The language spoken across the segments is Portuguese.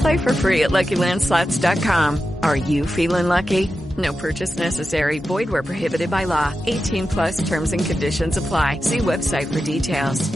Play for free at LuckyLandSlots.com. Are you feeling lucky? No purchase necessary. Void where prohibited by law. 18 plus terms and conditions apply. See website for details.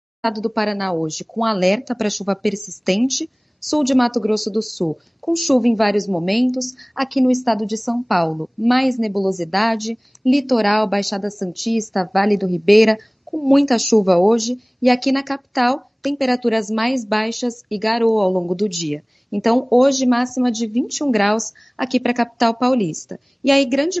Estado do Paraná hoje com alerta para chuva persistente, sul de Mato Grosso do Sul, com chuva em vários momentos, aqui no estado de São Paulo, mais nebulosidade, litoral, Baixada Santista, Vale do Ribeira, com muita chuva hoje, e aqui na capital, temperaturas mais baixas e garoa ao longo do dia. Então, hoje, máxima de 21 graus aqui para a capital paulista. E aí, grande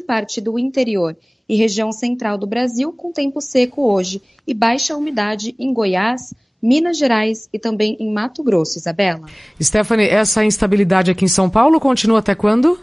parte do interior e região central do Brasil com tempo seco hoje e baixa umidade em Goiás, Minas Gerais e também em Mato Grosso, Isabela. Stephanie, essa instabilidade aqui em São Paulo continua até quando?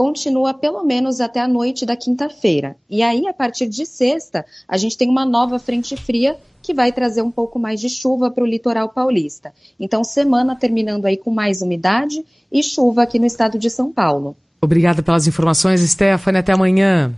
Continua pelo menos até a noite da quinta-feira. E aí, a partir de sexta, a gente tem uma nova frente fria que vai trazer um pouco mais de chuva para o litoral paulista. Então, semana terminando aí com mais umidade e chuva aqui no estado de São Paulo. Obrigada pelas informações, Stephanie. Até amanhã.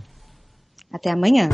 Até amanhã.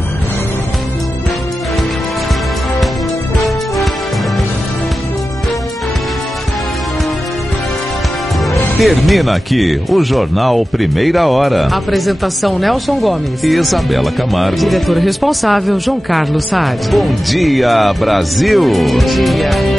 Termina aqui o Jornal Primeira Hora. Apresentação Nelson Gomes. E Isabela Camargo. Diretor responsável João Carlos Saad. Bom dia, Brasil. Bom dia.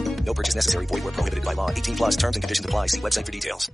No purchase necessary. Void where prohibited by law. 18 plus terms and conditions apply. See website for details.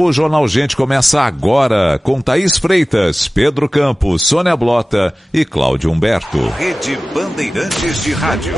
O Jornal Gente começa agora com Thaís Freitas, Pedro Campos, Sônia Blota e Cláudio Humberto. Rede Bandeirantes de Rádio.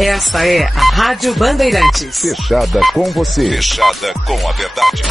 Esta é a Rádio Bandeirantes. Fechada com você. Fechada com a verdade.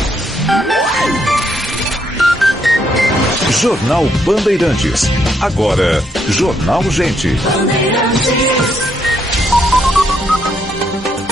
Jornal Bandeirantes. Agora, Jornal Gente.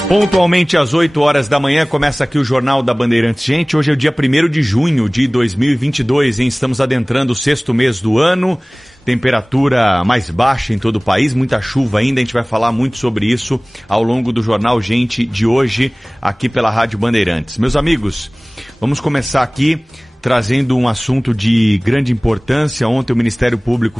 Pontualmente às 8 horas da manhã começa aqui o Jornal da Bandeirantes. Gente, hoje é o dia 1 de junho de 2022, hein? Estamos adentrando o sexto mês do ano. Temperatura mais baixa em todo o país, muita chuva ainda. A gente vai falar muito sobre isso ao longo do Jornal Gente de hoje, aqui pela Rádio Bandeirantes. Meus amigos, vamos começar aqui trazendo um assunto de grande importância. Ontem o Ministério Público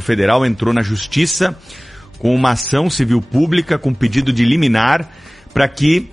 Federal entrou na Justiça com uma ação civil pública com pedido de liminar para que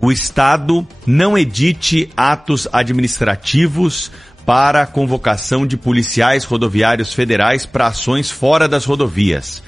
o Estado não edite atos administrativos para convocação de policiais rodoviários federais para ações fora das rodovias.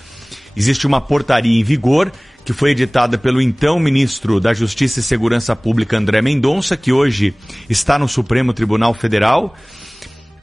Existe uma portaria em vigor que foi editada pelo então ministro da Justiça e Segurança Pública André Mendonça, que hoje está no Supremo Tribunal Federal,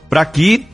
para que,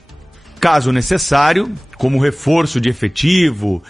caso necessário, como reforço de efetivo,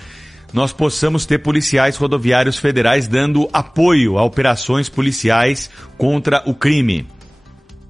nós possamos ter policiais rodoviários federais dando apoio a operações policiais contra o crime.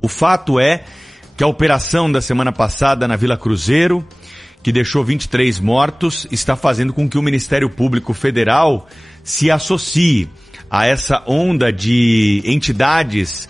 O fato é que a operação da semana passada na Vila Cruzeiro, que deixou 23 mortos, está fazendo com que o Ministério Público Federal se associe a essa onda de entidades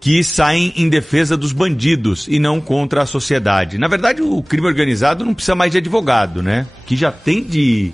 que saem em defesa dos bandidos e não contra a sociedade. Na verdade, o crime organizado não precisa mais de advogado, né? Que já tem de,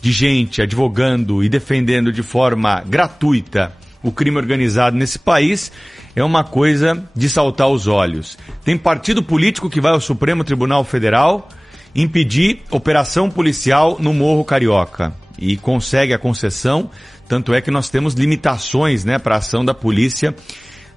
de gente advogando e defendendo de forma gratuita o crime organizado nesse país é uma coisa de saltar os olhos. Tem partido político que vai ao Supremo Tribunal Federal impedir operação policial no Morro Carioca. E consegue a concessão, tanto é que nós temos limitações, né, para a ação da polícia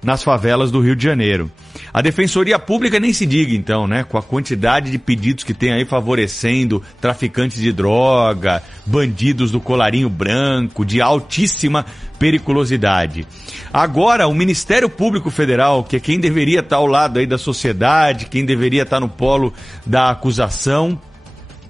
nas favelas do Rio de Janeiro. A Defensoria Pública nem se diga então, né? Com a quantidade de pedidos que tem aí favorecendo traficantes de droga, bandidos do colarinho branco, de altíssima periculosidade. Agora, o Ministério Público Federal, que é quem deveria estar ao lado aí da sociedade, quem deveria estar no polo da acusação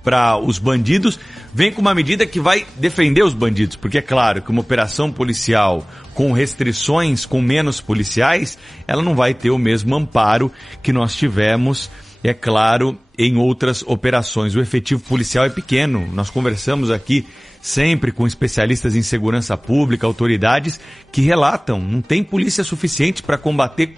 para os bandidos, vem com uma medida que vai defender os bandidos, porque é claro que uma operação policial com restrições, com menos policiais, ela não vai ter o mesmo amparo que nós tivemos, é claro, em outras operações. O efetivo policial é pequeno. Nós conversamos aqui sempre com especialistas em segurança pública, autoridades que relatam, não tem polícia suficiente para combater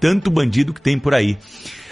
tanto bandido que tem por aí.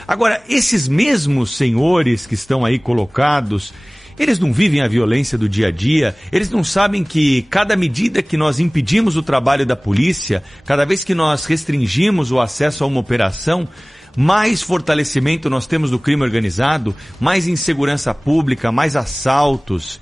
Agora, esses mesmos senhores que estão aí colocados eles não vivem a violência do dia a dia, eles não sabem que cada medida que nós impedimos o trabalho da polícia, cada vez que nós restringimos o acesso a uma operação, mais fortalecimento nós temos do crime organizado, mais insegurança pública, mais assaltos.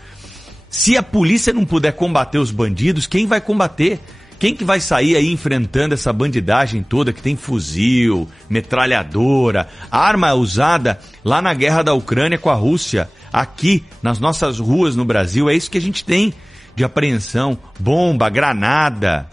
Se a polícia não puder combater os bandidos, quem vai combater? Quem que vai sair aí enfrentando essa bandidagem toda que tem fuzil, metralhadora, arma usada lá na guerra da Ucrânia com a Rússia? aqui nas nossas ruas no Brasil. É isso que a gente tem de apreensão: bomba, granada,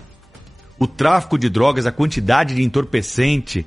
o tráfico de drogas, a quantidade de entorpecente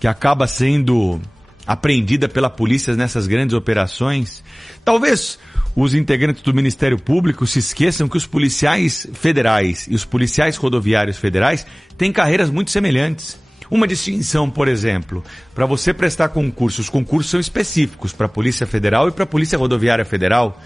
que acaba sendo apreendida pela polícia nessas grandes operações. Talvez os integrantes do Ministério Público se esqueçam que os policiais federais e os policiais rodoviários federais têm carreiras muito semelhantes. Uma distinção, por exemplo, para você prestar concursos, os concursos são específicos para a Polícia Federal e para a Polícia Rodoviária Federal.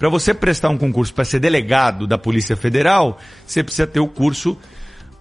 Para você prestar um concurso para ser delegado da Polícia Federal, você precisa ter o curso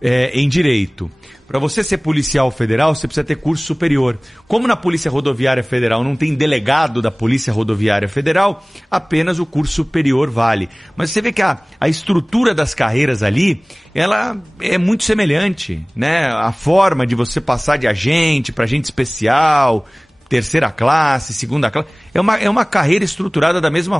é, em direito. Para você ser policial federal, você precisa ter curso superior. Como na Polícia Rodoviária Federal não tem delegado da Polícia Rodoviária Federal, apenas o curso superior vale. Mas você vê que a, a estrutura das carreiras ali, ela é muito semelhante, né? A forma de você passar de agente para agente especial, terceira classe, segunda classe. É uma, é uma carreira estruturada da mesma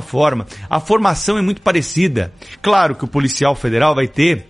forma. A formação é muito parecida. Claro que o policial federal vai ter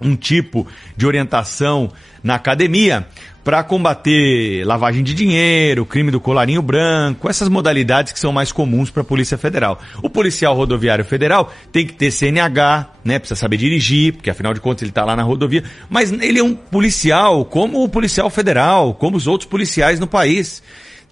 um tipo de orientação na academia para combater lavagem de dinheiro, crime do colarinho branco, essas modalidades que são mais comuns para a Polícia Federal. O policial rodoviário federal tem que ter CNH, né, precisa saber dirigir, porque afinal de contas ele está lá na rodovia, mas ele é um policial como o policial federal, como os outros policiais no país.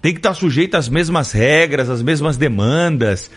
Tem que estar tá sujeito às mesmas regras, às mesmas demandas.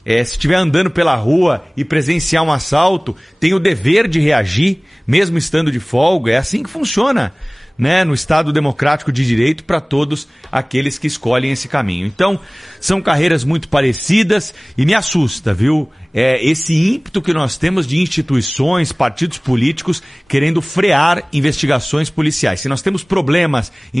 É, se estiver andando pela rua e presenciar um assalto, tem o dever de reagir, mesmo estando de folga. É assim que funciona né, no Estado democrático de direito para todos aqueles que escolhem esse caminho. Então, são carreiras muito parecidas e me assusta, viu? É esse ímpeto que nós temos de instituições, partidos políticos querendo frear investigações policiais. Se nós temos problemas em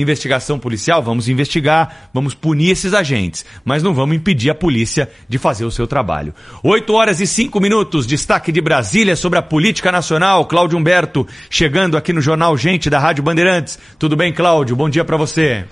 investigação policial, vamos investigar, vamos punir esses agentes, mas não vamos impedir a polícia de fazer o seu trabalho. 8 horas e 5 minutos, destaque de Brasília sobre a política nacional. Cláudio Humberto chegando aqui no Jornal Gente da Rádio Bandeirantes. Tudo bem, Cláudio? Bom dia para você.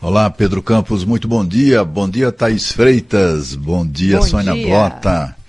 Olá, Pedro Campos, muito bom dia. Bom dia, Thaís Freitas. Bom dia, bom Sônia dia. Blota.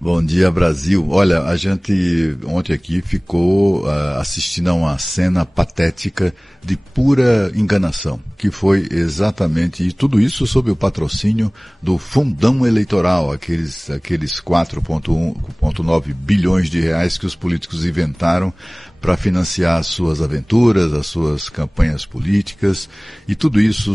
Bom dia, Brasil. Olha, a gente ontem aqui ficou uh, assistindo a uma cena patética de pura enganação, que foi exatamente e tudo isso sob o patrocínio do fundão eleitoral, aqueles aqueles 4.1.9 bilhões de reais que os políticos inventaram para financiar as suas aventuras, as suas campanhas políticas e tudo isso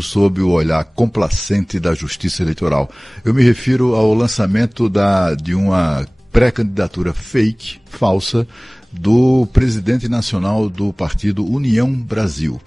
sob o olhar complacente da Justiça Eleitoral. Eu me refiro ao lançamento da, de uma pré-candidatura fake, falsa, do presidente nacional do partido União Brasil.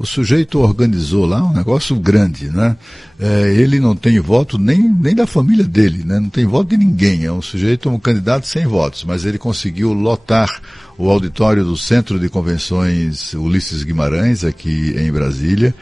O sujeito organizou lá um negócio grande, né? É, ele não tem voto nem, nem da família dele, né? Não tem voto de ninguém. É um sujeito, um candidato sem votos, mas ele conseguiu lotar o auditório do Centro de Convenções Ulisses Guimarães, aqui em Brasília,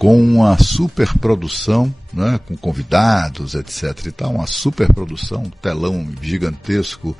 com uma superprodução, né, com convidados, etc. e tal, uma superprodução, um telão gigantesco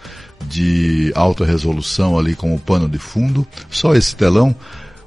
de alta resolução ali como pano de fundo. Só esse telão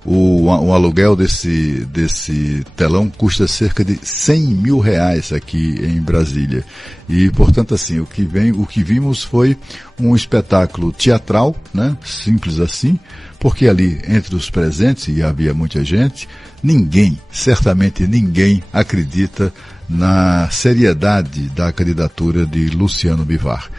o, o aluguel desse, desse telão custa cerca de 100 mil reais aqui em Brasília. E, portanto, assim, o que, vem, o que vimos foi um espetáculo teatral, né? Simples assim, porque ali, entre os presentes, e havia muita gente, ninguém, certamente ninguém acredita na seriedade da candidatura de Luciano Bivar.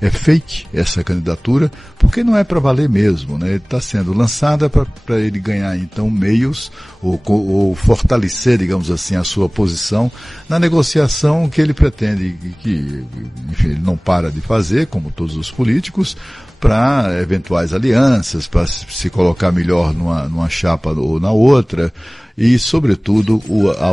É fake essa candidatura, porque não é para valer mesmo, né? Está sendo lançada para ele ganhar então meios ou, ou, fortalecer, digamos assim, a sua posição na negociação que ele pretende, que enfim, ele não para de fazer, como todos os políticos, para eventuais alianças, para se colocar melhor numa, numa chapa ou na outra, e, sobretudo, a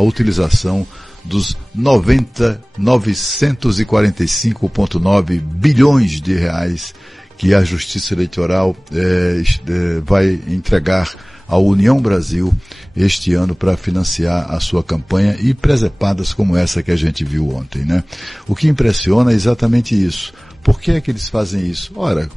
utilização dos 90, 945,9 bilhões de reais que a Justiça Eleitoral é, é, vai entregar à União Brasil este ano para financiar a sua campanha e presepadas como essa que a gente viu ontem, né? O que impressiona é exatamente isso. Por que é que eles fazem isso? Ora,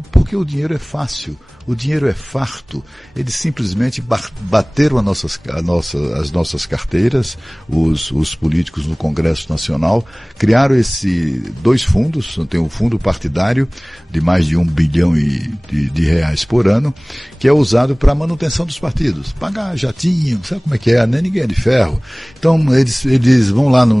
porque o dinheiro é fácil. O dinheiro é farto. Eles simplesmente bateram a nossas, a nossa, as nossas carteiras, os, os políticos no Congresso Nacional, criaram esse dois fundos, tem um fundo partidário de mais de um bilhão e, de, de reais por ano, que é usado para a manutenção dos partidos. Pagar jatinho, sabe como é que é? Nem ninguém é de ferro. Então eles, eles vão lá no,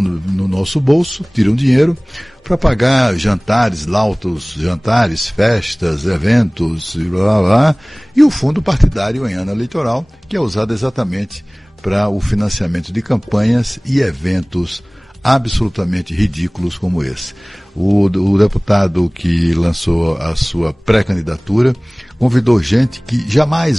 no nosso bolso, tiram dinheiro, para pagar jantares, lautos jantares, festas, eventos blá blá blá, e o fundo partidário em ano eleitoral, que é usado exatamente para o financiamento de campanhas e eventos absolutamente ridículos como esse. O, o deputado que lançou a sua pré-candidatura convidou gente que jamais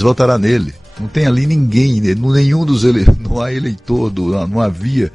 votará nele. Não tem ali ninguém, nenhum dos ele, não há eleitor, do, não havia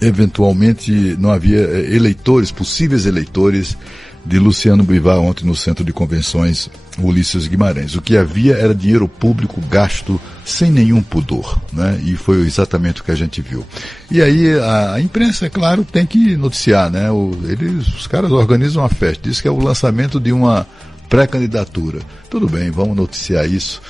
eventualmente não havia eh, eleitores, possíveis eleitores de Luciano Bivar ontem no Centro de Convenções Ulisses Guimarães. O que havia era dinheiro público gasto sem nenhum pudor, né? E foi exatamente o que a gente viu. E aí a, a imprensa, é claro, tem que noticiar, né? O, eles, os caras organizam uma festa, diz que é o lançamento de uma pré-candidatura. Tudo bem, vamos noticiar isso,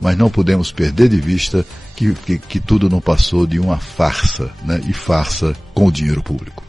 mas não podemos perder de vista que, que, que tudo não passou de uma farsa, né? E farsa com o dinheiro público.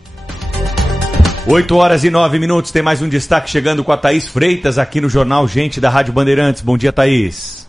8 horas e 9 minutos, tem mais um destaque chegando com a Thaís Freitas aqui no Jornal Gente da Rádio Bandeirantes. Bom dia, Thaís.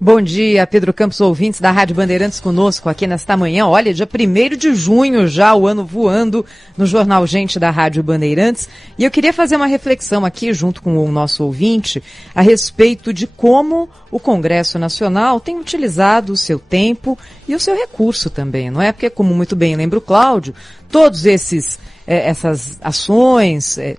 Bom dia, Pedro Campos, ouvintes da Rádio Bandeirantes conosco aqui nesta manhã. Olha, dia 1 de junho já, o ano voando no Jornal Gente da Rádio Bandeirantes. E eu queria fazer uma reflexão aqui, junto com o nosso ouvinte, a respeito de como o Congresso Nacional tem utilizado o seu tempo e o seu recurso também, não é? Porque, como muito bem lembra o Cláudio, todos esses é, essas ações é,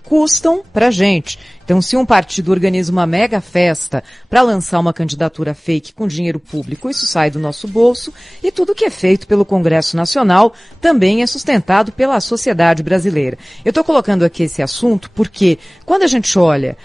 custam para gente. Então, se um partido organiza uma mega festa para lançar uma candidatura fake com dinheiro público, isso sai do nosso bolso e tudo que é feito pelo Congresso Nacional também é sustentado pela sociedade brasileira. Eu estou colocando aqui esse assunto porque quando a gente olha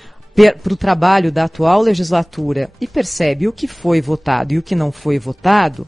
para o trabalho da atual legislatura e percebe o que foi votado e o que não foi votado,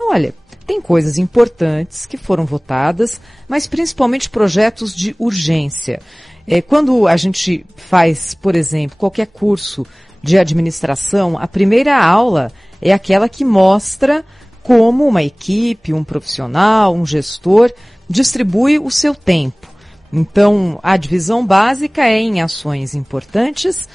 olha, tem coisas importantes que foram votadas, mas principalmente projetos de urgência. É, quando a gente faz, por exemplo, qualquer curso de administração, a primeira aula é aquela que mostra como uma equipe, um profissional, um gestor distribui o seu tempo. Então, a divisão básica é em ações importantes,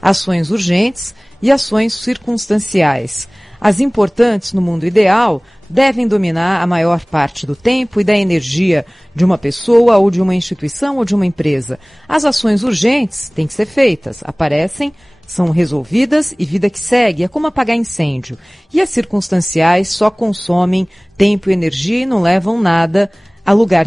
ações urgentes e ações circunstanciais. As importantes no mundo ideal devem dominar a maior parte do tempo e da energia de uma pessoa ou de uma instituição ou de uma empresa. As ações urgentes têm que ser feitas, aparecem, são resolvidas e vida que segue. É como apagar incêndio. E as circunstanciais só consomem tempo e energia e não levam nada a lugar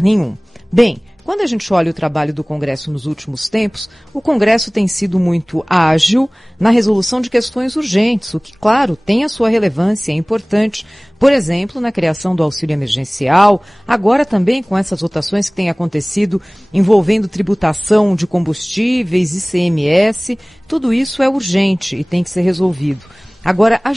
nenhum. Bem, Quando a gente olha o trabalho do Congresso nos últimos tempos, o Congresso tem sido muito ágil na resolução de questões urgentes, o que, claro, tem a sua relevância, é importante. Por exemplo, na criação do auxílio emergencial, agora também com essas votações que têm acontecido envolvendo tributação de combustíveis, ICMS, tudo isso é urgente e tem que ser resolvido. Agora, as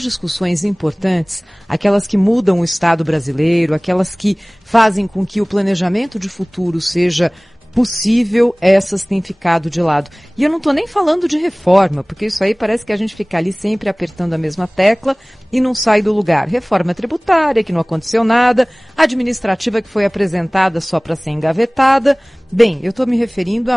discussões importantes, aquelas que mudam o Estado brasileiro, aquelas que fazem com que o planejamento de futuro seja possível, essas têm ficado de lado. E eu não estou nem falando de reforma, porque isso aí parece que a gente fica ali sempre apertando a mesma tecla e não sai do lugar. Reforma tributária, que não aconteceu nada, administrativa que foi apresentada só para ser engavetada. Bem, eu estou me referindo a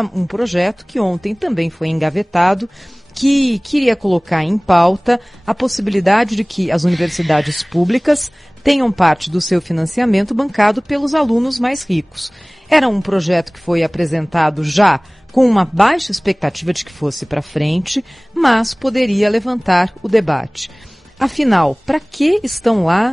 um projeto que ontem também foi engavetado que queria colocar em pauta a possibilidade de que as universidades públicas tenham parte do seu financiamento bancado pelos alunos mais ricos. Era um projeto que foi apresentado já com uma baixa expectativa de que fosse para frente, mas poderia levantar o debate. Afinal, para que estão lá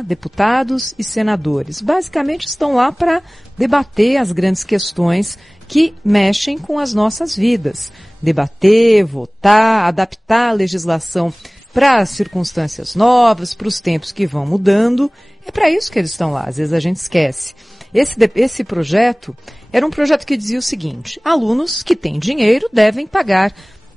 deputados e senadores? Basicamente estão lá para debater as grandes questões que mexem com as nossas vidas. Debater, votar, adaptar a legislação para as circunstâncias novas, para os tempos que vão mudando. É para isso que eles estão lá, às vezes a gente esquece. Esse, esse projeto era um projeto que dizia o seguinte: alunos que têm dinheiro devem pagar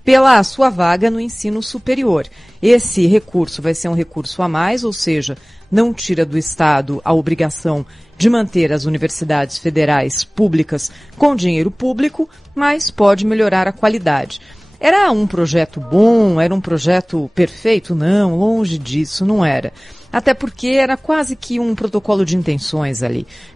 pela sua vaga no ensino superior. Esse recurso vai ser um recurso a mais, ou seja, não tira do Estado a obrigação de manter as universidades federais públicas com dinheiro público, mas pode melhorar a qualidade. Era um projeto bom? Era um projeto perfeito? Não, longe disso, não era. Até porque era quase que um protocolo de intenções ali.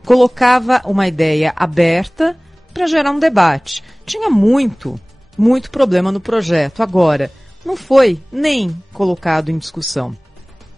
Colocava uma ideia aberta para gerar um debate. Tinha muito, muito problema no projeto. Agora, não foi nem colocado em discussão.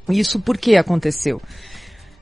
Isso por que aconteceu?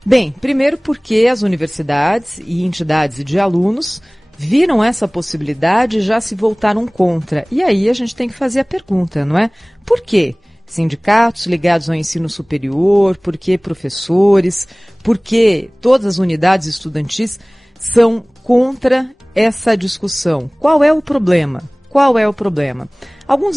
Bem, primeiro porque as universidades e entidades de alunos viram essa possibilidade e já se voltaram contra. E aí a gente tem que fazer a pergunta, não é? Por quê? Sindicatos ligados ao ensino superior, por que professores, por que todas as unidades estudantis são contra essa discussão? Qual é o problema? Qual é o problema? Alguns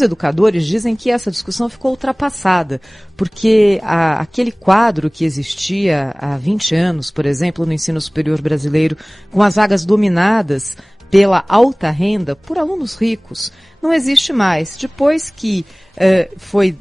educadores dizem que essa discussão ficou ultrapassada, porque a, aquele quadro que existia há 20 anos, por exemplo, no ensino superior brasileiro, com as vagas dominadas pela alta renda por alunos ricos não existe mais. Depois que uh, foi uh,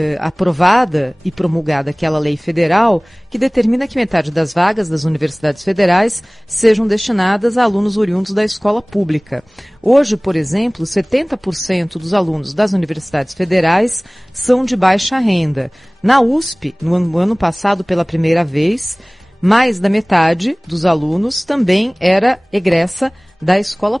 aprovada e promulgada aquela lei federal que determina que metade das vagas das universidades federais sejam destinadas a alunos oriundos da escola pública. Hoje, por exemplo, 70% dos alunos das universidades federais são de baixa renda. Na USP, no ano, no ano passado, pela primeira vez, mais da metade dos alunos também era egressa da escola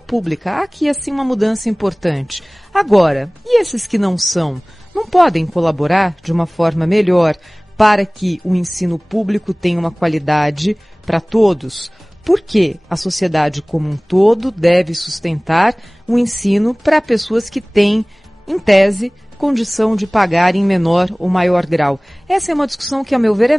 pública. Há aqui, assim, uma mudança importante. Agora, e esses que não são? Não podem colaborar de uma forma melhor para que o ensino público tenha uma qualidade para todos? Porque a sociedade como um todo deve sustentar o ensino para pessoas que têm, em tese, condição de pagar em menor ou maior grau. Essa é uma discussão que, a meu ver, é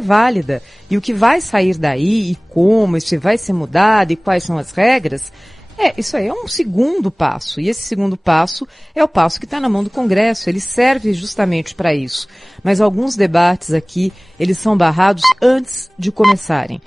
válida. E o que vai sair daí, e como, e se vai ser mudado, e quais são as regras, é, isso aí é um segundo passo. E esse segundo passo é o passo que está na mão do Congresso. Ele serve justamente para isso. Mas alguns debates aqui, eles são barrados antes de começarem.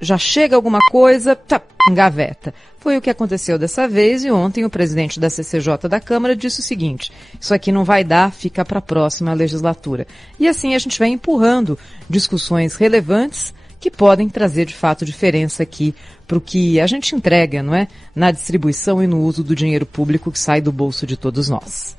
Já chega alguma coisa, tá, engaveta. Foi o que aconteceu dessa vez e ontem o presidente da CCJ da Câmara disse o seguinte: isso aqui não vai dar, fica para a próxima legislatura. E assim a gente vai empurrando discussões relevantes que podem trazer de fato diferença aqui para o que a gente entrega, não é? Na distribuição e no uso do dinheiro público que sai do bolso de todos nós.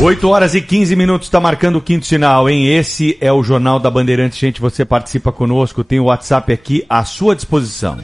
8 horas e 15 minutos está marcando o quinto sinal, hein? Esse é o Jornal da Bandeirantes. Gente, você participa conosco, tem o WhatsApp aqui à sua disposição.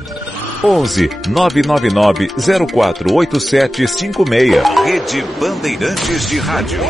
11 999 048756. Rede Bandeirantes de Rádio.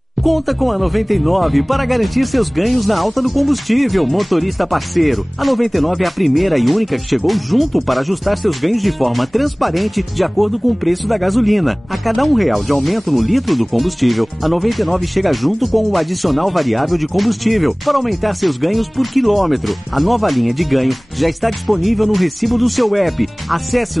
Conta com a 99 para garantir seus ganhos na alta do combustível, motorista parceiro. A 99 é a primeira e única que chegou junto para ajustar seus ganhos de forma transparente de acordo com o preço da gasolina. A cada um real de aumento no litro do combustível, a 99 chega junto com o adicional variável de combustível para aumentar seus ganhos por quilômetro. A nova linha de ganho já está disponível no recibo do seu app. Acesse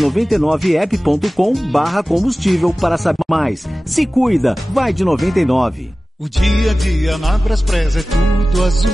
99app.com barra combustível para saber mais. Se cuida, vai de 99. O dia a dia na Braspress é tudo azul.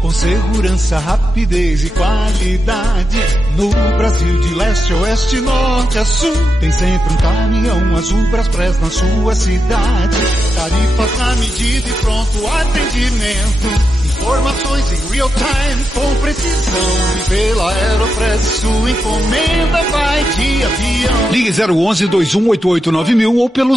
Com segurança, rapidez e qualidade. No Brasil de leste a oeste, norte a sul. Tem sempre um caminhão azul Braspress na sua cidade. Tarifas na medida e pronto atendimento. Informações em real time com precisão. E pela Aeropress sua encomenda vai de avião. Ligue 011 2188 9000 ou pelo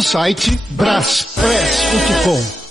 site braspress.com.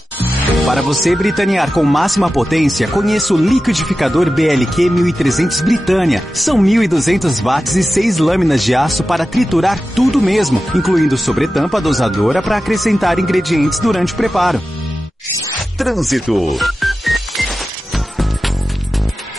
Para você britanear com máxima potência, conheça o liquidificador BLQ 1300 Britânia. São 1200 watts e 6 lâminas de aço para triturar tudo mesmo, incluindo sobretampa dosadora para acrescentar ingredientes durante o preparo. Trânsito.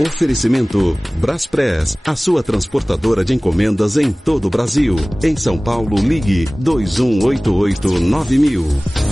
Oferecimento Braspress, a sua transportadora de encomendas em todo o Brasil. Em São Paulo, ligue 2188-9000.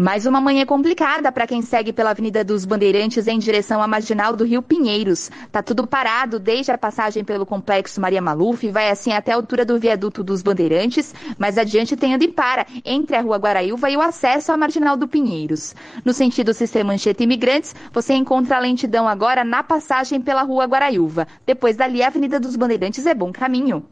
Mais uma manhã complicada para quem segue pela Avenida dos Bandeirantes em direção à marginal do Rio Pinheiros. Tá tudo parado desde a passagem pelo Complexo Maria Maluf, vai assim até a altura do viaduto dos Bandeirantes, mas adiante tem onde para, entre a Rua Guaraíva e o acesso à marginal do Pinheiros. No sentido Sistema Manchete Imigrantes, você encontra a lentidão agora na passagem pela Rua Guaraíva. Depois dali, a Avenida dos Bandeirantes é bom caminho.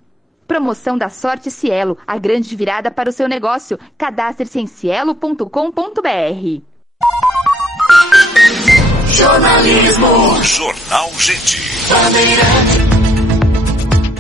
Promoção da Sorte Cielo, a grande virada para o seu negócio. Cadastre-se em cielo.com.br. Jornalismo. Jornal Gente.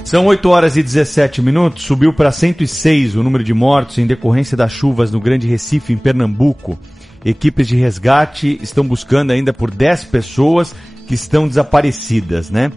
São 8 horas e 17 minutos. Subiu para 106 o número de mortos em decorrência das chuvas no Grande Recife, em Pernambuco. Equipes de resgate estão buscando ainda por 10 pessoas que estão desaparecidas, né?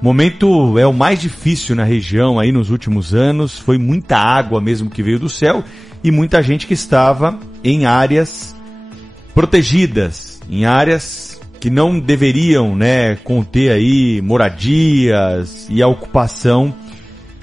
Momento é o mais difícil na região aí nos últimos anos. Foi muita água mesmo que veio do céu e muita gente que estava em áreas protegidas, em áreas que não deveriam, né, conter aí moradias e a ocupação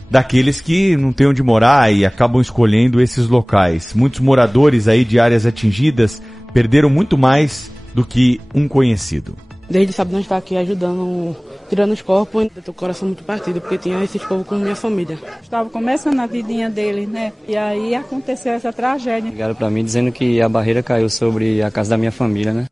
daqueles que não têm onde morar e acabam escolhendo esses locais. Muitos moradores aí de áreas atingidas perderam muito mais do que um conhecido. Desde sábado nós está aqui ajudando tirando os corpos, eu tô com o coração muito partido, porque tinha esses povos com minha família. Estava começando a vidinha dele, né? E aí aconteceu essa tragédia. Ligaram para mim dizendo que a barreira caiu sobre a casa da minha família, né?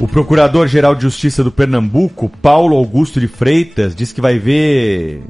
O Procurador-Geral de Justiça do Pernambuco, Paulo Augusto de Freitas, diz que vai ver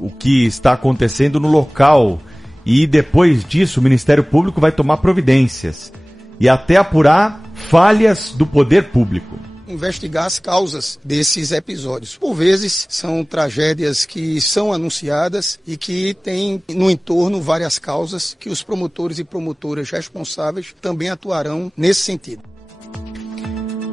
o que está acontecendo no local e depois disso o Ministério Público vai tomar providências e até apurar falhas do poder público investigar as causas desses episódios. Por vezes são tragédias que são anunciadas e que têm no entorno várias causas que os promotores e promotoras responsáveis também atuarão nesse sentido.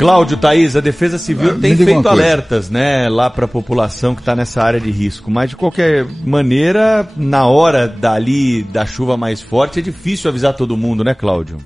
Cláudio, Thaís, a Defesa Civil ah, tem feito alertas, né, lá para a população que está nessa área de risco. Mas de qualquer maneira, na hora dali da chuva mais forte, é difícil avisar todo mundo, né, Cláudio?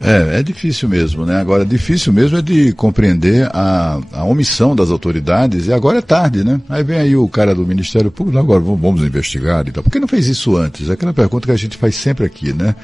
É, é difícil mesmo, né? Agora, difícil mesmo é de compreender a, a omissão das autoridades e agora é tarde, né? Aí vem aí o cara do Ministério Público, agora vamos, investigar e tal. Por que não fez isso antes? É aquela pergunta que a gente faz sempre aqui, né?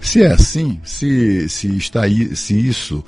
Se é assim, se, se está aí, se isso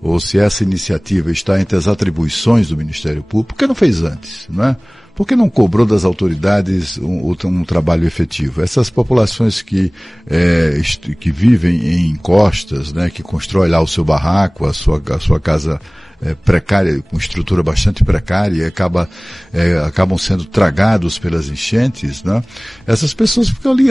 ou se essa iniciativa está entre as atribuições do Ministério Público, por que não fez antes, não é? Por que não cobrou das autoridades um, um trabalho efetivo? Essas populações que, é, que vivem em encostas, né, que constroem lá o seu barraco, a sua, a sua casa é, precária, com estrutura bastante precária, e acaba, é, acabam sendo tragados pelas enchentes, né? essas pessoas ficam ali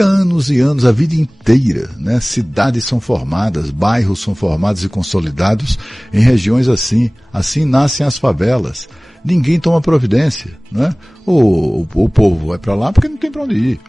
anos e anos, a vida inteira. Né? Cidades são formadas, bairros são formados e consolidados em regiões assim. Assim nascem as favelas ninguém toma providência. Né? O, o, o povo vai para lá porque não tem para onde ir.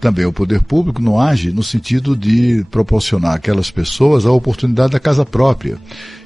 Também o poder público não age no sentido de proporcionar àquelas pessoas a oportunidade da casa própria.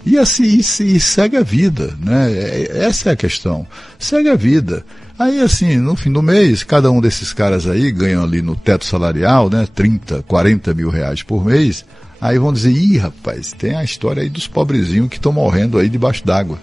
E assim e, e segue a vida, né? É, essa é a questão. Segue a vida. Aí assim, no fim do mês, cada um desses caras aí ganham ali no teto salarial, né? 30, 40 mil reais por mês Aí vão dizer, ih, rapaz, tem a história aí dos pobrezinhos que estão morrendo aí debaixo d'água.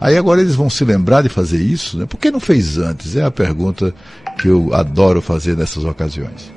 Aí agora eles vão se lembrar de fazer isso, né? Por que não fez antes? É a pergunta que eu adoro fazer nessas ocasiões.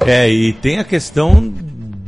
É, e tem a questão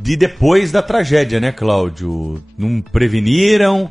de depois da tragédia, né, Cláudio? Não preveniram,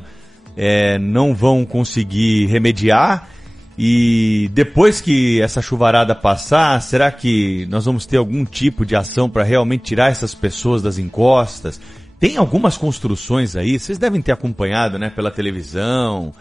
é, não vão conseguir remediar. E depois que essa chuvarada passar, será que nós vamos ter algum tipo de ação para realmente tirar essas pessoas das encostas? Tem algumas construções aí, vocês devem ter acompanhado, né, pela televisão,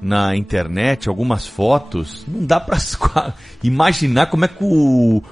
na internet, algumas fotos. Não dá para imaginar como é que o,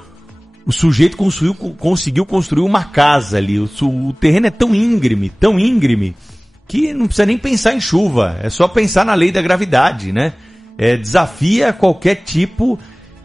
o sujeito construiu, conseguiu construir uma casa ali. O, o terreno é tão íngreme, tão íngreme, que não precisa nem pensar em chuva. É só pensar na lei da gravidade, né? é, desafia qualquer tipo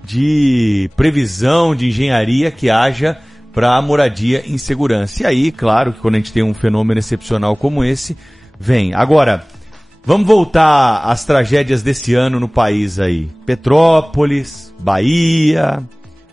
de previsão de engenharia que haja para moradia em segurança. E aí, claro, que quando a gente tem um fenômeno excepcional como esse, vem. Agora, vamos voltar às tragédias desse ano no país aí. Petrópolis, Bahia,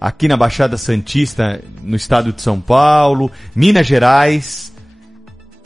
aqui na Baixada Santista, no estado de São Paulo, Minas Gerais,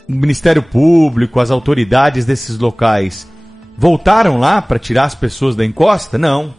o Ministério Público, as autoridades desses locais voltaram lá para tirar as pessoas da encosta? Não.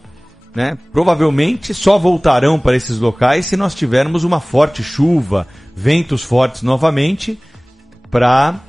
Né? Provavelmente só voltarão para esses locais se nós tivermos uma forte chuva, ventos fortes novamente, para,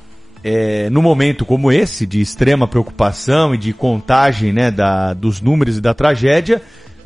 é, no momento como esse, de extrema preocupação e de contagem né, da, dos números e da tragédia,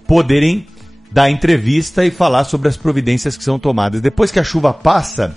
poderem dar entrevista e falar sobre as providências que são tomadas. Depois que a chuva passa,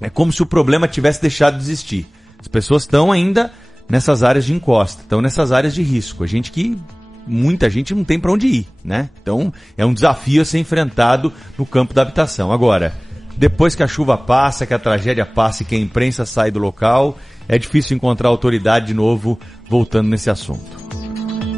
é como se o problema tivesse deixado de existir. As pessoas estão ainda nessas áreas de encosta, estão nessas áreas de risco. A gente que muita gente não tem para onde ir, né? Então é um desafio a ser enfrentado no campo da habitação. Agora, depois que a chuva passa, que a tragédia passa e que a imprensa sai do local, é difícil encontrar autoridade de novo voltando nesse assunto.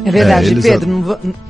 É verdade, é, Pedro. Não,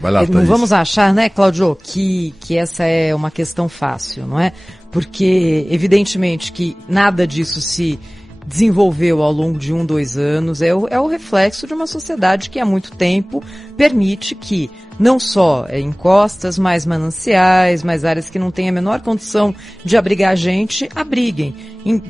Vai lá, não vamos achar, né, Claudio, que, que essa é uma questão fácil, não é? Porque, evidentemente, que nada disso se desenvolveu ao longo de um, dois anos, é o, é o reflexo de uma sociedade que há muito tempo permite que não só é, encostas, mais mananciais, mais áreas que não têm a menor condição de abrigar gente, abriguem em,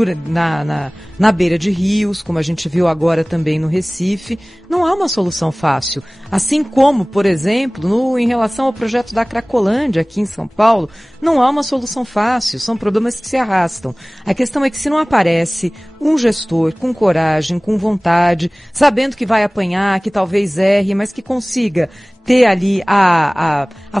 na, na, na beira de rios, como a gente viu agora também no Recife. Não há uma solução fácil. Assim como, por exemplo, no, em relação ao projeto da Cracolândia aqui em São Paulo, não há uma solução fácil, são problemas que se arrastam. A questão é que se não aparece um gestor com coragem, com vontade, sabendo que vai apanhar, que talvez erre, mas que consiga ter ali a, a, a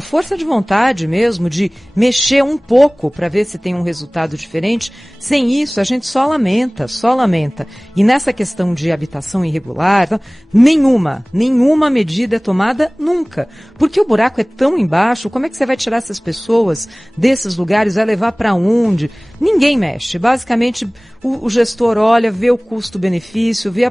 força de vontade mesmo de mexer um pouco para ver se tem um resultado diferente. Sem isso, a gente só lamenta, só lamenta. E nessa questão de habitação irregular, nenhuma, nenhuma medida é tomada nunca. Porque o buraco é tão embaixo, como é que você vai tirar essas pessoas desses lugares? Vai levar para onde? Ninguém mexe. Basicamente, o, o gestor olha, vê o custo-benefício, vê a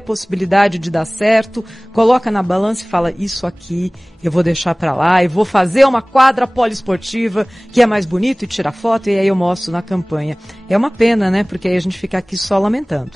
possibilidade de dar certo, coloca na balança e fala, isso aqui eu vou deixar para lá, eu vou fazer uma quadra poliesportiva que é mais bonito e tirar foto e aí eu mostro na campanha. É uma pena, né? Porque aí a gente fica aqui só lamentando.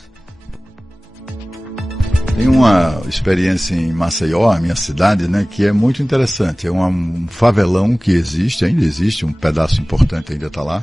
Tem uma experiência em Maceió, a minha cidade, né, que é muito interessante. É um favelão que existe, ainda existe, um pedaço importante ainda está lá,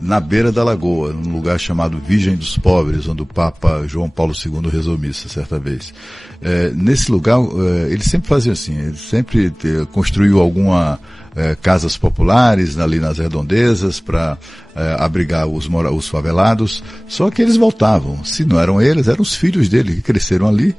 na beira da lagoa, num lugar chamado Virgem dos Pobres, onde o Papa João Paulo II rezou missa certa vez. É, nesse lugar, é, ele sempre fazia assim, ele sempre te, construiu alguma é, casas populares ali nas redondezas para é, abrigar os, os favelados, só que eles voltavam. Se não eram eles, eram os filhos dele que cresceram ali,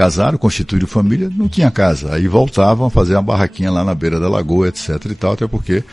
casaram, constituíram família, não tinha casa. Aí voltavam a fazer uma barraquinha lá na beira da lagoa, etc e tal, até porque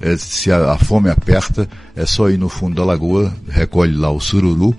é, se a, a, fome aperta, é só ir no fundo da lagoa, recolhe lá o sururu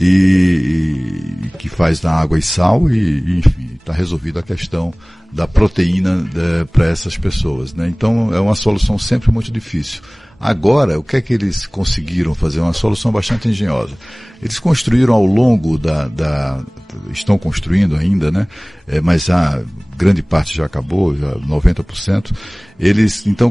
e, e que faz na água e sal e, e enfim, está resolvida a questão da proteína é, para essas pessoas. Né? Então é uma solução sempre muito difícil. Agora, o que é que eles conseguiram fazer? Uma solução bastante engenhosa. Eles construíram ao longo da, da estão construindo ainda, né? É, mas a grande parte já acabou, já 90%. Eles então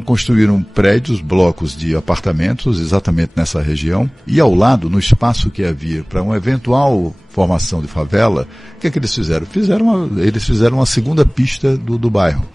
construíram prédios, blocos de apartamentos exatamente nessa região e ao lado, no espaço que havia para uma eventual formação de favela, o que é que eles fizeram? Fizeram uma, eles fizeram uma segunda pista do, do bairro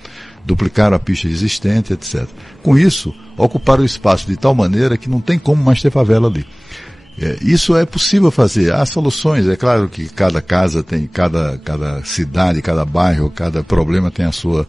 duplicaram a pista existente, etc. Com isso, ocuparam o espaço de tal maneira que não tem como mais ter favela ali. É, isso é possível fazer. Há soluções. É claro que cada casa tem, cada, cada cidade, cada bairro, cada problema tem a sua,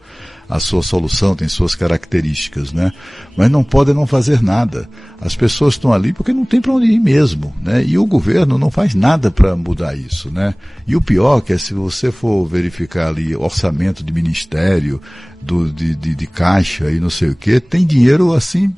a sua solução, tem suas características, né? Mas não podem não fazer nada. As pessoas estão ali porque não tem para onde ir mesmo, né? E o governo não faz nada para mudar isso, né? E o pior que é se você for verificar ali orçamento de ministério, do, de, de, de caixa e não sei o que, tem dinheiro assim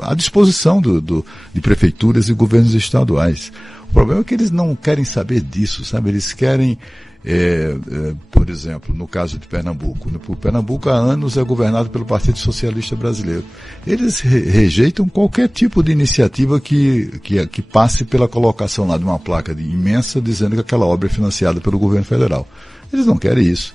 à disposição do, do, de prefeituras e governos estaduais. O problema é que eles não querem saber disso, sabe? Eles querem é, é, por exemplo, no caso de Pernambuco. O Pernambuco há anos é governado pelo Partido Socialista Brasileiro. Eles re rejeitam qualquer tipo de iniciativa que, que, que, passe pela colocação lá de uma placa de imensa dizendo que aquela obra é financiada pelo governo federal. Eles não querem isso.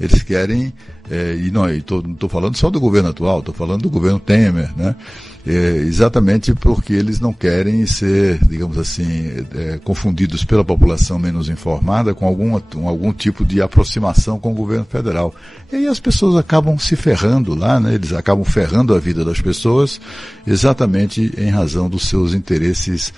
Eles querem, é, e não estou falando só do governo atual, estou falando do governo Temer, né? É, exatamente porque eles não querem ser, digamos assim, é, confundidos pela população menos informada com algum, algum tipo de aproximação com o governo federal. E aí as pessoas acabam se ferrando lá, né? eles acabam ferrando a vida das pessoas exatamente em razão dos seus interesses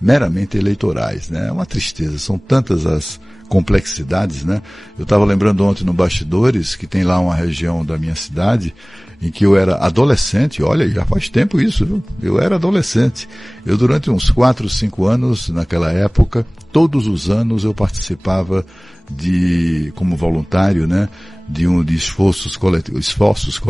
meramente eleitorais. Né? É uma tristeza, são tantas as complexidades, né? Eu estava lembrando ontem no Bastidores que tem lá uma região da minha cidade em que eu era adolescente, olha, já faz tempo isso, viu? Eu era adolescente. Eu durante uns 4, 5 anos, naquela época, todos os anos eu participava de, como voluntário, né, de um de esforços coletivos, esforços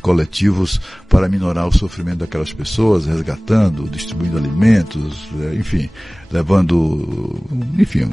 coletivos para minorar o sofrimento daquelas pessoas, resgatando, distribuindo alimentos, é, enfim, levando, enfim,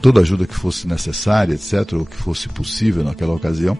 toda ajuda que fosse necessária, etc., ou que fosse possível naquela ocasião.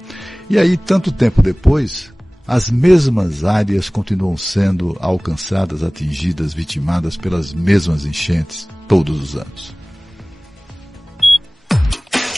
E aí, tanto tempo depois, as mesmas áreas continuam sendo alcançadas, atingidas, vitimadas pelas mesmas enchentes todos os anos.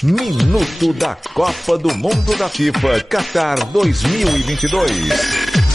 Minuto da Copa do Mundo da FIFA Qatar 2022.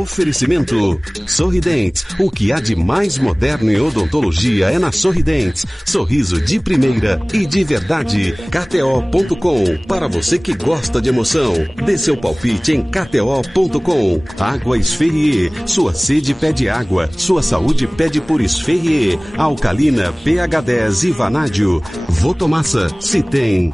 Oferecimento Sorridentes. O que há de mais moderno em odontologia é na Sorridentes. Sorriso de primeira e de verdade. KTO.com. Para você que gosta de emoção, dê seu palpite em KTO.com. Água Esferrier. Sua sede pede água. Sua saúde pede por Esferrier. Alcalina, pH 10 e Vanádio. Votomassa. Se tem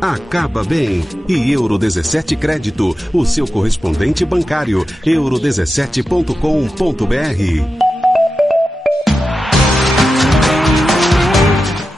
acaba bem. E Euro 17 Crédito, o seu correspondente bancário. euro17.com.br.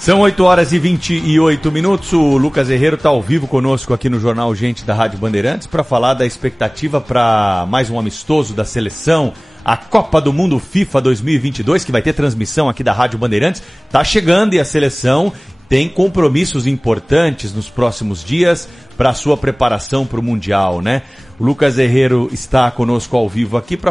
São 8 horas e 28 minutos. O Lucas Herrero está ao vivo conosco aqui no Jornal Gente da Rádio Bandeirantes para falar da expectativa para mais um amistoso da seleção, a Copa do Mundo FIFA 2022, que vai ter transmissão aqui da Rádio Bandeirantes. Está chegando e a seleção tem compromissos importantes nos próximos dias para a sua preparação para o Mundial, né? O Lucas Herrero está conosco ao vivo aqui para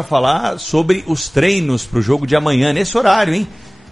falar sobre os treinos para o jogo de amanhã, nesse horário, hein?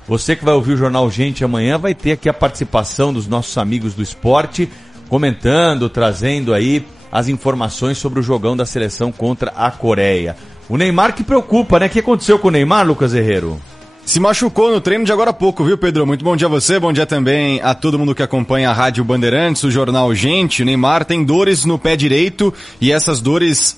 Você que vai ouvir o Jornal Gente amanhã vai ter aqui a participação dos nossos amigos do esporte, comentando, trazendo aí as informações sobre o jogão da seleção contra a Coreia. O Neymar que preocupa, né? O que aconteceu com o Neymar, Lucas Herrero? Se machucou no treino de agora há pouco, viu, Pedro? Muito bom dia a você, bom dia também a todo mundo que acompanha a Rádio Bandeirantes, o jornal Gente. O Neymar tem dores no pé direito e essas dores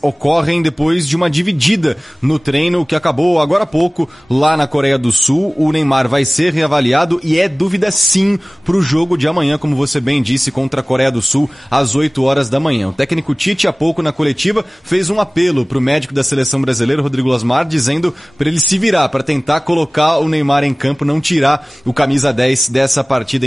ocorrem depois de uma dividida no treino que acabou agora há pouco lá na Coreia do Sul. O Neymar vai ser reavaliado e é dúvida sim para o jogo de amanhã, como você bem disse, contra a Coreia do Sul às 8 horas da manhã. O técnico Tite, há pouco na coletiva, fez um apelo para o médico da seleção brasileira, Rodrigo Lasmar, dizendo para ele se virar, para tentar colocar o Neymar em campo, não tirar o camisa 10 dessa partida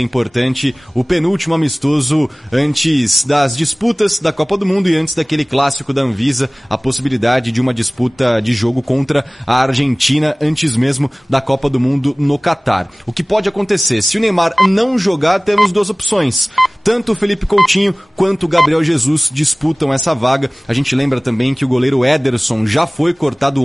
importante, o penúltimo amistoso antes das disputas da Copa do Mundo e antes daquele clássico da Anvisa, a possibilidade de uma disputa de jogo contra a Argentina antes mesmo da Copa do Mundo no Catar. O que pode acontecer? Se o Neymar não jogar, temos duas opções. Tanto o Felipe Coutinho quanto o Gabriel Jesus disputam essa vaga. A gente lembra também que o goleiro Ederson já foi cortado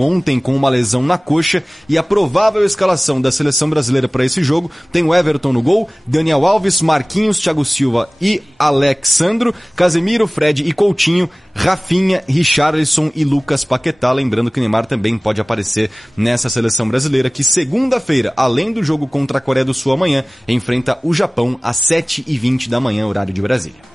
ontem com uma lesão na coxa e a provável escalação da seleção brasileira para esse jogo tem o Everton no gol, Daniel Alves, Marquinhos, Thiago Silva e Alexandro, Casemiro, Fred e Coutinho, Rafinha, Richarlison e Lucas Paquetá. Lembrando que Neymar também pode aparecer nessa seleção brasileira que segunda-feira, além do jogo contra a Coreia do Sul amanhã, enfrenta o Japão às 7h20 da manhã, horário de Brasília.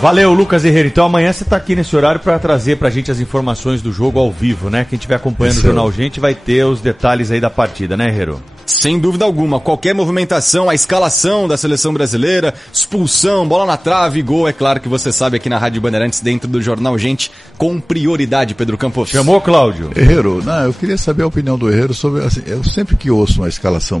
Valeu, Lucas Herrera. Então amanhã você tá aqui nesse horário para trazer pra gente as informações do jogo ao vivo, né? Quem estiver acompanhando Isso. o Jornal Gente vai ter os detalhes aí da partida, né, Herrero? Sem dúvida alguma, qualquer movimentação, a escalação da seleção brasileira, expulsão, bola na trave, gol, é claro que você sabe aqui na Rádio Bandeirantes, dentro do Jornal Gente, com prioridade, Pedro Campos. Chamou, Cláudio? Herrero, não, eu queria saber a opinião do Herrero sobre. Assim, eu sempre que ouço uma escalação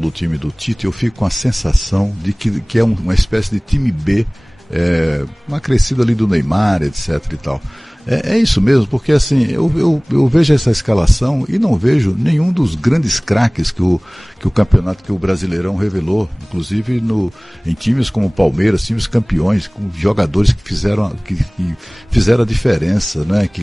do time do Tite, eu fico com a sensação de que, que é um- uma espécie de time B, é, uma crescida ali do Neymar, etc e tal. É, é isso mesmo, porque assim, eu, eu, eu vejo essa escalação e não vejo nenhum dos grandes craques que o, que o campeonato, que o Brasileirão revelou, inclusive no, em times como o Palmeiras, times campeões, com jogadores que fizeram, que, que fizeram a diferença, né, que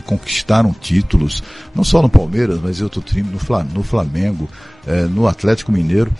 conquistaram títulos, não só no Palmeiras, mas em outro time, no, no Flamengo, eh, no Atlético Mineiro.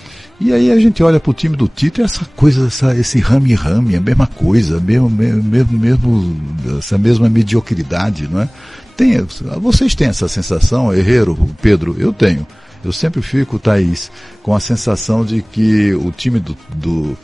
E aí a gente olha para o time do Tite, essa coisa, essa, esse rame-rame, a mesma coisa, mesmo, mesmo, mesmo- essa mesma mediocridade, não é? Tem, vocês têm essa sensação, Herreiro, Pedro? Eu tenho. Eu sempre fico, Thaís, com a sensação de que o time do, do,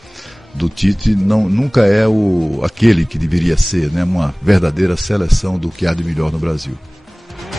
do Tite não, nunca é o, aquele que deveria ser, né? Uma verdadeira seleção do que há de melhor no Brasil.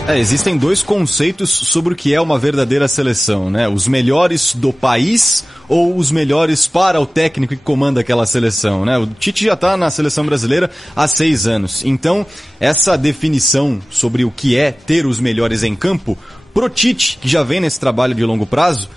É, existem dois conceitos sobre o que é uma verdadeira seleção, né? Os melhores do país ou os melhores para o técnico que comanda aquela seleção, né? O Tite já está na seleção brasileira há seis anos. Então, essa definição sobre o que é ter os melhores em campo, pro Tite, que já vem nesse trabalho de longo prazo,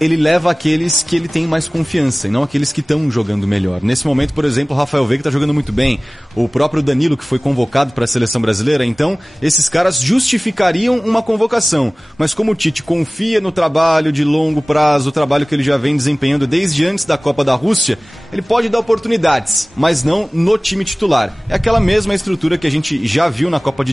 ele leva aqueles que ele tem mais confiança e não aqueles que estão jogando melhor. Nesse momento, por exemplo, o Rafael Veiga está jogando muito bem, o próprio Danilo que foi convocado para a seleção brasileira, então esses caras justificariam uma convocação. Mas como o Tite confia no trabalho de longo prazo, o trabalho que ele já vem desempenhando desde antes da Copa da Rússia, ele pode dar oportunidades, mas não no time titular. É aquela mesma estrutura que a gente já viu na Copa de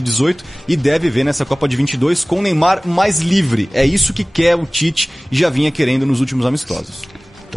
18 e deve ver nessa Copa de 22 com o Neymar mais livre. É isso que quer o Tite e já vinha querendo nos últimos amistosos.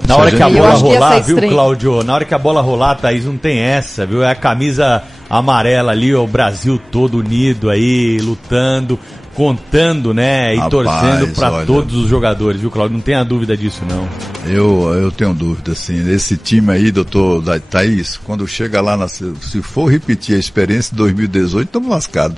Na hora que a bola rolar, é viu. Cláudio? Na hora que a bola rolar, Thaís, não tem essa, viu? É a camisa amarela ali, ó, o Brasil todo unido aí, lutando, contando, né? E Rapaz, torcendo pra olha. todos os jogadores, viu, Cláudio? Não tenha dúvida disso, não. Eu, eu tenho dúvida, assim, esse time aí, doutor da Thaís, quando chega lá, na, se for repetir a experiência de 2018, estamos lascados.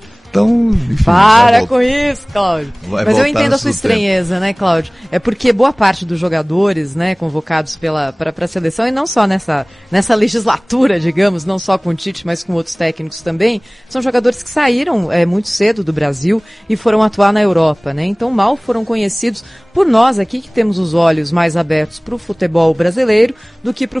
Então, enfim, Para com isso, Cláudio. Vai Mas eu entendo a sua seu tempo. estranheza, né, Cláudio? É porque boa parte dos jogadores, né, convocados pela para a seleção e não só nessa nessa legislatura, digamos, não só com o Tite, mas com outros técnicos também, são jogadores que saíram é, muito cedo do Brasil e foram atuar na Europa, né? Então mal foram conhecidos por nós aqui que temos os olhos mais abertos para o futebol brasileiro do que para o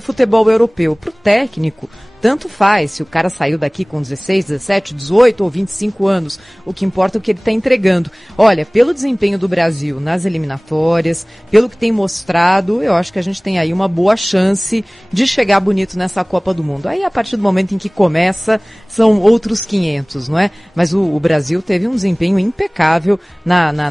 futebol europeu. Para o técnico, tanto faz se o cara saiu daqui com 16, 17, 18 ou 25 anos. O que importa é o que ele está entregando. Olha, pelo desempenho do Brasil nas eliminatórias, pelo que tem mostrado, eu acho que a gente tem aí uma boa chance de chegar bonito nessa Copa do Mundo. Aí, a partir do momento em que começa, são outros 500, não é? Mas o, o Brasil teve um desempenho impecável na, na-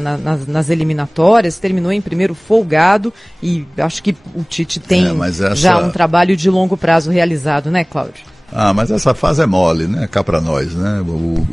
na- nas, nas eliminatórias, terminou em primeiro folgado e acho que o Tite tem É, mas essa- já um trabalho de longo prazo realizado, né, Cláudio? Ah, mas essa fase é mole, né? Cá pra nós, né? O, o-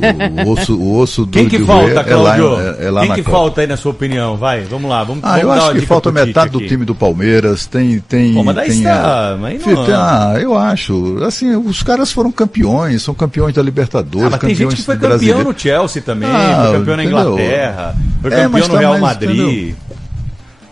o osso, o osso do Quem que falta, roer é lá, Cláudio? é, é lá Quem na que Copa. falta aí na sua opinião? Vai, vamos lá, vamos, Ah, vamos eu acho que falta metade do time do Palmeiras, tem tem Pô, mas daí tem está- mas Fi- não- tem- ah, eu acho, assim, os caras foram campeões, são campeões da Libertadores, Ah, mas tem campeões gente que foi campeão no Chelsea também, Ah, foi campeão na entendeu? Inglaterra, foi É, campeão mas no tá Real mais, Madrid. entendeu?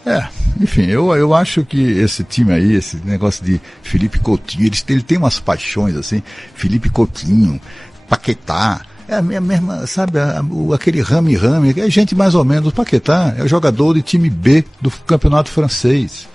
É, enfim, eu, eu acho que esse time aí, esse negócio de Felipe Coutinho, ele, ele tem umas paixões assim, Felipe Coutinho, Paquetá, é a me- mesma, sabe, a- o- aquele rame-rame, é gente mais ou menos, o Paquetá é o jogador de time B do campeonato francês.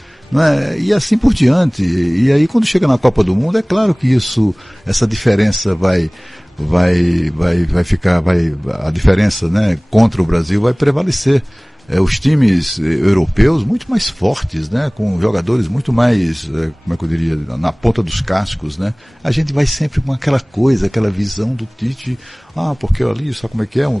É? E assim por diante. E aí quando chega na Copa do Mundo, é claro que isso, essa diferença vai, vai, vai, vai ficar, vai, a diferença, né, contra o Brasil vai prevalecer. É, os times eh, europeus muito mais fortes, né, com jogadores muito mais, eh, como é que eu diria, na ponta dos cascos, né. A gente vai sempre com aquela coisa, aquela visão do Tite, ah, porque ali, sabe como é que é, um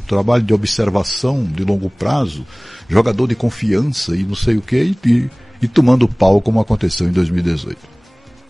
trabalho de observação de longo prazo, jogador de confiança e não sei o que, e, e, e tomando pau como aconteceu em 2018.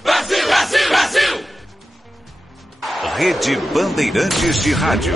Brasil, Brasil, Brasil! Rede Bandeirantes de Rádio.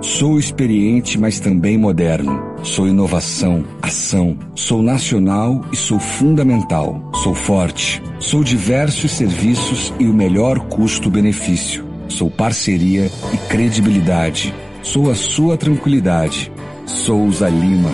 Sou experiente, mas também moderno. Sou inovação, ação. Sou nacional e sou fundamental. Sou forte. Sou diversos serviços e o melhor custo-benefício. Sou parceria e credibilidade. Sou a sua tranquilidade. Souza Lima.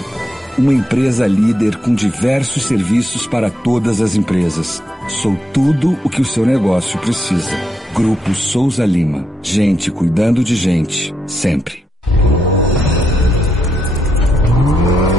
Uma empresa líder com diversos serviços para todas as empresas. Sou tudo o que o seu negócio precisa. Grupo Souza Lima. Gente cuidando de gente. Sempre.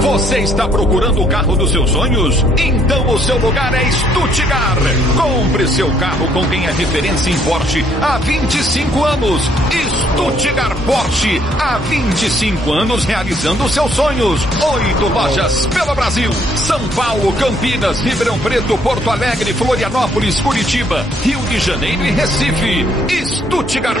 Você está procurando o carro dos seus sonhos? Então o seu lugar é Stuttgart. Compre seu carro com quem é referência em Porsche há 25 anos. Stuttgart Porsche, há 25 anos realizando seus sonhos. Oito lojas pelo Brasil. São Paulo, Campinas, Ribeirão Preto, Porto Alegre, Florianópolis, Curitiba, Rio de Janeiro e Recife. Stuttgart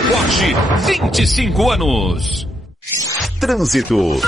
Porsche, 25 anos. Trânsito.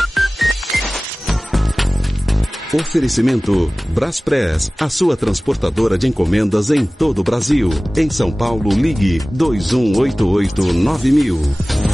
Oferecimento Braspress, a sua transportadora de encomendas em todo o Brasil. Em São Paulo, ligue 2188-9000.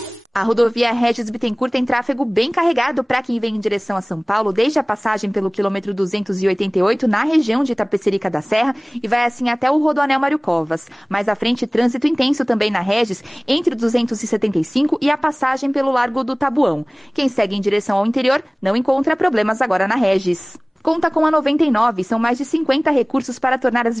A rodovia Regis Bittencourt tem tráfego bem carregado para quem vem em direção a São Paulo, desde a passagem pelo quilômetro 288 na região de Itapecerica da Serra e vai assim até o Rodoanel Mário Covas. Mais à frente, trânsito intenso também na Regis, entre o 275 e a passagem pelo Largo do Tabuão. Quem segue em direção ao interior não encontra problemas agora na Regis. Conta com a 99, são mais de 50 recursos para tornar as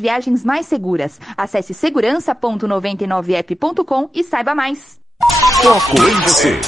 viagens mais seguras. Acesse segurança.99app.com e saiba mais. Foco em você.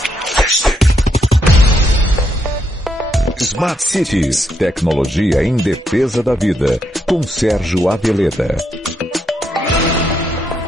Smart Cities, tecnologia em defesa da vida, com Sérgio Aveleda.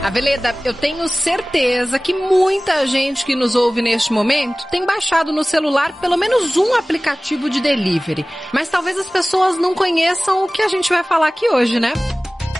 Aveleda, eu tenho certeza que muita gente que nos ouve neste momento tem baixado no celular pelo menos um aplicativo de delivery. Mas talvez as pessoas não conheçam o que a gente vai falar aqui hoje, né?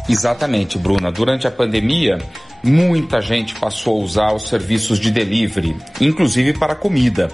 Exatamente, Bruna. Durante a pandemia, muita gente passou a usar os serviços de delivery, inclusive para comida.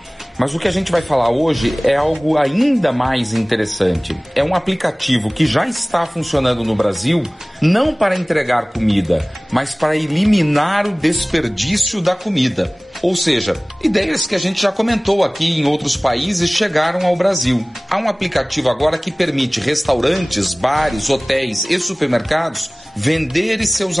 Mas o que a gente vai falar hoje é algo ainda mais interessante. É um aplicativo que já está funcionando no Brasil, não para entregar comida, mas para eliminar o desperdício da comida. Ou seja, ideias que a gente já comentou aqui em outros países chegaram ao Brasil. Há um aplicativo agora que permite restaurantes, bares, hotéis e supermercados venderem seus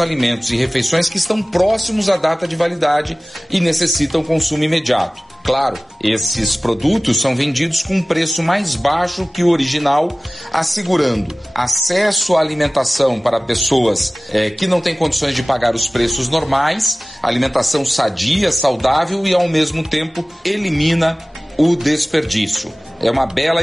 alimentos e refeições que estão próximos à data de validade e necessitam consumo imediato. Claro, esses produtos são vendidos com um preço mais baixo que o original, assegurando acesso à alimentação para pessoas eh, que não têm condições de pagar os preços normais, alimentação sadia, saudável e ao mesmo tempo elimina o desperdício. É uma bela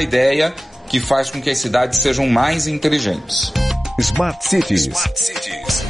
ideia que faz com que as cidades sejam mais inteligentes. Smart Cities. Smart Cities.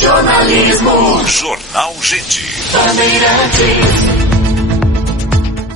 Jornalismo. Jornal Gente.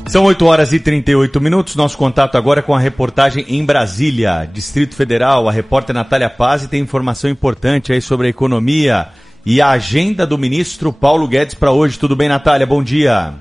São 8 horas e 38 minutos. Nosso contato agora é com a reportagem em Brasília, Distrito Federal. A repórter Natália Paz tem informação importante aí sobre a economia e a agenda do ministro Paulo Guedes para hoje. Tudo bem, Natália? Bom dia.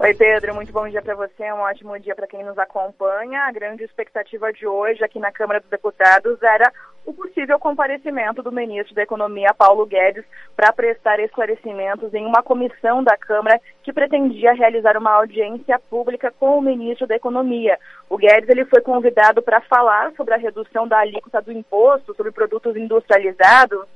Oi, Pedro. Muito bom dia para você. Um ótimo dia para quem nos acompanha. A grande expectativa de hoje aqui na Câmara dos Deputados era o possível comparecimento do ministro da Economia, Paulo Guedes, para prestar esclarecimentos em uma comissão da Câmara que pretendia realizar uma audiência pública com o ministro da Economia. O Guedes ele foi convidado para falar sobre a redução da alíquota do imposto sobre produtos industrializados,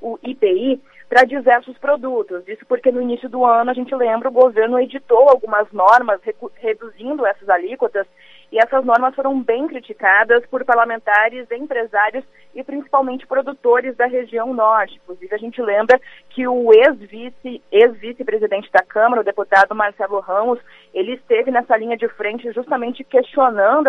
o IPI, para diversos produtos. Isso porque no início do ano, a gente lembra, o governo editou algumas normas reduzindo essas alíquotas e essas normas foram bem criticadas por parlamentares, empresários e principalmente produtores da região norte. Inclusive, a gente lembra que o ex-vice, ex-vice-presidente da Câmara, o deputado Marcelo Ramos, ele esteve nessa linha de frente justamente questionando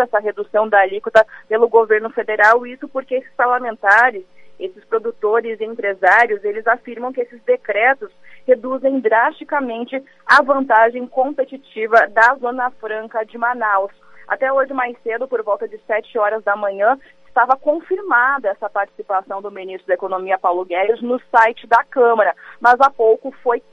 essa redução da alíquota pelo governo federal, isso porque esses parlamentares esses produtores e empresários, eles afirmam que esses decretos reduzem drasticamente a vantagem competitiva da Zona Franca de Manaus. Até hoje mais cedo, por volta de 7 horas da manhã, estava confirmada essa participação do ministro da Economia, Paulo Guedes, no site da Câmara, mas há pouco foi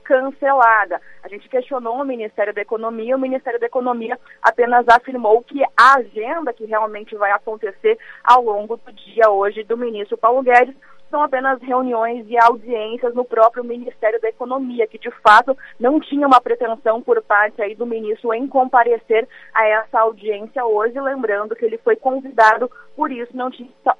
cancelada. A gente questionou o Ministério da Economia, o Ministério da Economia apenas afirmou que a agenda que realmente vai acontecer ao longo do dia hoje do ministro Paulo Guedes são apenas reuniões e audiências no próprio Ministério da Economia, que de fato não tinha uma pretensão por parte aí do ministro em comparecer a essa audiência hoje, lembrando que ele foi convidado, por isso não tinha essa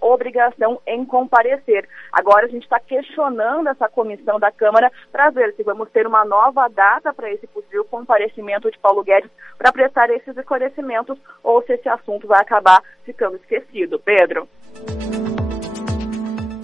obrigação em comparecer. Agora a gente está questionando essa comissão da Câmara para ver se vamos ter uma nova data para esse possível comparecimento de Paulo Guedes para prestar esses esclarecimentos ou se esse assunto vai acabar ficando esquecido. Pedro.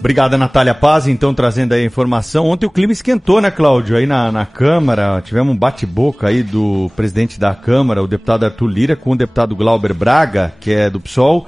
Obrigada, Natália Paz, então, trazendo aí a informação. Ontem o clima esquentou, né, Cláudio? Aí na, na Câmara, tivemos um bate-boca aí do presidente da Câmara, o deputado Arthur Lira, com o deputado Glauber Braga, que é do PSOL,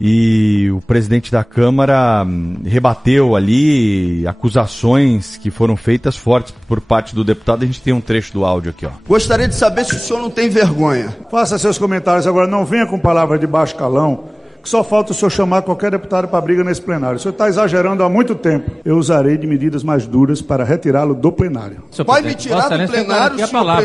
e o presidente da Câmara hum, rebateu ali acusações que foram feitas fortes por parte do deputado. A gente tem um trecho do áudio aqui, ó. Gostaria de saber se o senhor não tem vergonha. Faça seus comentários agora, não venha com palavras de baixo calão que só falta o senhor chamar qualquer deputado para briga nesse plenário. O senhor está exagerando há muito tempo. Eu usarei de medidas mais duras para retirá-lo do plenário. Vai me tirar do plenário, senhor palavra.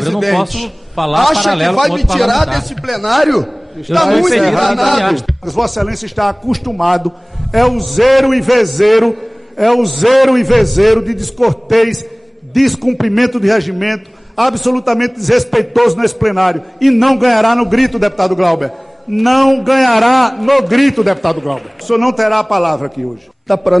presidente? Eu não posso falar Acha que vai me tirar desse plenário? Está muito enganado. Vossa Excelência está acostumado. É o zero e vezeiro, é o zero e vezeiro de descortês, descumprimento de regimento, absolutamente desrespeitoso nesse plenário. E não ganhará no grito, deputado Glauber não ganhará no grito, deputado Glauber. O senhor não terá a palavra aqui hoje. Está para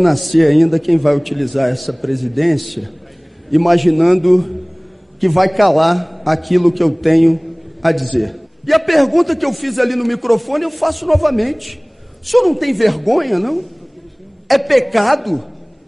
nascer ainda quem vai utilizar essa presidência, imaginando que vai calar aquilo que eu tenho a dizer. E a pergunta que eu fiz ali no microfone eu faço novamente. O senhor não tem vergonha, não? É pecado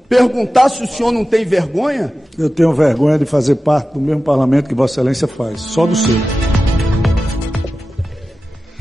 perguntar se o senhor não tem vergonha? Eu tenho vergonha de fazer parte do mesmo parlamento que Vossa Excelência faz, só do seu.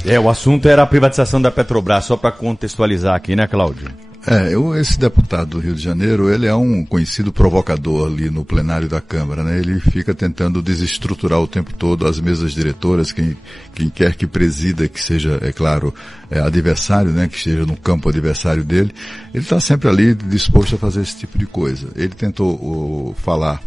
É, o assunto era a privatização da Petrobras, só para contextualizar aqui, né, Cláudio? É, eu, esse deputado do Rio de Janeiro, ele é um conhecido provocador ali no plenário da Câmara, né? Ele fica tentando desestruturar o tempo todo as mesas diretoras, quem, quem quer que presida, que seja, é claro, é, adversário, né? Que esteja no campo adversário dele, ele está sempre ali disposto a fazer esse tipo de coisa. Ele tentou o, falar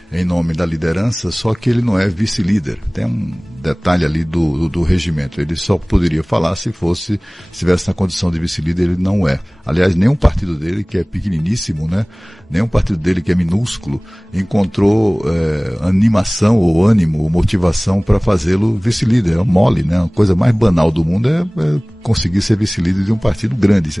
em nome da liderança, só que ele não é vice-líder. Tem um detalhe ali do, do, do, regimento. Ele só poderia falar se fosse, se estivesse na condição de vice-líder, ele não é. Aliás, nenhum partido dele, que é pequeniníssimo, né? Nenhum partido dele, que é minúsculo, encontrou é, animação ou ânimo ou motivação para fazê-lo vice-líder. É mole, né? A coisa mais banal do mundo é, é conseguir ser vice-líder de um partido grande. Você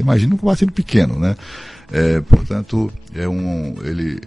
imagina um partido pequeno, né? É, portanto, é um, ele,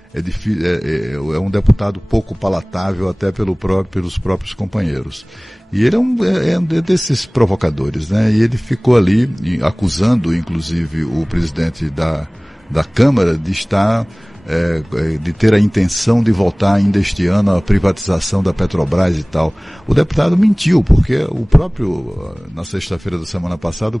é, difícil, é, é, é, um deputado pouco palatável até pelo próprio, pelos próprios companheiros. E ele é um, é, é um desses provocadores, né? E ele ficou ali acusando, inclusive, o presidente da, da Câmara de estar é, é, de ter a intenção de votar ainda este ano a privatização da Petrobras e tal. O deputado mentiu, porque o próprio, na sexta-feira da semana passada, o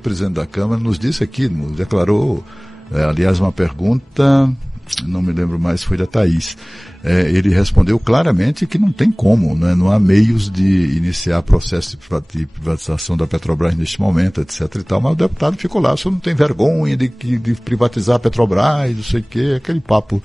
presidente da Câmara nos disse aqui, nos declarou, é, aliás, uma pergunta, não me lembro mais, foi da Thaís. É, ele respondeu claramente que não tem como, né? não há meios de iniciar processo de privatização da Petrobras neste momento, etc. e tal, mas o deputado ficou lá, senhor não tem vergonha de, de privatizar a Petrobras, não sei o quê, aquele papo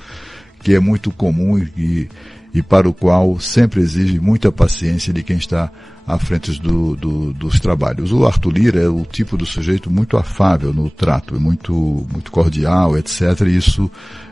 que é muito comum e, e para o qual sempre exige muita paciência de quem está à frente do, do, dos trabalhos. O Arthur Lira é o tipo do sujeito muito afável no trato, é muito, muito cordial, etc. E isso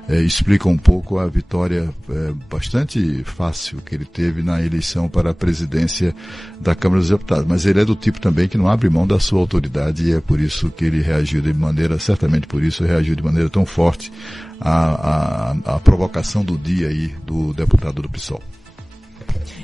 é, explica um pouco a vitória é, bastante fácil que ele teve na eleição para a presidência da Câmara dos Deputados. Mas ele é do tipo também que não abre mão da sua autoridade e é por isso que ele reagiu de maneira, certamente por isso, reagiu de maneira tão forte à, à, à provocação do dia aí do deputado do PSOL.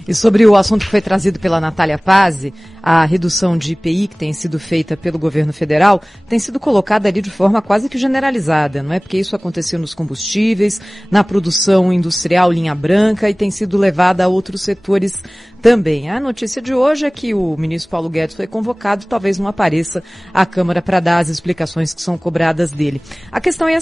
E sobre o assunto que foi trazido pela Natália Pazzi, a redução de IPI que tem sido feita pelo governo federal, tem sido colocada ali de forma quase que generalizada, não é? Porque isso aconteceu nos combustíveis, na produção industrial linha branca e tem sido levada a outros setores também. A notícia de hoje é que o ministro Paulo Guedes foi convocado, talvez não apareça à Câmara para dar as explicações que são cobradas dele. A questão é a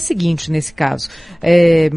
seguinte nesse caso. É,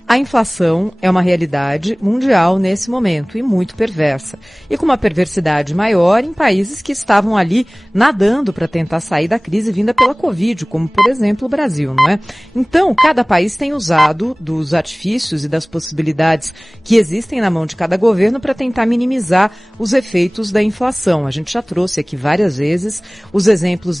a inflação é uma realidade mundial nesse momento e muito perversa. E com uma perversidade maior em países que estavam ali nadando para tentar sair da crise vinda pela Covid, como por exemplo o Brasil, não é? Então, cada país tem usado dos artifícios e das possibilidades que existem na mão de cada governo para tentar minimizar os efeitos da inflação. A gente já trouxe aqui várias vezes os exemplos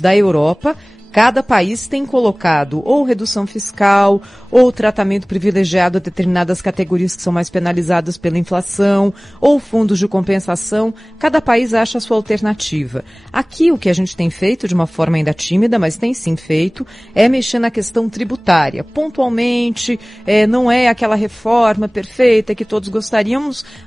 da Europa Cada país tem colocado ou redução fiscal, ou tratamento privilegiado a determinadas categorias que são mais penalizadas pela inflação, ou fundos de compensação. Cada país acha a sua alternativa. Aqui o que a gente tem feito, de uma forma ainda tímida, mas tem sim feito, é mexer na questão tributária. Pontualmente, é, não é aquela reforma perfeita que todos gostaríamos,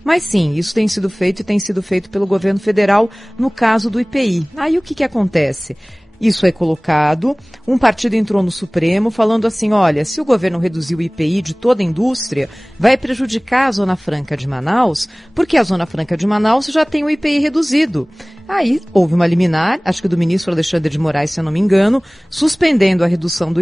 mas sim, isso tem sido feito e tem sido feito pelo governo federal no caso do IPI. Aí o que, que acontece? Isso é colocado. Um partido entrou no Supremo falando assim: olha, se o governo reduzir o IPI de toda a indústria, vai prejudicar a Zona Franca de Manaus, porque a Zona Franca de Manaus já tem o IPI reduzido. Aí houve uma liminar, acho que do ministro Alexandre de Moraes, se eu não me engano, suspendendo a redução do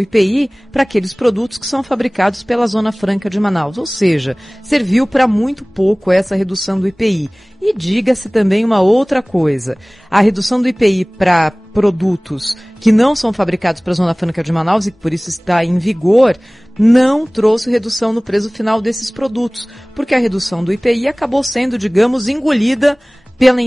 IPI para aqueles produtos que são fabricados pela Zona Franca de Manaus. Ou seja, serviu para muito pouco essa redução do IPI. E diga-se também uma outra coisa. A redução do IPI para produtos que não são fabricados para a Zona Franca de Manaus e que por isso está em vigor, não trouxe redução no preço final desses produtos, porque a redução do IPI acabou sendo, digamos, engolida pela,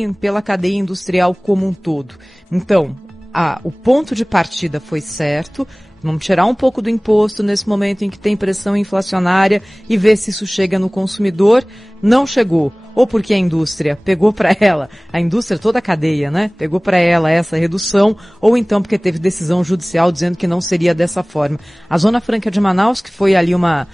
pela cadeia industrial como um todo. Então, a, o ponto de partida foi certo, Vamos tirar um pouco do imposto nesse momento em que tem pressão inflacionária e ver se isso chega no consumidor. Não chegou. Ou porque a indústria pegou para ela, a indústria toda a cadeia, né? Pegou para ela essa redução, ou então porque teve decisão judicial dizendo que não seria dessa forma. A Zona Franca de Manaus, que foi ali uma,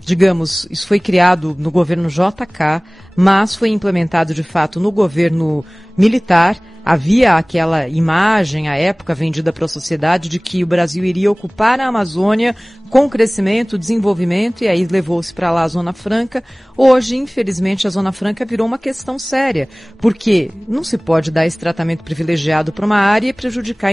digamos, isso foi criado no governo JK, mas foi implementado de fato no governo militar. Havia aquela imagem, à época, vendida para a sociedade de que o Brasil iria ocupar a Amazônia com crescimento, desenvolvimento, e aí levou-se para lá a Zona Franca. Hoje, infelizmente, a Zona Franca virou uma questão séria, porque não se pode dar esse tratamento privilegiado para uma área e prejudicar a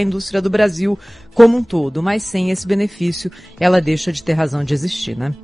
indústria do Brasil como um todo, mas sem esse benefício, ela deixa de ter razão de existir, né?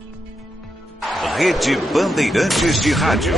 Rede Bandeirantes de Rádio.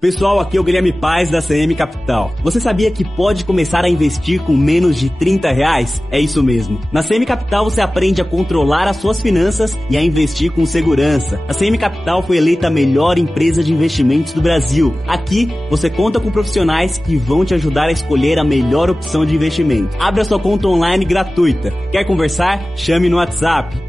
Pessoal, aqui é o Guilherme Paz da CM Capital. Você sabia que pode começar a investir com menos de 30 reais? É isso mesmo. Na CM Capital você aprende a controlar as suas finanças e a investir com segurança. A CM Capital foi eleita a melhor empresa de investimentos do Brasil. Aqui você conta com profissionais que vão te ajudar a escolher a melhor opção de investimento. Abra sua conta online gratuita. Quer conversar? Chame no WhatsApp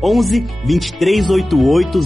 11 2388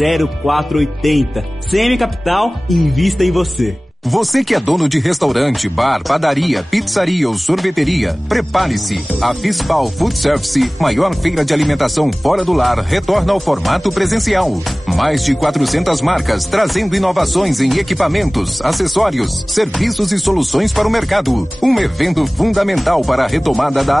0480. CM Capital, invista em você. Você que é dono de restaurante, bar, padaria, pizzaria ou sorveteria, prepare-se. A Fispal Food Service, maior feira de alimentação fora do lar, retorna ao formato presencial. Mais de 400 marcas trazendo inovações em equipamentos, acessórios, serviços e soluções para o mercado. Um evento fundamental para a retomada da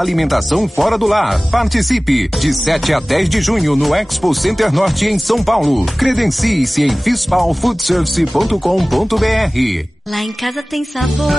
alimentação fora do lar. Participe de 7 a 10 de junho no Expo Center Norte em São Paulo. Credencie-se em fispalfoodservice.com.br. Lá em casa tem sabor.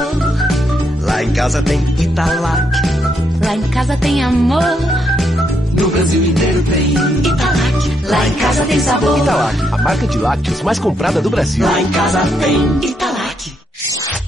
Lá em casa tem Italac. Lá em casa tem amor. No Brasil inteiro tem Italac. Lá em casa tem sabor. Italac, a marca de lácteos mais comprada do Brasil. Lá em casa tem Italac.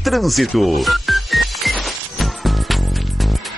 Trânsito.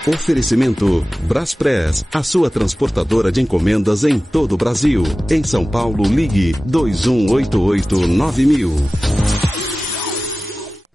Oferecimento Braspress, a sua transportadora de encomendas em todo o Brasil. Em São Paulo, ligue 2188-9000.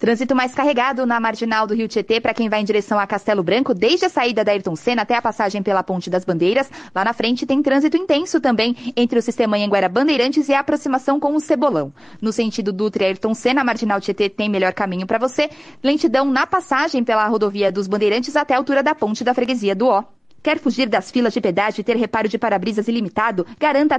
Trânsito mais carregado na marginal do Rio Tietê para quem vai em direção a Castelo Branco, desde a saída da Ayrton Senna até a passagem pela Ponte das Bandeiras. Lá na frente tem trânsito intenso também entre o sistema Anhanguera Bandeirantes e a aproximação com o Cebolão. No sentido Dutra e Ayrton Senna, a marginal Tietê tem melhor caminho para você. Lentidão na passagem pela rodovia dos Bandeirantes até a altura da Ponte da Freguesia do Ó. Quer fugir das filas de pedágio e ter reparo de para-brisas ilimitado? Garanta a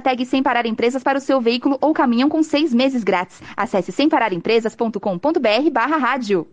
tag Sem Parar Empresas para o seu veículo ou caminhão com seis meses grátis. Acesse sempararempresas.com.br barra rádio.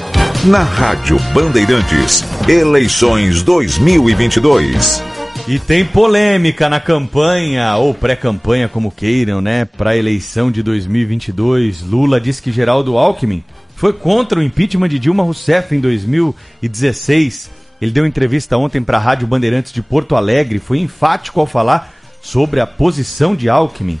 Na Rádio Bandeirantes, eleições 2022. E tem polêmica na campanha, ou pré-campanha, como queiram, né? Para a eleição de 2022. Lula diz que Geraldo Alckmin foi contra o impeachment de Dilma Rousseff em 2016. Ele deu entrevista ontem para a Rádio Bandeirantes de Porto Alegre, foi enfático ao falar sobre a posição de Alckmin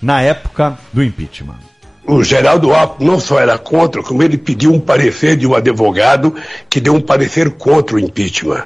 na época do impeachment. O Geraldo Alckmin não só era contra, como ele pediu um parecer de um advogado que deu um parecer contra o impeachment.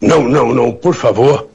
Não, não, não, por favor,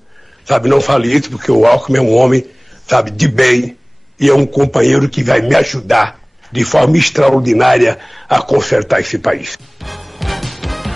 sabe, não fale isso, porque o Alckmin é um homem, sabe, de bem e é um companheiro que vai me ajudar de forma extraordinária a consertar esse país.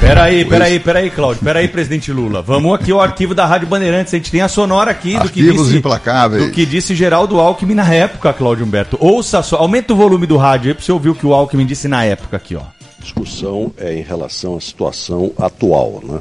Peraí, peraí, peraí, Cláudio. Peraí, presidente Lula. Vamos aqui ao arquivo da Rádio Bandeirantes. A gente tem a sonora aqui do que disse, implacáveis. do que disse Geraldo Alckmin na época, Cláudio Humberto. Ouça só, aumenta o volume do rádio aí pra você ouvir o que o Alckmin disse na época aqui, ó. discussão é em relação à situação atual. Né?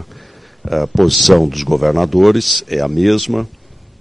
A posição dos governadores é a mesma.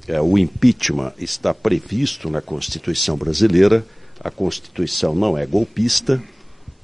É, o impeachment está previsto na Constituição brasileira. A Constituição não é golpista.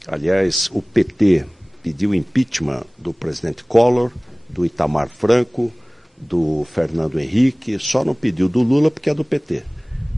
Aliás, o PT pediu impeachment do presidente Collor, do Itamar Franco, do Fernando Henrique, só não pediu do Lula porque é do PT.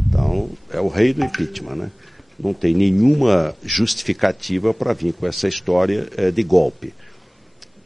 Então, é o rei do impeachment, né? Não tem nenhuma justificativa para vir com essa história eh, de golpe.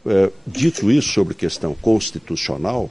Eh, dito isso sobre questão constitucional,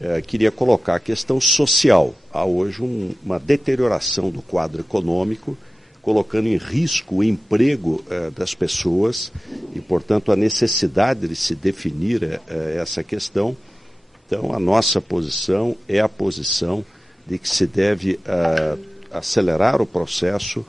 eh, queria colocar a questão social. Há hoje um- uma deterioração do quadro econômico, colocando em risco o emprego eh, das pessoas e, portanto, a necessidade de se definir eh, essa questão. Então, a nossa posição é a posição de que se deve acelerar o processo,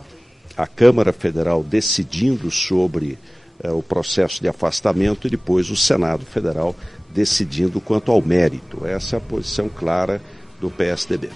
a Câmara Federal decidindo sobre o processo de afastamento e depois o Senado Federal decidindo quanto ao mérito. Essa é a posição clara do PSDB.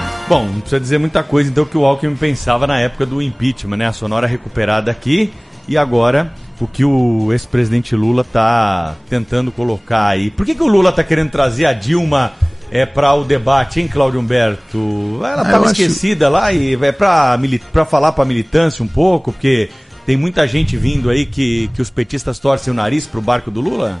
Bom, não precisa dizer muita coisa então que o Alckmin pensava na época do impeachment, né? A sonora recuperada aqui e agora o que o ex-presidente Lula tá tentando colocar aí. Por que, que o Lula tá querendo trazer a Dilma é para o debate, hein, Cláudio Humberto? Ela Ah, estava acho- esquecida lá e é para para falar para militância um pouco, porque tem muita gente vindo aí que, que os petistas torcem o nariz pro barco do Lula?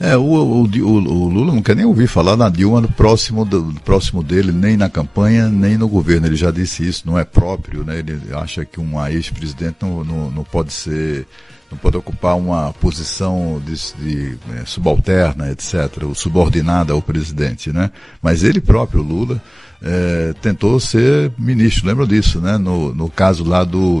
É, o, o, o- o Lula não quer nem ouvir falar na Dilma próximo, do, próximo dele, nem na campanha, nem no governo. Ele já disse isso, não é próprio, né? Ele acha que um ex-presidente não, não, não pode ser, não pode ocupar uma posição de, de, eh, subalterna, etc., ou subordinada ao presidente, né? Mas ele próprio, Lula, eh, tentou ser ministro, lembra disso, né? No, no caso lá do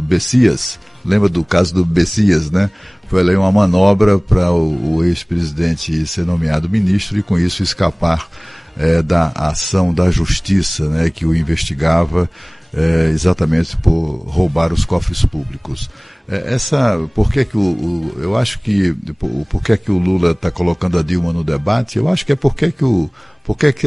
Bessias, lembra do caso do Bessias, né? Foi ali uma manobra para o, o ex-presidente ser nomeado ministro e com isso escapar eh, da ação da justiça, né? Que o investigava eh, exatamente por roubar os cofres públicos. Eh, essa, por que que o, o- eu acho que, por, por que que o Lula está colocando a Dilma no debate? Eu acho que é porque que o, por que que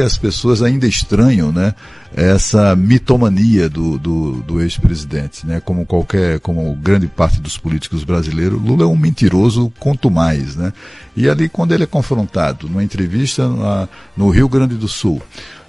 as pessoas ainda estranham, né? Essa mitomania do, do, do ex-presidente, né? Como qualquer, como grande parte dos políticos brasileiros, Lula é um mentiroso quanto mais, né? E ali quando ele é confrontado numa entrevista na- no Rio Grande do Sul,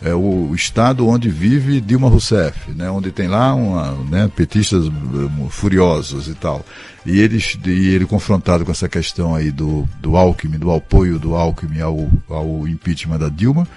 é o estado onde vive Dilma Rousseff, né, onde tem lá uma, né, petistas eh, furiosos e tal. E ele, e ele confrontado com essa questão aí do, do Alckmin, do apoio do Alckmin ao, ao impeachment da Dilma,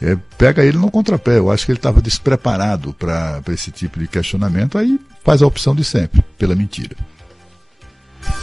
é, pega ele no contrapé. Eu acho que ele estava despreparado para esse tipo de questionamento, aí faz a opção de sempre, pela mentira.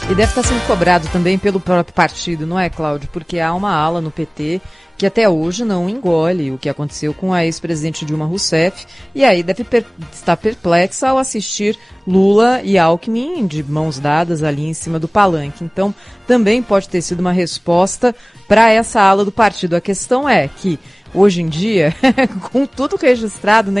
E deve estar sendo cobrado também pelo próprio partido, não é, Cláudio? Porque há uma ala no PT que até hoje não engole o que aconteceu com a ex-presidente Dilma Rousseff e aí deve per estar perplexa ao assistir Lula e Alckmin de mãos dadas ali em cima do palanque. Então, também pode ter sido uma resposta para essa ala do partido. A questão é que hoje em dia, com tudo registrado na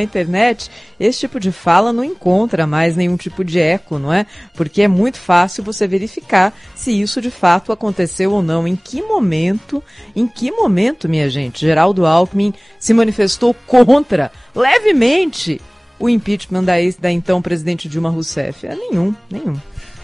internet, esse tipo de fala não encontra mais nenhum tipo de eco, não é? Porque é muito fácil você verificar se isso de fato aconteceu ou não. Em que momento, em que momento, minha gente, Geraldo Alckmin se manifestou contra, levemente, o impeachment da, ex, da então presidente Dilma Rousseff? É nenhum, nenhum.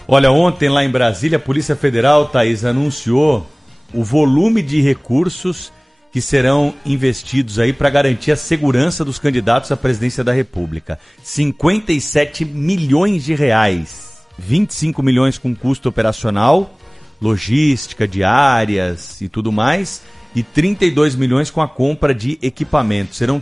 Olha, ontem lá em Brasília, a Polícia Federal, Thaís, anunciou o volume de recursos que serão investidos aí para garantir a segurança dos candidatos à presidência da República. 57 milhões de reais. 25 milhões com custo operacional, logística, diárias e tudo mais. E 32 milhões com a compra de equipamentos. Serão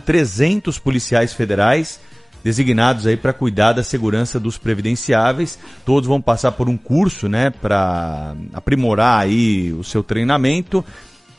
300 policiais federais designados aí para cuidar da segurança dos previdenciáveis. Todos vão passar por um curso, né, para aprimorar aí o seu treinamento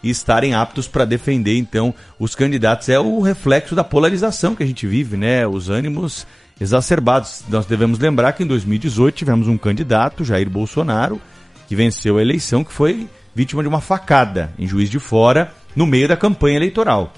e estarem aptos para defender então os candidatos. É o reflexo da polarização que a gente vive, né? Os ânimos exacerbados. Nós devemos lembrar que em 2018 tivemos um candidato, Jair Bolsonaro, que venceu a eleição, que foi vítima de uma facada em Juiz de Fora no meio da campanha eleitoral.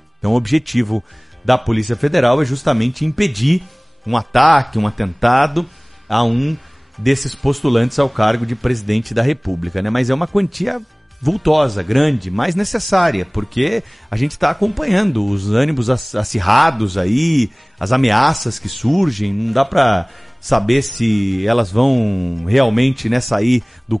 Então, o objetivo da Polícia Federal é justamente impedir um ataque, um atentado a um desses postulantes ao cargo de presidente da República, né? Mas é uma quantia vultosa, grande, mas necessária, porque a gente está acompanhando os ânimos acirrados aí, as ameaças que surgem, não dá para saber se elas vão realmente né, sair do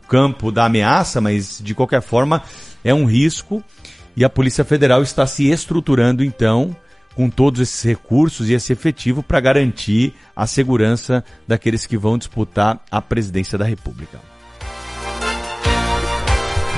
campo da ameaça, mas de qualquer forma é um risco e a Polícia Federal está se estruturando então com todos esses recursos e esse efetivo para garantir a segurança daqueles que vão disputar a presidência da República.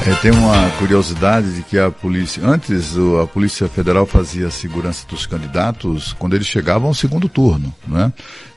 É, tem uma curiosidade de que a polícia, antes a Polícia Federal fazia a segurança dos candidatos quando eles chegavam ao segundo turno, né?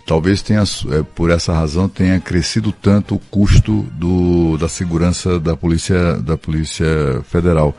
Talvez tenha, é, por essa razão, tenha crescido tanto o custo do, da segurança da Polícia, da Polícia Federal.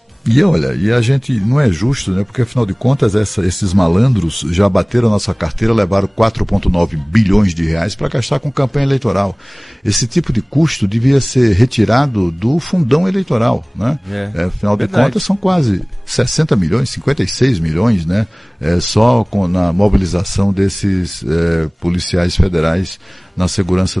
E olha, e a gente não é justo, né? Porque afinal de contas, essa, esses malandros já bateram a nossa carteira, levaram 4,9 bilhões de reais para gastar com campanha eleitoral. Esse tipo de custo devia ser retirado do fundão eleitoral, né? É, é, afinal verdade. de contas, são quase 60 milhões, 56 milhões, né? É, só com, na mobilização desses é, policiais federais na segurança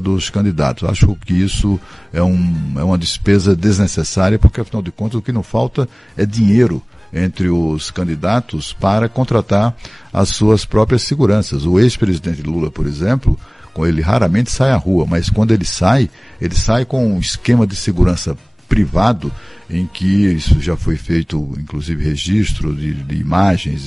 dos candidatos. Acho que isso é, um, é uma despesa desnecessária, porque afinal de contas o que não falta é dinheiro entre os candidatos para contratar as suas próprias seguranças. O ex-presidente Lula, por exemplo, com ele raramente sai à rua, mas quando ele sai, ele sai com um esquema de segurança privado em que isso já foi feito, inclusive registro de, de imagens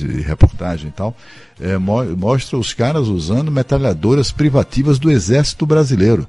e reportagem e tal, é, mo mostra os caras usando metralhadoras privativas do exército brasileiro.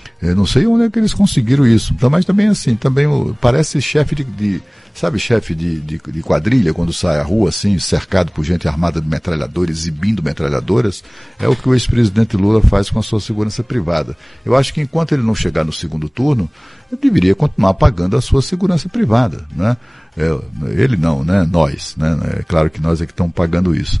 Eu não sei onde é que eles conseguiram isso. Então, mas também assim, também parece chefe de, de sabe, chefe de, de, de, quadrilha quando sai à rua assim, cercado por gente armada de metralhadores, exibindo metralhadoras, é o que o ex-presidente Lula faz com a sua segurança privada. Eu acho que enquanto ele não chegar no segundo turno, ele deveria continuar pagando a sua segurança privada, né? É, ele não, né? Nós, né? É claro que nós é que estamos pagando isso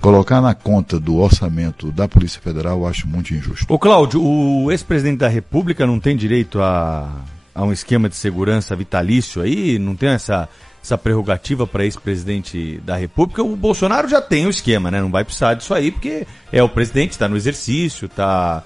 colocar na conta do orçamento da Polícia Federal eu acho muito injusto. Ô Cláudio, o ex-presidente da República não tem direito a, a um esquema de segurança vitalício aí? Não tem essa, essa prerrogativa para ex-presidente da República? O Bolsonaro já tem o esquema, né? Não vai precisar disso aí porque é o presidente, está no exercício, está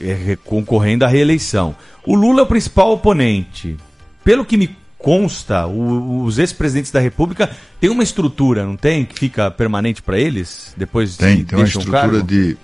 é, concorrendo à reeleição. O Lula é o principal oponente. Pelo que me consta, o, os ex-presidentes da República têm uma estrutura, não tem? Que fica permanente para eles? Depois tem, tem uma estrutura de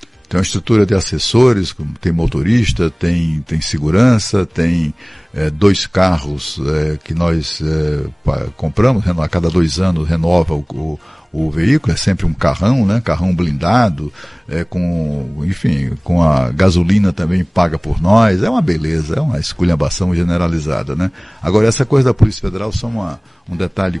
tem uma estrutura de assessores, tem motorista, tem, tem segurança, tem é, dois carros é, que nós é, compramos, a cada dois anos renova o, o o veículo, é sempre um carrão, né? Carrão blindado, é, com, enfim, com a gasolina também paga por nós. É uma beleza, é uma esculhambação generalizada, né? Agora, essa coisa da Polícia Federal, só uma, um detalhe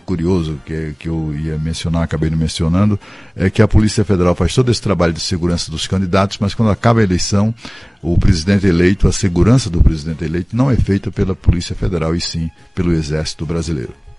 curioso que, que eu ia mencionar, acabei não mencionando, é que a Polícia Federal faz todo esse trabalho de segurança dos candidatos, mas quando acaba a eleição, o presidente eleito, a segurança do presidente eleito não é feita pela Polícia Federal e sim pelo Exército Brasileiro.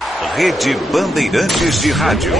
Rede Bandeirantes de Rádio.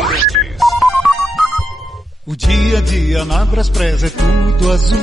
O dia a dia na Braspress é tudo azul.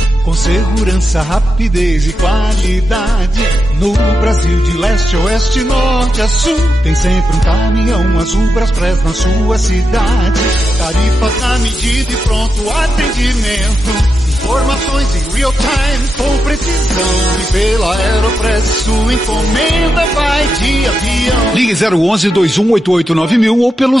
Com segurança, rapidez e qualidade. No Brasil de leste oeste, norte a sul. Tem sempre um caminhão azul Braspress na sua cidade. Tarifas na medida e pronto atendimento. Informações em real time com precisão. E pela Aeropress sua encomenda vai de avião. Ligue 011 2188 9000 ou pelo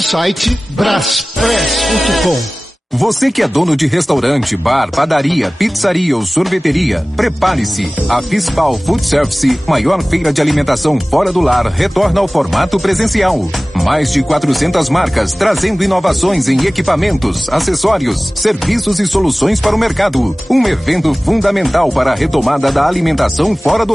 site braspress.com. Você que é dono de restaurante, bar, padaria, pizzaria ou sorveteria, prepare-se. A Fispal Food Service, maior feira de alimentação fora do lar, retorna ao formato presencial. Mais de 400 marcas trazendo inovações em equipamentos, acessórios, serviços e soluções para o mercado. Um evento fundamental para a retomada da alimentação fora do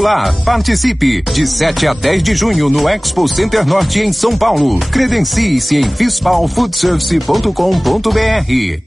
lar. Participe de 7 a 10 de junho no Expo Center Norte em São Paulo. Credencie-se em fispalfoodservice.com.br.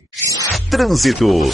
Trânsito.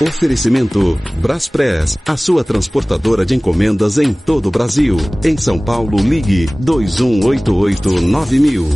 Oferecimento Braspress, a sua transportadora de encomendas em todo o Brasil. Em São Paulo, ligue 2188 9000.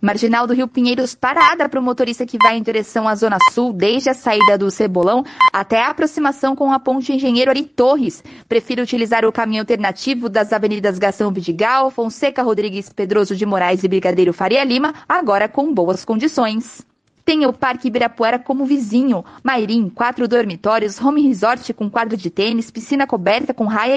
Marginal do Rio Pinheiros parada para o motorista que vai em direção à Zona Sul, desde a saída do Cebolão até a aproximação com a ponte Engenheiro Ari Torres. Prefiro utilizar o caminho alternativo das avenidas Gastão Vidigal, Fonseca Rodrigues Pedroso de Moraes e Brigadeiro Faria Lima, agora com boas condições. Tem o Parque Ibirapuera como vizinho. Mairim, quatro dormitórios, home resort com quadro de tênis, piscina coberta com raia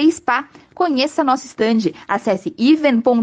e spa. Conheça nosso estande. Acesse even.com.br.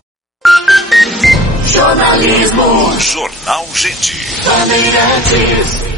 Jornalismo. Jornal Gente. Bandeirantes.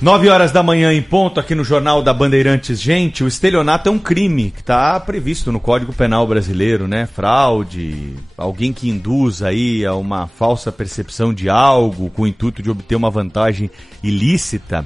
9 horas da manhã em ponto aqui no Jornal da Bandeirantes. Gente, o estelionato é um crime que está previsto no Código Penal brasileiro, né? Fraude, alguém que induz aí a uma falsa percepção de algo com o intuito de obter uma vantagem ilícita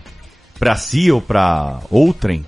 para si ou para outrem.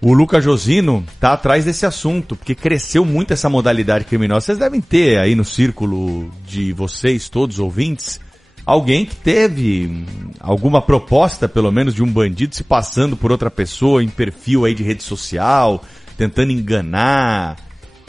O Luca Josino está atrás desse assunto, porque cresceu muito essa modalidade criminosa. Vocês devem ter aí no círculo de vocês, todos ouvintes, alguém que teve alguma proposta, pelo menos, de um bandido se passando por outra pessoa em perfil aí de rede social, tentando enganar,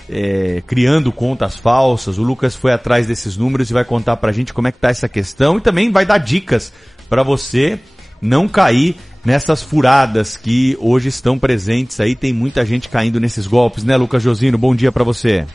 é, criando contas falsas. O Lucas foi atrás desses números e vai contar pra gente como é que tá essa questão e também vai dar dicas para você não cair nessas furadas que hoje estão presentes aí. Tem muita gente caindo nesses golpes, né, Lucas Josino? Bom dia para você.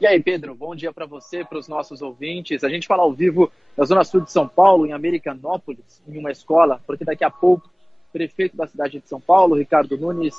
E aí, Pedro, bom dia para você, para os nossos ouvintes. A gente fala ao vivo na Zona Sul de São Paulo, em Americanópolis, em uma escola, porque daqui a pouco o prefeito da cidade de São Paulo, Ricardo Nunes,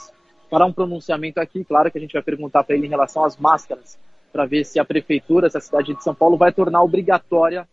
fará um pronunciamento aqui. Claro que a gente vai perguntar para ele em relação às máscaras, para ver se a prefeitura, se a cidade de São Paulo vai tornar obrigatória,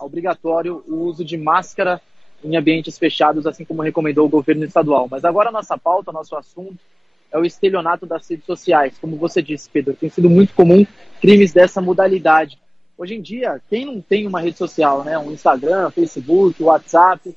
obrigatório o uso de máscara em ambientes fechados, assim como recomendou o governo estadual. Mas agora nossa pauta, nosso assunto é o estelionato das redes sociais. Como você disse, Pedro, tem sido muito comum crimes dessa modalidade. Hoje em dia, quem não tem uma rede social, né, um Instagram, Facebook, WhatsApp,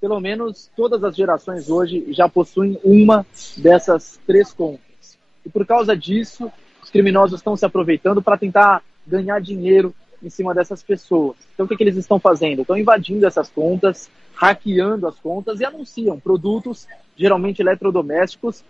pelo menos todas as gerações hoje já possuem uma dessas três contas. E por causa disso, os criminosos estão se aproveitando para tentar ganhar dinheiro em cima dessas pessoas. Então, o que, que eles estão fazendo? Estão invadindo essas contas, hackeando as contas e anunciam produtos, geralmente eletrodomésticos,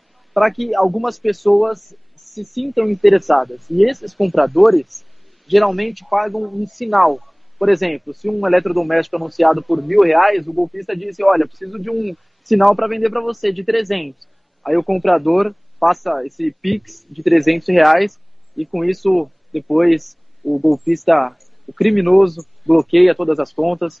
para que algumas pessoas se sintam interessadas. E esses compradores geralmente pagam um sinal. Por exemplo, se um eletrodoméstico anunciado por mil reais, o golpista disse, olha, preciso de um sinal para vender para você de 300. Aí o comprador passa esse Pix de 300 reais e com isso depois o golpista, o criminoso, bloqueia todas as contas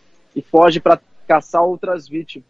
e foge para caçar outras vítimas.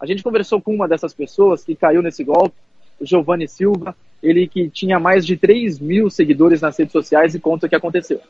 A gente conversou com uma dessas pessoas que caiu nesse golpe, o Giovanni Silva, ele que tinha mais de 3 mil seguidores nas redes sociais e conta o que aconteceu.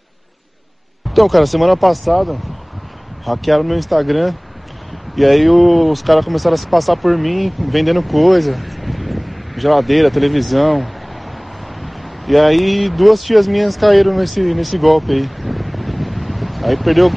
Então, cara, semana passada hackearam meu Instagram e aí os caras começaram a se passar por mim vendendo coisa, geladeira, televisão. E aí duas tias minhas caíram nesse, nesse golpe aí. Aí perdeu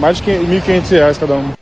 mais de 1.500 reais cada um.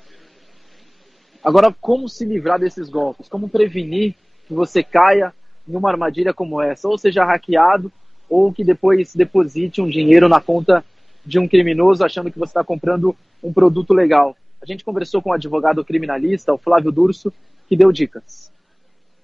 Agora, como se livrar desses golpes? Como prevenir que você caia em uma armadilha como essa? Ou seja hackeado, ou que depois deposite um dinheiro na conta de um criminoso achando que você está comprando um produto legal. A gente conversou com o um advogado criminalista, o Flávio Durso, que deu dicas.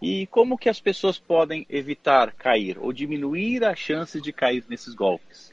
E como que as pessoas podem evitar cair ou diminuir as chances de cair nesses golpes?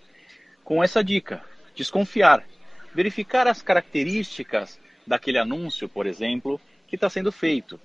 Com essa dica, desconfiar, verificar as características daquele anúncio, por exemplo, que está sendo feito.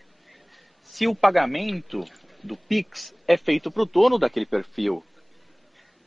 Se o pagamento do Pix é feito para o dono daquele perfil.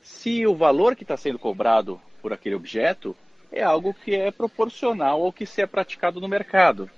Se o valor que está sendo cobrado por aquele objeto é algo que é proporcional ao que se é praticado no mercado.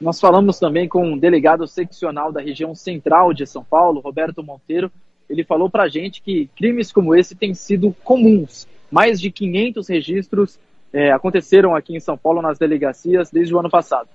Nós falamos também com um delegado seccional da região central de São Paulo, Roberto Monteiro. Ele falou para a gente que crimes como esse têm sido comuns. Mais de 500 registros é, aconteceram aqui em São Paulo nas delegacias desde o ano passado.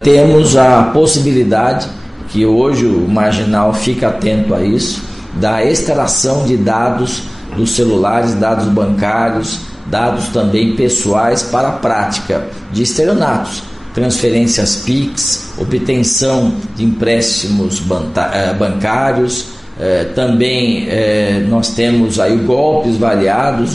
Temos a possibilidade, que hoje o marginal fica atento a isso, da extração de dados dos celulares, dados bancários, dados também pessoais para a prática de estelionatos transferências PIX, obtenção de empréstimos eh, bancários, eh, também eh, nós temos aí golpes variados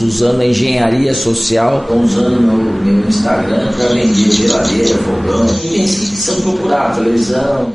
usando a engenharia social, usando meu, meu Instagram para vender geladeira, fogão, itens que são procurados, televisão.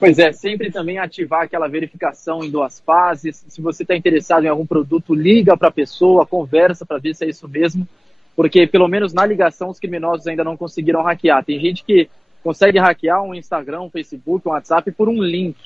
Pois é, sempre também ativar aquela verificação em duas fases. Se você está interessado em algum produto, liga para a pessoa, conversa para ver se é isso mesmo porque pelo menos na ligação os criminosos ainda não conseguiram hackear. Tem gente que consegue hackear um Instagram, um Facebook, um WhatsApp por um link,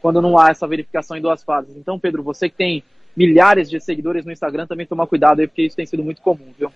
quando não há essa verificação em duas fases. Então, Pedro, você que tem milhares de seguidores no Instagram, também toma cuidado aí, porque isso tem sido muito comum, viu?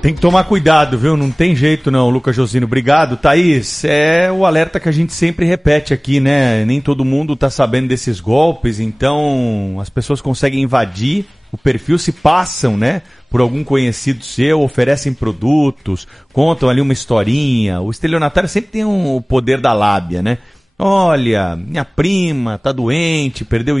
Tem que tomar cuidado, viu? Não tem jeito não, Lucas Josino. Obrigado. Thaís, é o alerta que a gente sempre repete aqui, né? Nem todo mundo tá sabendo desses golpes, então as pessoas conseguem invadir o perfil, se passam, né? Por algum conhecido seu, oferecem produtos, contam ali uma historinha. O estelionatário sempre tem um, o poder da lábia, né? Olha, minha prima tá doente, perdeu o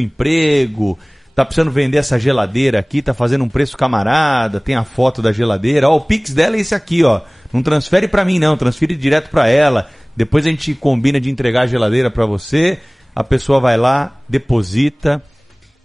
emprego, tá precisando vender essa geladeira aqui, tá fazendo um preço camarada, tem a foto da geladeira, ó, o Pix dela é esse aqui, ó. Não transfere para mim não, transfere direto para ela. Depois a gente combina de entregar a geladeira para você, a pessoa vai lá, deposita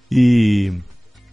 e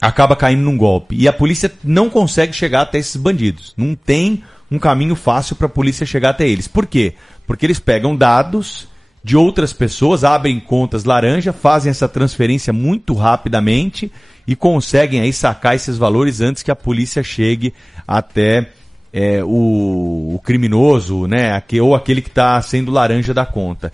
acaba caindo num golpe. E a polícia não consegue chegar até esses bandidos. Não tem um caminho fácil para a polícia chegar até eles. Por quê? Porque eles pegam dados de outras pessoas, abrem contas laranja, fazem essa transferência muito rapidamente e conseguem aí sacar esses valores antes que a polícia chegue até é, o, o, criminoso, né, aqui, ou aquele que está sendo laranja da conta.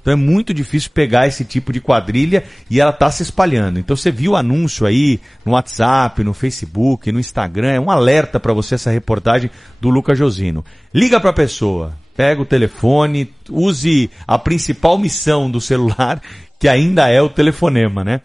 Então é muito difícil pegar esse tipo de quadrilha e ela está se espalhando. Então você viu o anúncio aí no WhatsApp, no Facebook, no Instagram, é um alerta para você essa reportagem do Lucas Josino. Liga para a pessoa, pega o telefone, use a principal missão do celular, que ainda é o telefonema, né?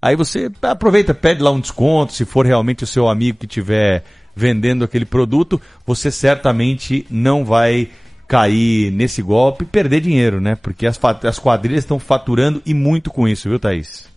Aí você aproveita, pede lá um desconto, se for realmente o seu amigo que tiver vendendo aquele produto, você certamente não vai cair nesse golpe e perder dinheiro, né? Porque as, as quadrilhas estão faturando e muito com isso, viu, Thaís?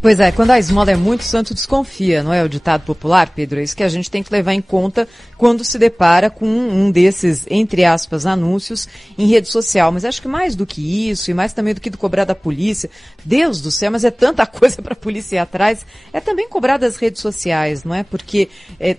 Pois é, quando a esmola é muito, santo desconfia, não é o ditado popular, Pedro? É isso que a gente tem que levar em conta quando se depara com um desses, entre aspas, anúncios em rede social. Mas acho que mais do que isso, e mais também do que do cobrar da polícia, Deus do céu, mas é tanta coisa para a polícia ir atrás, é também cobrar das redes sociais, não é? Porque é,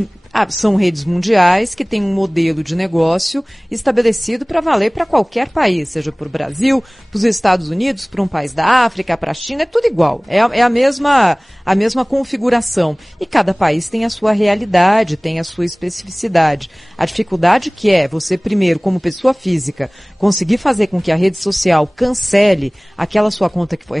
ah, são redes mundiais que têm um modelo de negócio estabelecido para valer para qualquer país, seja para o Brasil, para os Estados Unidos, para um país da África, para a China, é tudo igual. É é a, mesma, a mesma configuração. E cada país tem a sua realidade, tem a sua especificidade. A dificuldade que é você, primeiro, como pessoa física, conseguir fazer com que a rede social cancele aquela sua conta que foi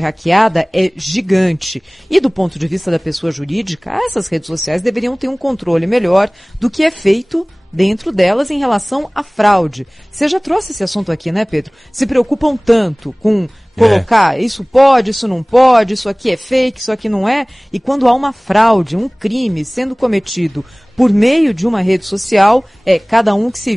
hackeada é gigante. E do ponto de vista da pessoa jurídica, essas redes sociais deveriam ter um controle melhor melhor do que é feito dentro delas em relação à fraude. Você já trouxe esse assunto aqui, né, Pedro? Se preocupam tanto com colocar é. isso pode, isso não pode, isso aqui é fake, isso aqui não é. E quando há uma fraude, um crime sendo cometido por meio de uma rede social, é cada um que se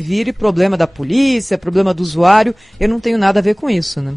vire, problema da polícia, problema do usuário. Eu não tenho nada a ver com isso, né?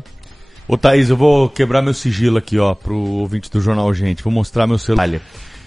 Ô Thaís, eu vou quebrar meu sigilo aqui, ó, pro ouvinte do Jornal Gente. Vou mostrar meu celular.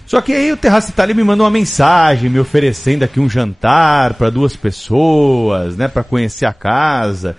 Só que aí o Terraço Itália me mandou uma mensagem me oferecendo aqui um jantar para duas pessoas, né, para conhecer a casa.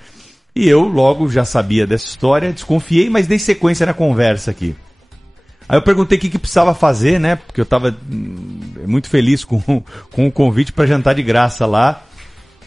E eu logo já sabia dessa história, desconfiei, mas dei sequência na conversa aqui. Aí eu perguntei o que, que precisava fazer, né? Porque eu estava hum, muito feliz com, com o convite para jantar de graça lá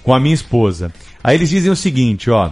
com a minha esposa. Aí eles dizem o seguinte, ó.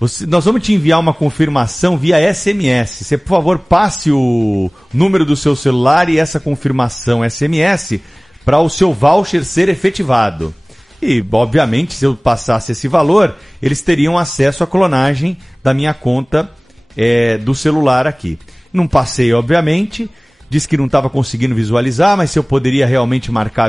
Você, nós vamos te enviar uma confirmação via SMS. Você, por favor, passe o número do seu celular e essa confirmação SMS para o seu voucher ser efetivado. E, obviamente, se eu passasse esse valor, eles teriam acesso à clonagem da minha conta é, do celular aqui. Não passei, obviamente. Disse que não estava conseguindo visualizar, mas se eu poderia realmente marcar a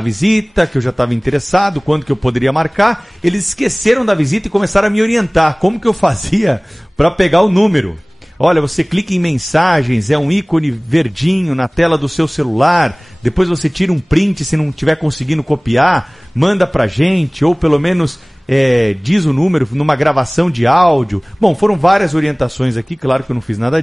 visita, que eu já estava interessado, quando que eu poderia marcar. Eles esqueceram da visita e começaram a me orientar como que eu fazia para pegar o número. Olha, você clica em mensagens, é um ícone verdinho na tela do seu celular. Depois você tira um print se não estiver conseguindo copiar, manda pra gente, ou pelo menos é, diz o número numa gravação de áudio. Bom, foram várias orientações aqui, claro que eu não fiz nada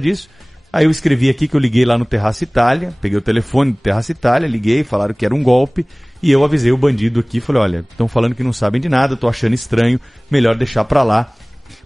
disso. Aí eu escrevi aqui que eu liguei lá no Terraço Itália, peguei o telefone do Terraço Itália, liguei, falaram que era um golpe, e eu avisei o bandido aqui, falei, olha, estão falando que não sabem de nada, tô achando estranho, melhor deixar pra lá.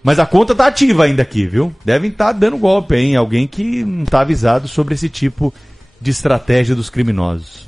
Mas a conta tá ativa ainda aqui, viu? Devem estar tá dando golpe, hein? Alguém que não tá avisado sobre esse tipo de estratégia dos criminosos.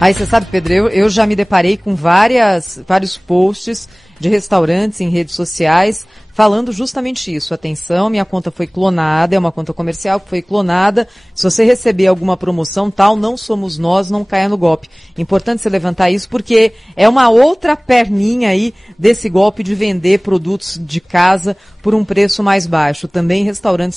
Aí você sabe, Pedro, eu, eu já me deparei com várias, vários posts de restaurantes em redes sociais falando justamente isso. Atenção, minha conta foi clonada, é uma conta comercial que foi clonada. Se você receber alguma promoção tal, não somos nós, não caia no golpe. Importante você levantar isso porque é uma outra perninha aí desse golpe de vender produtos de casa por um preço mais baixo. Também restaurantes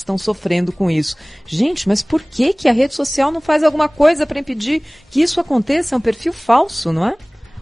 estão sofrendo com isso. Gente, mas por que que a rede social não faz alguma coisa para impedir que isso aconteça? É um perfil falso, não é?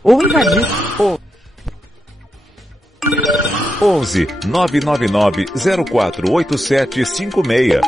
Ou invadir. 11 999 048756.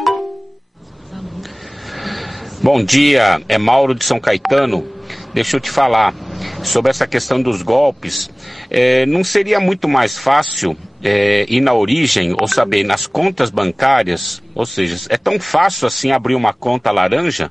Bom dia, é Mauro de São Caetano. Deixa eu te falar sobre essa questão dos golpes. É, não seria muito mais fácil é, ir na origem ou saber nas contas bancárias? Ou seja, é tão fácil assim abrir uma conta laranja?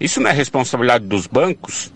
Isso não é responsabilidade dos bancos?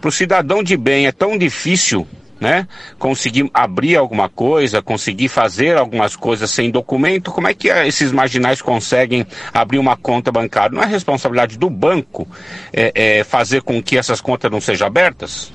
Para o cidadão de bem é tão difícil né? Conseguir abrir alguma coisa, conseguir fazer algumas coisas sem documento, como é que esses marginais conseguem abrir uma conta bancária? Não é responsabilidade do banco é, é, fazer com que essas contas não sejam abertas?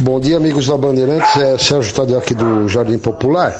Bom dia, amigos da Bandeirantes. É Sérgio Tadeu aqui do Jardim Popular.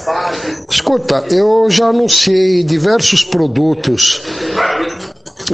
Escuta, eu já anunciei diversos produtos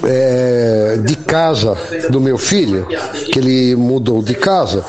é, de casa do meu filho, que ele mudou de casa,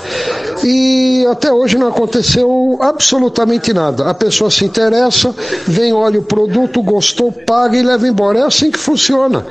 e até hoje não aconteceu absolutamente nada. A pessoa se interessa, vem, olha o produto, gostou, paga e leva embora. É assim que funciona.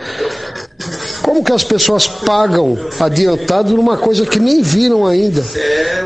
Como que as pessoas pagam adiantado numa coisa que nem viram ainda?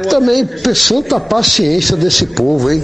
Também santa paciência desse povo, hein?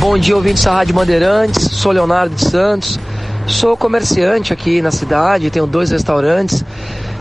Bom dia, ouvintes da Rádio Bandeirantes. Sou Leonardo de Santos. Sou comerciante aqui na cidade, tenho dois restaurantes.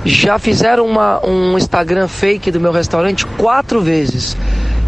Já fizeram uma, um Instagram fake do meu restaurante quatro vezes.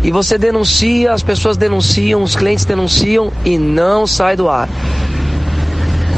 E você denuncia, as pessoas denunciam, os clientes denunciam e não sai do ar.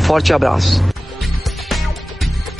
Forte abraço.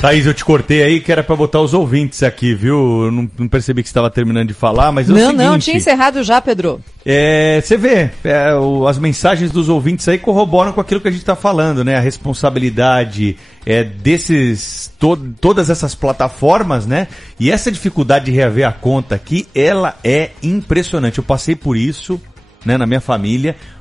Thaís, eu te cortei aí que era para botar os ouvintes aqui, viu? Eu não, não percebi que você estava terminando de falar, mas é Não, seguinte, não, tinha encerrado já, Pedro. É, você vê, é, o, as mensagens dos ouvintes aí corroboram com aquilo que a gente está falando, né? A responsabilidade é, desses, to, todas essas plataformas, né? E essa dificuldade de reaver a conta aqui, ela é impressionante. Eu passei por isso, né, na minha família.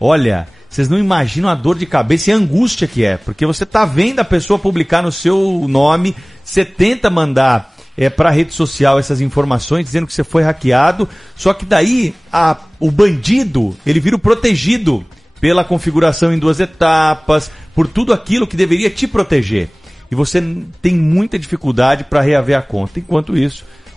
Olha, vocês não imaginam a dor de cabeça e a angústia que é, porque você tá vendo a pessoa publicar no seu nome, você tenta mandar é, para a rede social essas informações dizendo que você foi hackeado, só que daí a, o bandido ele vira o protegido pela configuração em duas etapas, por tudo aquilo que deveria te proteger. E você tem muita dificuldade para reaver a conta. Enquanto isso,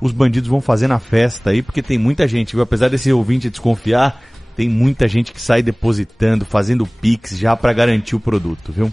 os bandidos vão fazer na festa aí, porque tem muita gente, viu? apesar desse ouvinte desconfiar, tem muita gente que sai depositando, fazendo Pix já para garantir o produto, viu?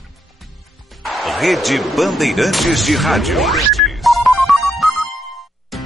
Rede Bandeirantes de Rádio.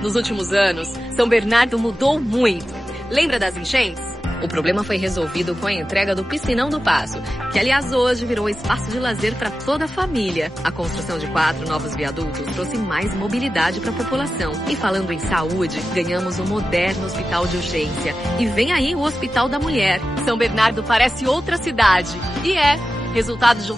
Nos últimos anos, São Bernardo mudou muito. Lembra das enchentes? O problema foi resolvido com a entrega do Piscinão do Passo, que aliás hoje virou espaço de lazer para toda a família. A construção de quatro novos viadutos trouxe mais mobilidade para a população. E falando em saúde, ganhamos um moderno hospital de urgência. E vem aí o Hospital da Mulher. São Bernardo parece outra cidade. E é resultado de um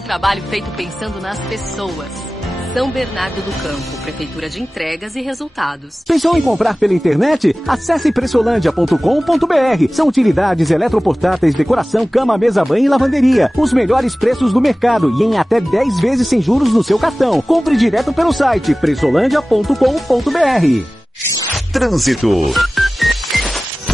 trabalho feito pensando nas pessoas. São Bernardo do Campo, Prefeitura de Entregas e Resultados. Pensou em comprar pela internet? Acesse pressolândia.com.br. São utilidades eletroportáteis, decoração, cama, mesa, banho e lavanderia. Os melhores preços do mercado e em até 10 vezes sem juros no seu cartão. Compre direto pelo site pressolândia.com.br. Trânsito.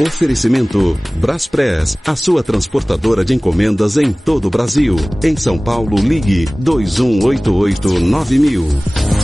Oferecimento Braspress, a sua transportadora de encomendas em todo o Brasil. Em São Paulo, ligue 2188-9000.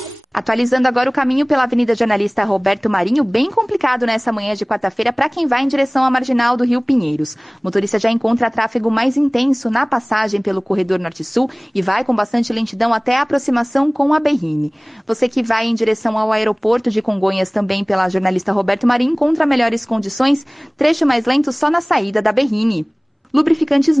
Atualizando agora o caminho pela Avenida Jornalista Roberto Marinho, bem complicado nessa manhã de quarta-feira para quem vai em direção à marginal do Rio Pinheiros. O motorista já encontra tráfego mais intenso na passagem pelo corredor Norte-Sul e vai com bastante lentidão até a aproximação com a Berrine. Você que vai em direção ao aeroporto de Congonhas também pela Jornalista Roberto Marinho encontra melhores condições, trecho mais lento só na saída da Berrine. Lubrificantes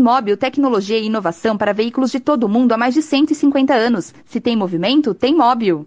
Móbil, tecnologia e inovação para veículos de todo o mundo há mais de 150 anos. Se tem movimento, tem móvel.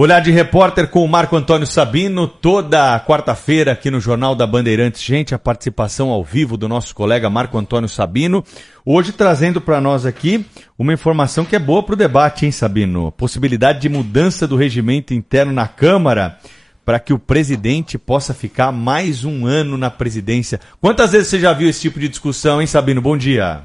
Olhar de repórter com o Marco Antônio Sabino, toda quarta-feira aqui no Jornal da Bandeirantes. Gente, a participação ao vivo do nosso colega Marco Antônio Sabino. Hoje trazendo para nós aqui uma informação que é boa para o debate, hein, Sabino? Possibilidade de mudança do regimento interno na Câmara para que o presidente possa ficar mais um ano na presidência. Quantas vezes você já viu esse tipo de discussão, hein, Sabino? Bom dia.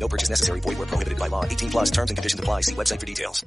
No purchase necessary. Void where prohibited by law. 18 plus terms and conditions apply. See website for details.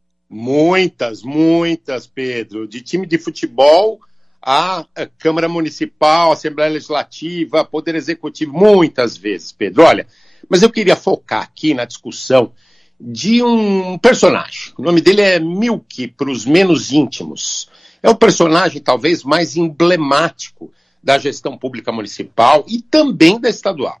Muitas, muitas, Pedro. De time de futebol à Câmara Municipal, Assembleia Legislativa, Poder Executivo, muitas vezes, Pedro. Olha, mas eu queria focar aqui na discussão de um personagem. O nome dele é Milk, para os menos íntimos. É o personagem talvez mais emblemático da gestão pública municipal e também da estadual.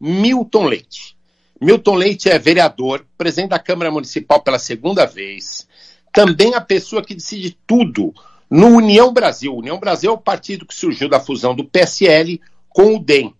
Milton Leite. Milton Leite é vereador, presidente da Câmara Municipal pela segunda vez, também a pessoa que decide tudo no União Brasil. União Brasil é o partido que surgiu da fusão do PSL com o DEM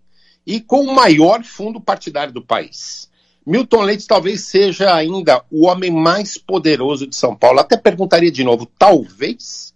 e com o maior fundo partidário do país. Milton Leite talvez seja ainda o homem mais poderoso de São Paulo. Até perguntaria de novo, talvez.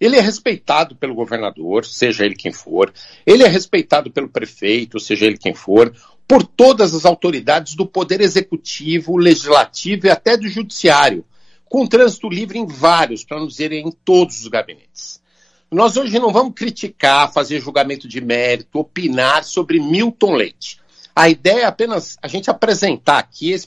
Ele é respeitado pelo governador, seja ele quem for. Ele é respeitado pelo prefeito, seja ele quem for por todas as autoridades do Poder Executivo, Legislativo e até do Judiciário, com trânsito livre em vários, para não dizer em todos os gabinetes. Nós hoje não vamos criticar, fazer julgamento de mérito, opinar sobre Milton Leite. A ideia é apenas a gente apresentar aqui esse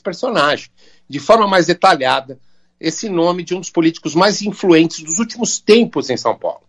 personagem, de forma mais detalhada, esse nome de um dos políticos mais influentes dos últimos tempos em São Paulo.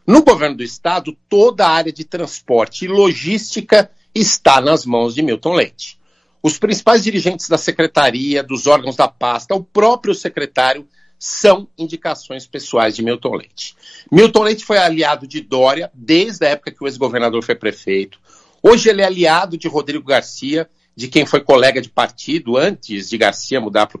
No governo do estado, toda a área de transporte e logística está nas mãos de Milton Leite. Os principais dirigentes da secretaria, dos órgãos da pasta, o próprio secretário, são indicações pessoais de Milton Leite. Milton Leite foi aliado de Dória desde a época que o ex-governador foi prefeito. Hoje ele é aliado de Rodrigo Garcia, de quem foi colega de partido antes de Garcia mudar para o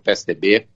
PSDB.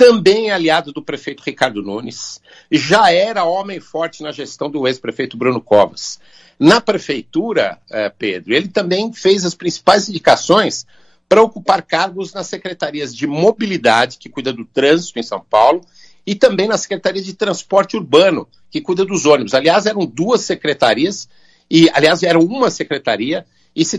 Também aliado do prefeito Ricardo Nunes. Já era homem forte na gestão do ex-prefeito Bruno Covas. Na prefeitura, eh, Pedro, ele também fez as principais indicações para ocupar cargos nas secretarias de mobilidade, que cuida do trânsito em São Paulo, e também na Secretaria de Transporte Urbano, que cuida dos ônibus. Aliás, eram duas secretarias, e, aliás, eram uma secretaria e se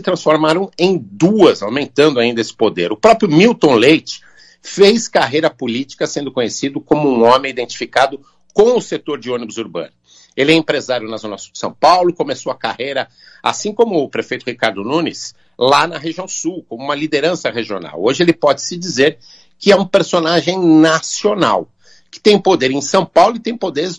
transformaram em duas, aumentando ainda esse poder. O próprio Milton Leite fez carreira política sendo conhecido como um homem identificado com o setor de ônibus urbano. Ele é empresário na Zona Sul de São Paulo, começou a carreira, assim como o prefeito Ricardo Nunes, lá na região sul, como uma liderança regional. Hoje ele pode se dizer que é um personagem nacional, que tem poder em São Paulo e tem, poderes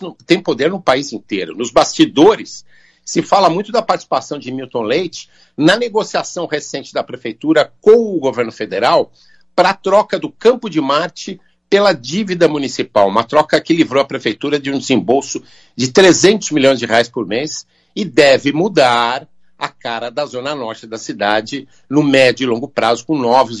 no, tem poder no país inteiro. Nos bastidores, se fala muito da participação de Milton Leite na negociação recente da prefeitura com o governo federal para a troca do Campo de Marte pela dívida municipal, uma troca que livrou a prefeitura de um desembolso de 300 milhões de reais por mês e deve mudar a cara da zona norte da cidade no médio e longo prazo com novos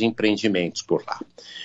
empreendimentos por lá.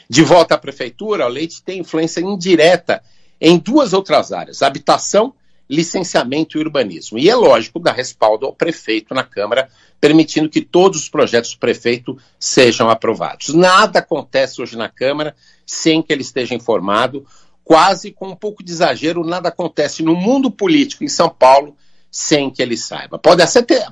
De volta à prefeitura, o Leite tem influência indireta em duas outras áreas: habitação, licenciamento e urbanismo. E é lógico dar respaldo ao prefeito na Câmara, permitindo que todos os projetos do prefeito sejam aprovados. Nada acontece hoje na Câmara sem que ele esteja informado. Quase com um pouco de exagero, nada acontece no mundo político em São Paulo sem que ele saiba. Pode até, ter,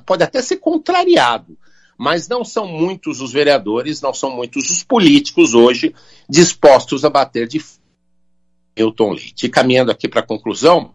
pode até ser contrariado, mas não são muitos os vereadores, não são muitos os políticos hoje dispostos a bater de Milton Leite. E caminhando aqui para a conclusão,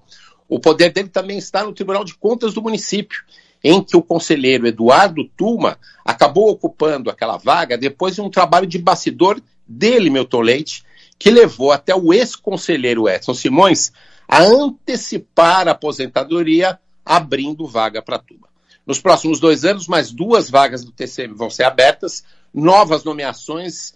o poder dele também está no Tribunal de Contas do município, em que o conselheiro Eduardo Tuma acabou ocupando aquela vaga depois de um trabalho de bastidor dele, Milton Leite, que levou até o ex-conselheiro Edson Simões a antecipar a aposentadoria, abrindo vaga para Tuma. Nos próximos dois anos, mais duas vagas do TCM vão ser abertas, novas nomeações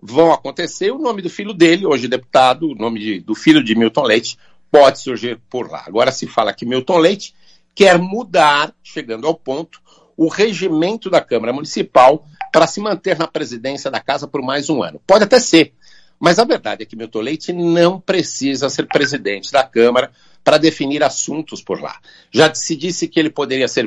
vão acontecer. O nome do filho dele, hoje deputado, o nome de, do filho de Milton Leite, pode surgir por lá. Agora se fala que Milton Leite quer mudar, chegando ao ponto, o regimento da Câmara Municipal para se manter na presidência da casa por mais um ano. Pode até ser, mas a verdade é que Milton Leite não precisa ser presidente da Câmara para definir assuntos por lá. Já se disse que ele poderia ser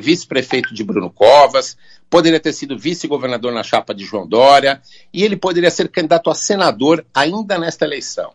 vice-prefeito de Bruno Covas, poderia ter sido vice-governador na chapa de João Dória, e ele poderia ser candidato a senador ainda nesta eleição.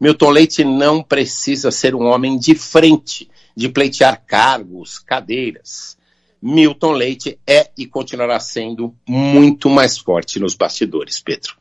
Milton Leite não precisa ser um homem de frente, de pleitear cargos, cadeiras. Milton Leite é e continuará sendo muito mais forte nos bastidores, Pedro.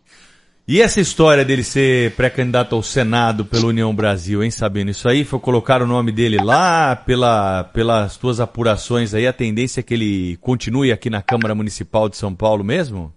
E essa história dele ser pré-candidato ao Senado pela União Brasil, hein, Sabino? Isso aí foi colocar o nome dele lá, pela, pelas tuas apurações aí, a tendência é que ele continue aqui na Câmara Municipal de São Paulo mesmo?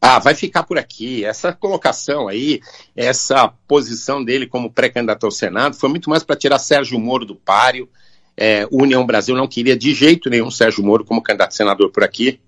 Ah, vai ficar por aqui. Essa colocação aí, essa posição dele como pré-candidato ao Senado, foi muito mais para tirar Sérgio Moro do páreo. É, União Brasil não queria de jeito nenhum Sérgio Moro como candidato a senador por aqui.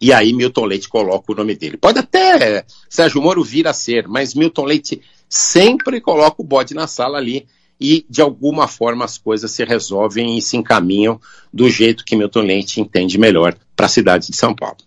E aí Milton Leite coloca o nome dele. Pode até Sérgio Moro vir a ser, mas Milton Leite sempre coloca o bode na sala ali e de alguma forma as coisas se resolvem e se encaminham do jeito que Milton Leite entende melhor para a cidade de São Paulo.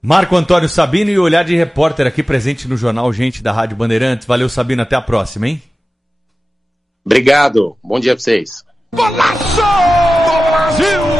Marco Antônio Sabino e o Olhar de Repórter aqui presente no Jornal Gente da Rádio Bandeirantes. Valeu, Sabino. Até a próxima, hein? Obrigado. Bom dia para vocês. Golaço! Brasil!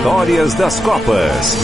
Histórias das Copas.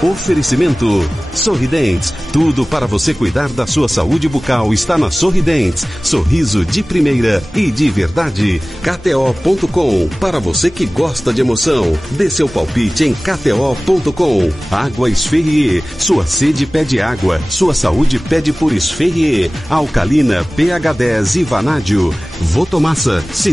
Oferecimento Sorridentes. Tudo para você cuidar da sua saúde bucal está na Sorridentes. Sorriso de primeira e de verdade. KTO.com. Para você que gosta de emoção, dê seu palpite em KTO.com. Água Esferrier. Sua sede pede água. Sua saúde pede por Esferrier. Alcalina, pH 10 e Vanádio. Votomassa. Se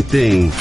tem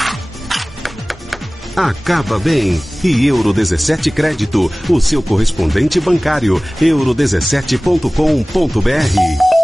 acaba bem. E Euro 17 Crédito, o seu correspondente bancário, euro17.com.br.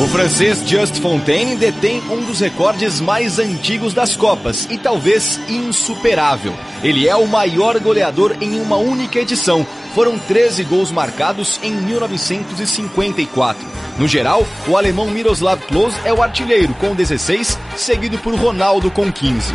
O francês Just Fontaine detém um dos recordes mais antigos das Copas e talvez insuperável. Ele é o maior goleador em uma única edição. Foram 13 gols marcados em 1954. No geral, o alemão Miroslav Klose é o artilheiro com 16, seguido por Ronaldo com 15.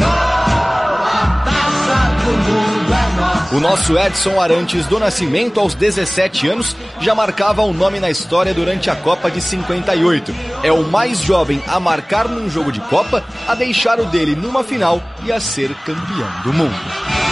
O nosso Edson Arantes do Nascimento, aos 17 anos, já marcava o um nome na história durante a Copa de 58. É o mais jovem a marcar num jogo de Copa, a deixar o dele numa final e a ser campeão do mundo.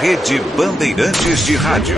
Rede Bandeirantes de Rádio.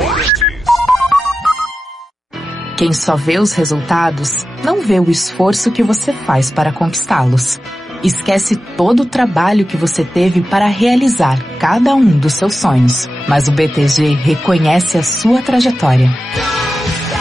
Quem só vê os resultados, não vê o esforço que você faz para conquistá-los. Esquece todo o trabalho que você teve para realizar cada um dos seus sonhos. Mas o BTG reconhece a sua trajetória.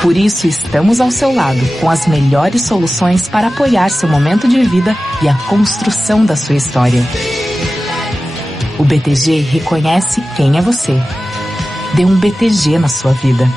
Por isso, estamos ao seu lado com as melhores soluções para apoiar seu momento de vida e a construção da sua história. O BTG reconhece quem é você. Dê um BTG na sua vida.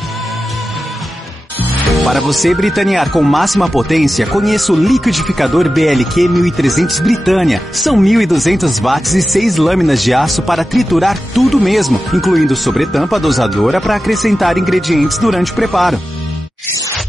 Para você britanear com máxima potência, conheça o liquidificador BLQ 1300 Britânia. São 1200 watts e 6 lâminas de aço para triturar tudo mesmo, incluindo sobretampa dosadora para acrescentar ingredientes durante o preparo.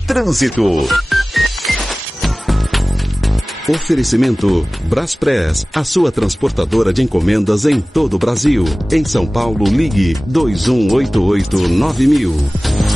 Trânsito. Oferecimento Braspress, a sua transportadora de encomendas em todo o Brasil. Em São Paulo, ligue 21889000.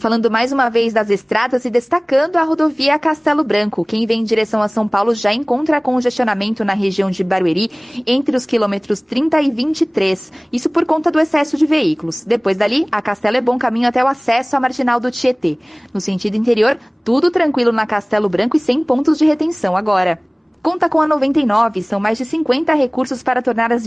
Falando mais uma vez das estradas e destacando a rodovia Castelo Branco. Quem vem em direção a São Paulo já encontra congestionamento na região de Barueri entre os quilômetros 30 e 23. Isso por conta do excesso de veículos. Depois dali, a Castelo é bom caminho até o acesso à marginal do Tietê. No sentido interior, tudo tranquilo na Castelo Branco e sem pontos de retenção agora. Conta com a 99, são mais de 50 recursos para tornar as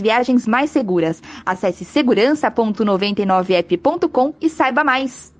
viagens mais seguras. Acesse segurança.99app.com e saiba mais.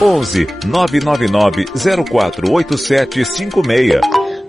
11 999 048756.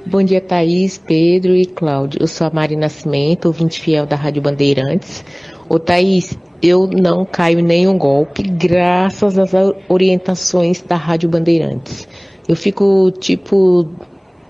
Bom dia, Thaís, Pedro e Cláudio. Eu sou a Mari Nascimento, ouvinte fiel da Rádio Bandeirantes. Ô, Thaís, eu não caio nenhum golpe, graças às orientações da Rádio Bandeirantes. Eu fico, tipo,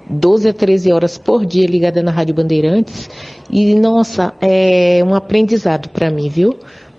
12 a 13 horas por dia ligada na Rádio Bandeirantes e, nossa, é um aprendizado para mim, viu?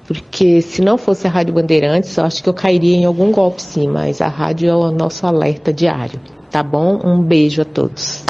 Porque se não fosse a Rádio Bandeirantes, eu acho que eu cairia em algum golpe sim, mas a rádio é o nosso alerta diário. Tá bom? Um beijo a todos.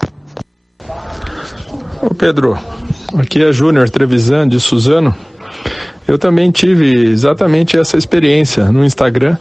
Ô Pedro, aqui é Júnior Trevisan de Suzano. Eu também tive exatamente essa experiência no Instagram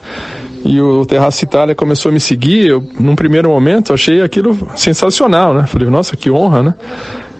e o Terraça Itália começou a me seguir. Eu, num primeiro momento, achei aquilo sensacional, né? Falei, nossa, que honra, né?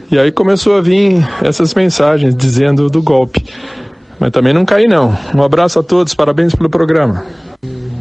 E aí começou a vir essas mensagens dizendo do golpe. Mas também não caí não. Um abraço a todos, parabéns pelo programa.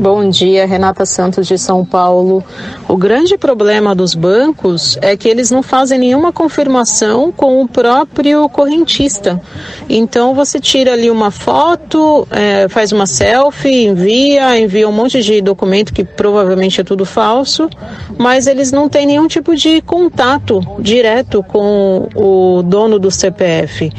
Bom dia, Renata Santos de São Paulo. O grande problema dos bancos é que eles não fazem nenhuma confirmação com o próprio correntista. Então você tira ali uma foto, é, faz uma selfie, envia, envia um monte de documento que provavelmente é tudo falso, mas eles não têm nenhum tipo de contato direto com o dono do CPF.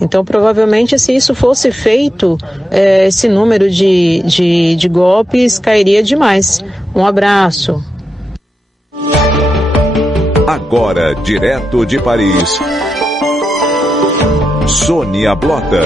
Então provavelmente se isso fosse feito, é, esse número de, de, de golpes cairia demais. Um abraço. Agora, direto de Paris, Sônia Blota.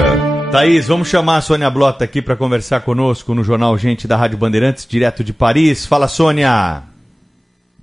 Thaís, vamos chamar a Sônia Blota aqui para conversar conosco no Jornal Gente da Rádio Bandeirantes, direto de Paris. Fala, Sônia!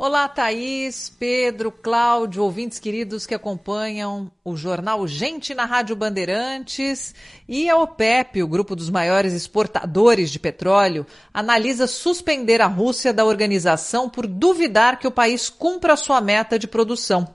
Olá, Thaís, Pedro, Cláudio, ouvintes queridos que acompanham o jornal Gente na Rádio Bandeirantes. E a OPEP, o grupo dos maiores exportadores de petróleo, analisa suspender a Rússia da organização por duvidar que o país cumpra sua meta de produção.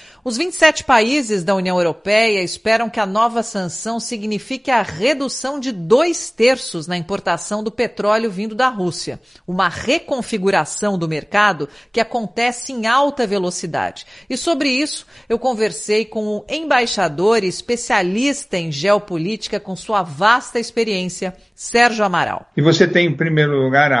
Os 27 países da União Europeia esperam que a nova sanção signifique a redução de dois terços na importação do petróleo vindo da Rússia, uma reconfiguração do mercado que acontece em alta velocidade. E sobre isso, eu conversei com o embaixador e especialista em geopolítica com sua vasta experiência, Sérgio Amaral. E você tem, em primeiro lugar, a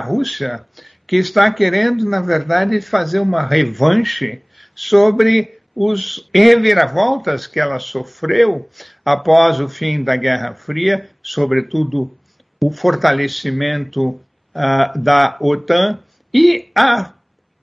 Rússia, que está querendo, na verdade, fazer uma revanche sobre os reviravoltas que ela sofreu após o fim da Guerra Fria, sobretudo o fortalecimento uh, da OTAN e a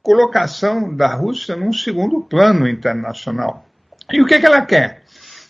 colocação da Rússia num segundo plano internacional. E o que, que ela quer?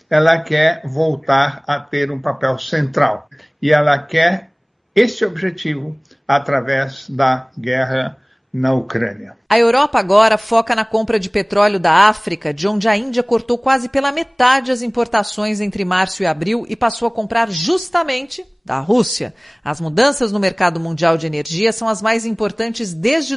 Ela quer voltar a ter um papel central. E ela quer esse objetivo através da guerra na Ucrânia. A Europa agora foca na compra de petróleo da África, de onde a Índia cortou quase pela metade as importações entre março e abril e passou a comprar justamente da Rússia. As mudanças no mercado mundial de energia são as mais importantes desde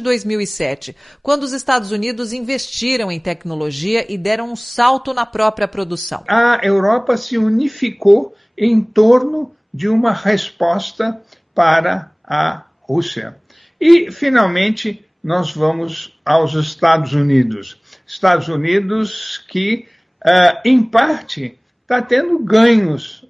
2007, quando os Estados Unidos investiram em tecnologia e deram um salto na própria produção. A Europa se unificou em torno de uma resposta para a Rússia. E, finalmente, nós vamos aos Estados Unidos. Estados Unidos que, uh, em parte, está tendo ganhos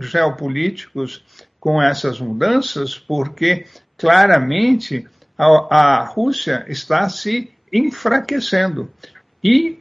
geopolíticos com essas mudanças, porque claramente a, a Rússia está se enfraquecendo e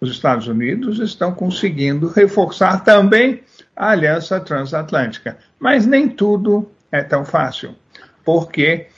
os Estados Unidos estão conseguindo reforçar também a aliança transatlântica. Mas nem tudo é tão fácil, porque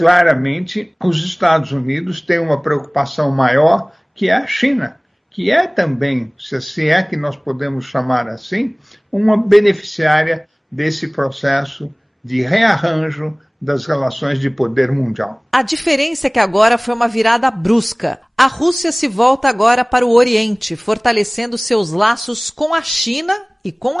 claramente os Estados Unidos têm uma preocupação maior que é a China, que é também, se é que nós podemos chamar assim, uma beneficiária desse processo de rearranjo das relações de poder mundial. A diferença é que agora foi uma virada brusca. A Rússia se volta agora para o Oriente, fortalecendo seus laços com a China e com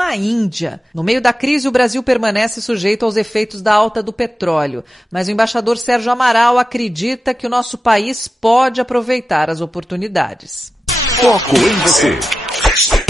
a Índia. No meio da crise, o Brasil permanece sujeito aos efeitos da alta do petróleo, mas o embaixador Sérgio Amaral acredita que o nosso país pode aproveitar as oportunidades. Foco em você.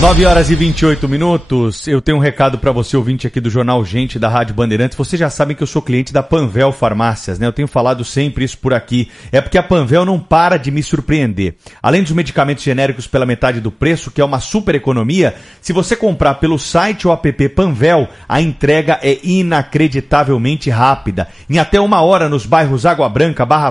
9 horas e 28 minutos. Eu tenho um recado para você, ouvinte aqui do Jornal Gente da Rádio Bandeirantes. Vocês já sabem que eu sou cliente da Panvel Farmácias, né? Eu tenho falado sempre isso por aqui. É porque a Panvel não para de me surpreender. Além dos medicamentos genéricos pela metade do preço, que é uma super economia, se você comprar pelo site ou app Panvel, a entrega é inacreditavelmente rápida. Em até uma hora nos bairros Água Branca, Barra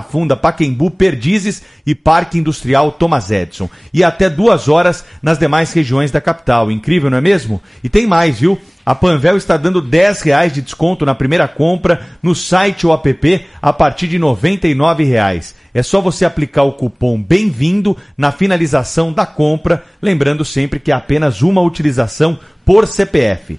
Funda, Paquembu, Perdizes e Parque Industrial Thomas Edison. E até duas horas nas demais regiões da da capital. Incrível, não é mesmo? E tem mais, viu? A Panvel está dando 10 reais de desconto na primeira compra no site ou app a partir de 99 reais. É só você aplicar o cupom Bem-vindo na finalização da compra, lembrando sempre que é apenas uma utilização por CPF.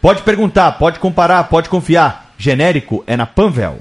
Pode perguntar, pode comparar, pode confiar. Genérico é na Panvel.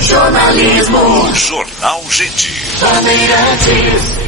Jornalismo. Jornal Gente. Bandeirantes.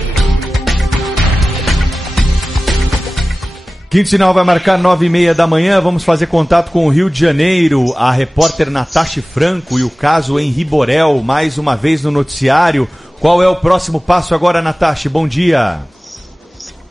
Quinto sinal vai marcar nove e meia da manhã. Vamos fazer contato com o Rio de Janeiro. A repórter Natasha Franco e o caso em Riborel, mais uma vez no noticiário. Qual é o próximo passo agora, Natasha? Bom dia.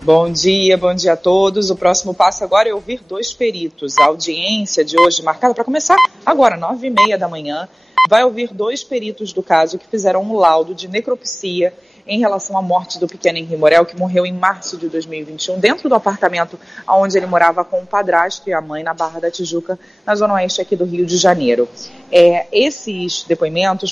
Bom dia, bom dia a todos. O próximo passo agora é ouvir dois peritos. A audiência de hoje, marcada para começar agora, nove e meia da manhã, vai ouvir dois peritos do caso que fizeram um laudo de necropsia em relação à morte do pequeno Henri Morel, que morreu em março de 2021, dentro do apartamento onde ele morava com o padrasto e a mãe na Barra da Tijuca, na zona oeste aqui do Rio de Janeiro. É, esses depoimentos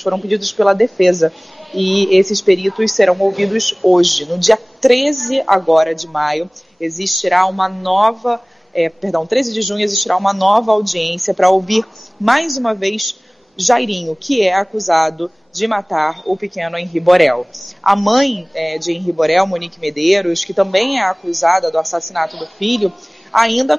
foram pedidos pela defesa e esses peritos serão ouvidos hoje, no dia 13 agora de maio, existirá uma nova, é, perdão, 13 de junho existirá uma nova audiência para ouvir mais uma vez Jairinho, que é acusado de matar o pequeno Henri Borel. A mãe é, de Henri Borel, Monique Medeiros, que também é acusada do assassinato do filho, ainda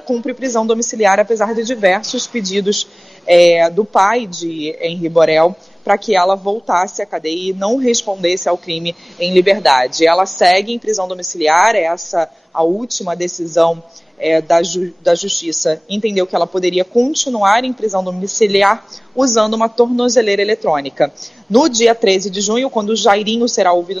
cumpre prisão domiciliar, apesar de diversos pedidos é, do pai de Henri Borel para que ela voltasse à cadeia e não respondesse ao crime em liberdade. Ela segue em prisão domiciliar, essa a última decisão é, da, ju da Justiça entendeu que ela poderia continuar em prisão domiciliar usando uma tornozeleira eletrônica. No dia 13 de junho, quando Jairinho será ouvido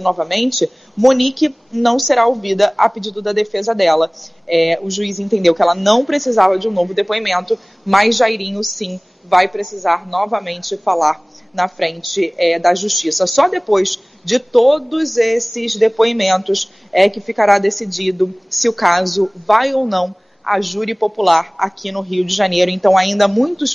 novamente, Monique não será ouvida a pedido da defesa dela. É, o juiz entendeu que ela não precisava de um novo depoimento, mas Jairinho sim vai precisar novamente falar na frente é, da justiça. Só depois de todos esses depoimentos é que ficará decidido se o caso vai ou não a júri popular aqui no Rio de Janeiro. Então, ainda muitos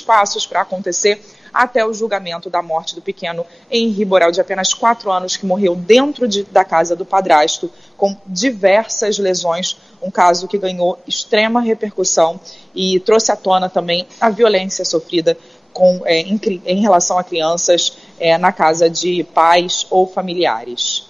passos para acontecer até o julgamento da morte do pequeno Henri Borel, de apenas quatro anos, que morreu dentro de, da casa do padrasto, com diversas lesões. Um caso que ganhou extrema repercussão e trouxe à tona também a violência sofrida com, é, em, em, relação a crianças é, na casa de pais ou familiares.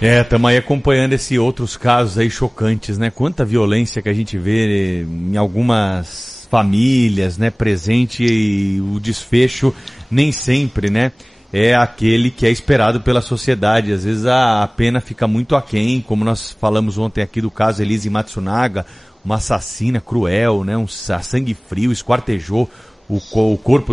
É, estamos aí acompanhando esses outros casos aí chocantes, né? Quanta violência que a gente vê em algumas famílias, né? Presente e o desfecho nem sempre, né? É aquele que é esperado pela sociedade. Às vezes a, pena fica muito aquém, como nós falamos ontem aqui do caso Elise Matsunaga, uma assassina cruel, né? Um sangue frio, esquartejou o, o corpo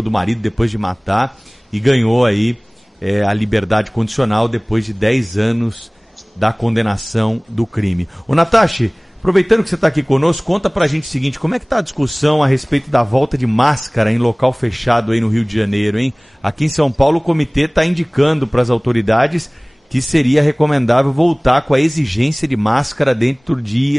do marido depois de matar e ganhou aí é, a liberdade condicional depois de 10 anos da condenação do crime. O Natashi, Aproveitando que você está aqui conosco, conta pra gente o seguinte, como é que tá a discussão a respeito da volta de máscara em local fechado aí no Rio de Janeiro, hein? Aqui em São Paulo o comitê está indicando para as autoridades que seria recomendável voltar com a exigência de máscara dentro de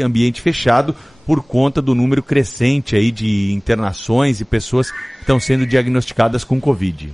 ambiente fechado por conta do número crescente aí de internações e pessoas que estão sendo diagnosticadas com Covid.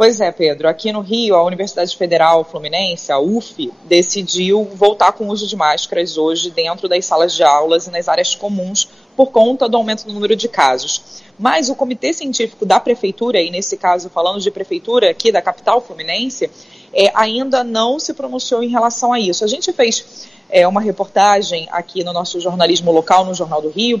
Pois é, Pedro. Aqui no Rio, a Universidade Federal Fluminense, a UF, decidiu voltar com o uso de máscaras hoje dentro das salas de aulas e nas áreas comuns por conta do aumento do número de casos. Mas o Comitê Científico da Prefeitura, e nesse caso falando de prefeitura aqui da capital fluminense, é, ainda não se pronunciou em relação a isso. A gente fez é, uma reportagem aqui no nosso jornalismo local, no Jornal do Rio,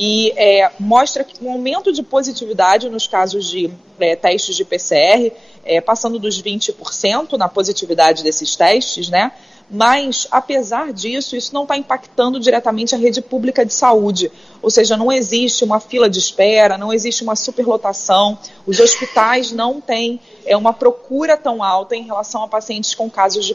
e é, mostra um aumento de positividade nos casos de é, testes de PCR, é, passando dos 20% na positividade desses testes, né? Mas, apesar disso, isso não está impactando diretamente a rede pública de saúde. Ou seja, não existe uma fila de espera, não existe uma superlotação, os hospitais não têm é, uma procura tão alta em relação a pacientes com casos de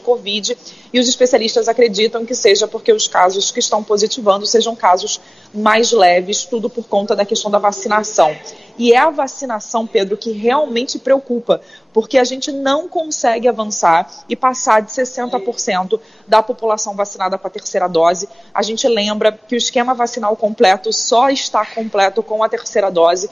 Covid e os especialistas acreditam que seja porque os casos que estão positivando sejam casos mais leves, tudo por conta da questão da vacinação. E é a vacinação, Pedro, que realmente preocupa, porque a gente não consegue avançar e passar de 60% da população vacinada com a terceira dose. A gente lembra que o esquema vacinal completo só está completo com a terceira dose,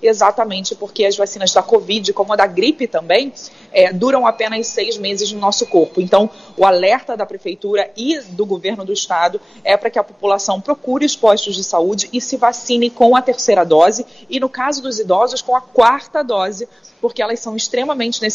exatamente porque as vacinas da Covid, como a da gripe também, é, duram apenas seis meses no nosso corpo. Então, o alerta da prefeitura e do governo do estado é para que a população procure os postos de saúde e se vacine com a terceira dose e, no caso dos idosos, com a quarta dose, porque elas são extremamente necessárias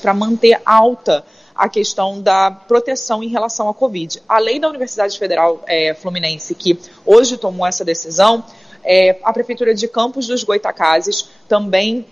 para manter alta a questão da proteção em relação à Covid. Além da Universidade Federal é, Fluminense, que hoje tomou essa decisão, é, a Prefeitura de Campos dos Goitacazes também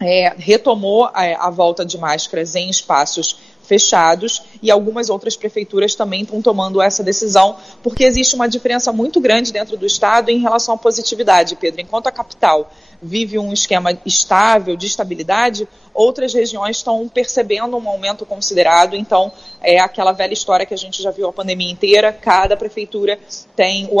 é, retomou a, a volta de máscaras em espaços fechados e algumas outras prefeituras também estão tomando essa decisão, porque existe uma diferença muito grande dentro do estado em relação à positividade, Pedro. Enquanto a capital vive um esquema estável de estabilidade, outras regiões estão percebendo um aumento considerado. Então, é aquela velha história que a gente já viu a pandemia inteira: cada prefeitura tem o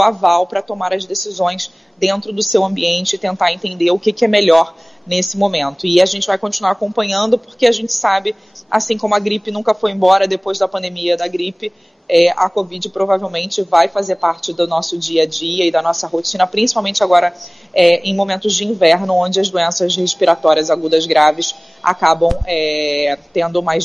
aval para tomar as decisões dentro do seu ambiente e tentar entender o que, que é melhor nesse momento. E a gente vai continuar acompanhando, porque a gente sabe, assim como a gripe nunca foi embora depois da pandemia da gripe, é, a Covid provavelmente vai fazer parte do nosso dia a dia e da nossa rotina, principalmente agora é, em momentos de inverno, onde as doenças respiratórias agudas graves acabam é, tendo mais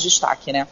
destaque, né?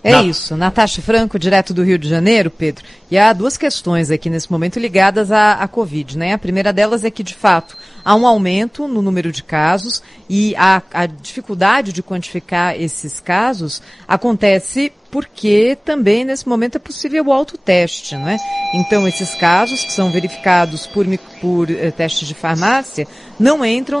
É Na... isso. Natasha Franco, direto do Rio de Janeiro, Pedro. E há duas questões aqui nesse momento ligadas à, à Covid, né? A primeira delas é que, de fato, há um aumento no número de casos e a, a dificuldade de quantificar esses casos acontece porque também nesse momento é possível o autoteste, não é? Então esses casos que são verificados por, por eh, testes de farmácia não entram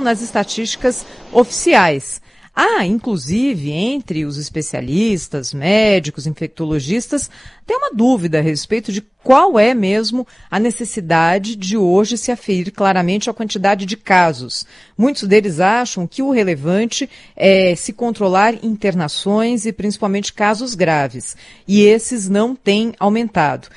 nas estatísticas oficiais. Há, inclusive, entre os especialistas, médicos, infectologistas, tem uma dúvida a respeito de qual é mesmo a necessidade de hoje se aferir claramente a quantidade de casos. Muitos deles acham que o relevante é se controlar internações e principalmente casos graves. E esses não têm aumentado.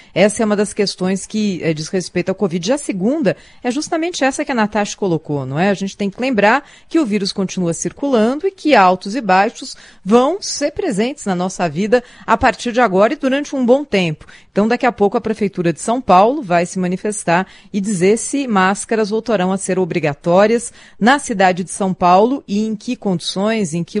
Essa é uma das questões que é, diz respeito ao Covid. E a segunda é justamente essa que a Natasha colocou, não é? A gente tem que lembrar que o vírus continua circulando e que altos e baixos vão ser presentes na nossa vida a partir de agora e durante um bom tempo. Então, daqui a pouco, a Prefeitura de São Paulo vai se manifestar e dizer se máscaras voltarão a ser obrigatórias na cidade de São Paulo e em que condições, em que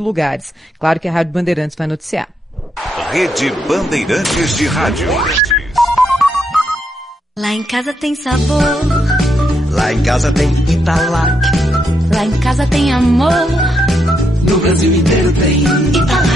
lugares. Claro que a Rádio Bandeirantes vai noticiar. Rede Bandeirantes de Rádio. Lá em casa tem sabor. Lá em casa tem Italac. Lá em casa tem amor. No Brasil inteiro tem Italac.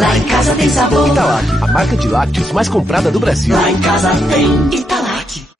Lá em casa tem sabor. Italac, a marca de lácteos mais comprada do Brasil. Lá em casa tem Italac.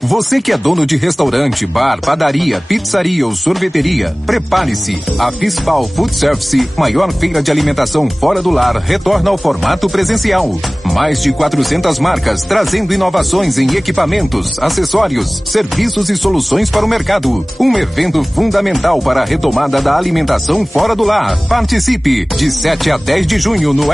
Você que é dono de restaurante, bar, padaria, pizzaria ou sorveteria, prepare-se. A Fispal Food Service, maior feira de alimentação fora do lar, retorna ao formato presencial. Mais de 400 marcas trazendo inovações em equipamentos, acessórios, serviços e soluções para o mercado. Um evento fundamental para a retomada da alimentação fora do lar. Participe de 7 a 10 de junho no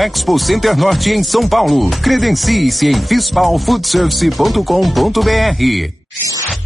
Expo Center Norte em São Paulo. Credencie-se em fispalfoodservice.com.br.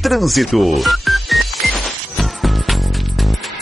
Trânsito.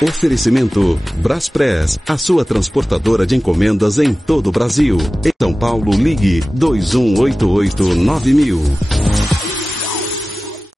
Oferecimento Braspress, a sua transportadora de encomendas em todo o Brasil. Em São Paulo, ligue 21889000.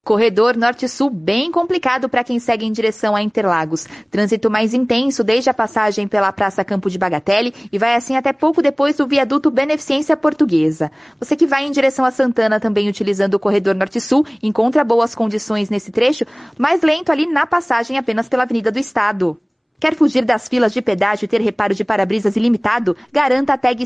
Corredor Norte-Sul bem complicado para quem segue em direção a Interlagos. Trânsito mais intenso desde a passagem pela Praça Campo de Bagatelle e vai assim até pouco depois do viaduto Beneficência Portuguesa. Você que vai em direção a Santana também utilizando o Corredor Norte-Sul encontra boas condições nesse trecho, mais lento ali na passagem apenas pela Avenida do Estado. Quer fugir das filas de pedágio e ter reparo de para-brisas ilimitado? Garanta a tag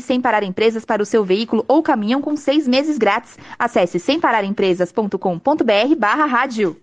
Sem Parar Empresas para o seu veículo ou caminhão com seis meses grátis. Acesse sempararempresas.com.br barra rádio.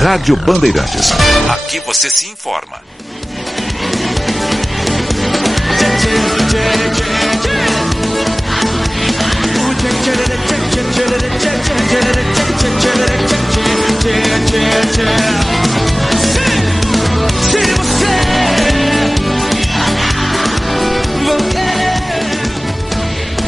Rádio Bandeirantes. Aqui você se informa.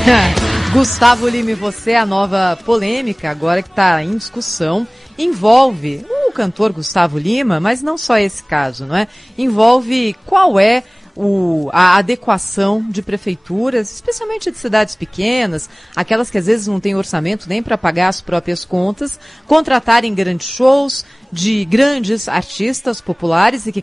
Gustavo Lima e você, a nova polêmica agora que está em discussão, envolve o cantor Gustavo Lima, mas não só esse caso, não é? Envolve qual é o, a adequação de prefeituras, especialmente de cidades pequenas, aquelas que às vezes não têm orçamento nem para pagar as próprias contas, contratarem grandes shows de grandes artistas populares e que,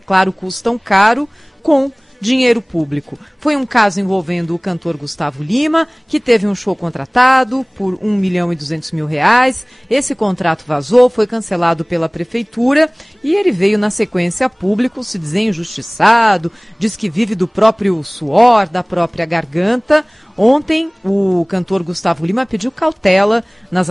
claro, custam caro com dinheiro público. Foi um caso envolvendo o cantor Gustavo Lima, que teve um show contratado por 1 milhão e 200 mil reais. Esse contrato vazou, foi cancelado pela prefeitura e ele veio na sequência público se dizer injustiçado, diz que vive do próprio suor, da própria garganta. Ontem, o cantor Gustavo Lima pediu cautela nas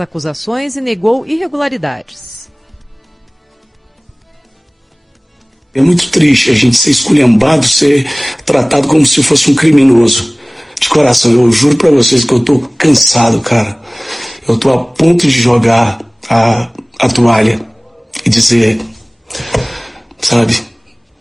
acusações e negou irregularidades. É muito triste a gente ser esculhambado, ser tratado como se fosse um criminoso. De coração, eu juro para vocês que eu tô cansado, cara. Eu tô a ponto de jogar a, a toalha e dizer, sabe?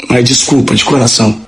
Mas desculpa, de coração.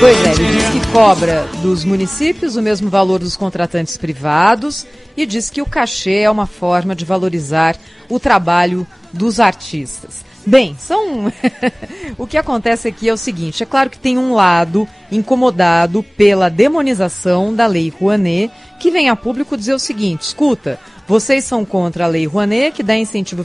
Pois é, ele diz que cobra dos municípios o mesmo valor dos contratantes privados e diz que o cachê é uma forma de valorizar o trabalho dos artistas. Bem, são. o que acontece aqui é o seguinte: é claro que tem um lado incomodado pela demonização da Lei Rouanet, que vem a público dizer o seguinte: escuta, vocês são contra a Lei Rouanet, que dá incentivo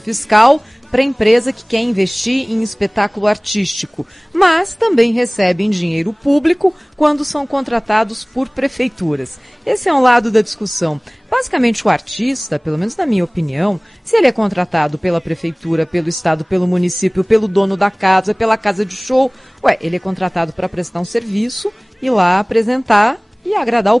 fiscal para empresa que quer investir em espetáculo artístico, mas também recebem dinheiro público quando são contratados por prefeituras. Esse é um lado da discussão. Basicamente, o artista, pelo menos na minha opinião, se ele é contratado pela prefeitura, pelo estado, pelo município, pelo dono da casa, pela casa de show, ué, ele é contratado para prestar um serviço, ir lá apresentar e agradar o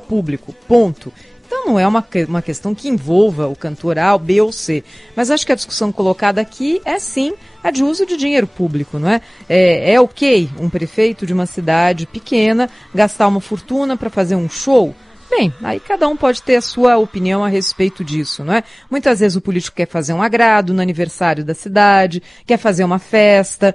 público. Ponto. Então não é uma, uma questão que envolva o cantor A, B ou C. Mas acho que a discussão colocada aqui é sim a de uso de dinheiro público, não é? É, é ok um prefeito de uma cidade pequena gastar uma fortuna para fazer um show? Bem, aí cada um pode ter a sua opinião a respeito disso, não é? Muitas vezes o político quer fazer um agrado no aniversário da cidade, quer fazer uma festa,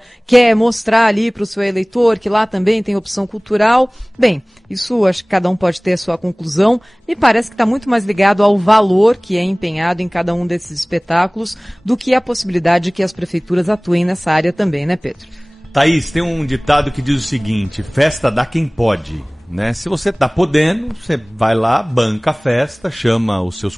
quer mostrar ali para o seu eleitor que lá também tem opção cultural. Bem, isso acho que cada um pode ter a sua conclusão. Me parece que está muito mais ligado ao valor que é empenhado em cada um desses espetáculos do que a possibilidade de que as prefeituras atuem nessa área também, né, Pedro? Thaís, tem um ditado que diz o seguinte: festa dá quem pode. Né? Se você tá podendo, você vai lá, banca a festa, chama os seus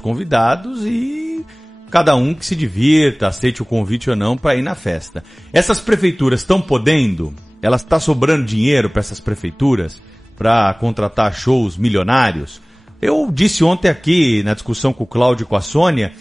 convidados e cada um que se divirta, aceite o convite ou não para ir na festa. Essas prefeituras estão podendo? Elas está sobrando dinheiro para essas prefeituras para contratar shows milionários? Eu disse ontem aqui na discussão com o Cláudio e com a Sônia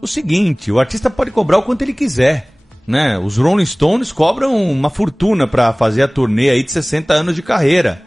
o seguinte: o artista pode cobrar o quanto ele quiser. Né? Os Rolling Stones cobram uma fortuna para fazer a turnê aí de 60 anos de carreira.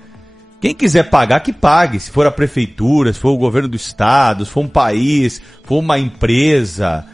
Quem quiser pagar, que pague. Se for a prefeitura, se for o governo do estado, se for um país, se for uma empresa.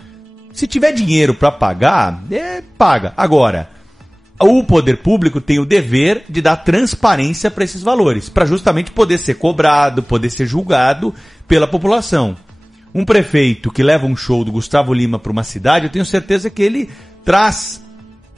Se tiver dinheiro para pagar, é, paga. Agora, o poder público tem o dever de dar transparência para esses valores, para justamente poder ser cobrado, poder ser julgado pela população. Um prefeito que leva um show do Gustavo Lima para uma cidade, eu tenho certeza que ele traz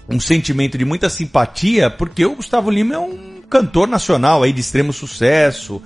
um sentimento de muita simpatia, porque o Gustavo Lima é um cantor nacional aí de extremo sucesso.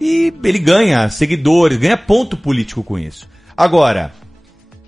E ele ganha seguidores, ganha ponto político com isso. Agora,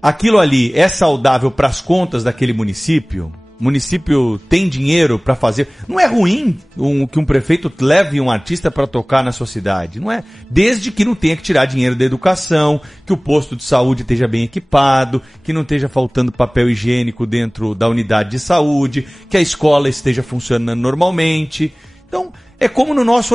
aquilo ali é saudável para as contas daquele município? O município tem dinheiro para fazer. Não é ruim um, que um prefeito leve um artista para tocar na sua cidade, não é? Desde que não tenha que tirar dinheiro da educação, que o posto de saúde esteja bem equipado, que não esteja faltando papel higiênico dentro da unidade de saúde, que a escola esteja funcionando normalmente. Então, é como no nosso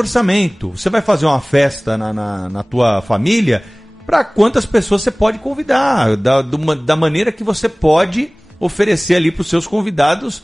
orçamento. Você vai fazer uma festa na, na, na tua família, para quantas pessoas você pode convidar, da, da maneira que você pode oferecer ali para os seus convidados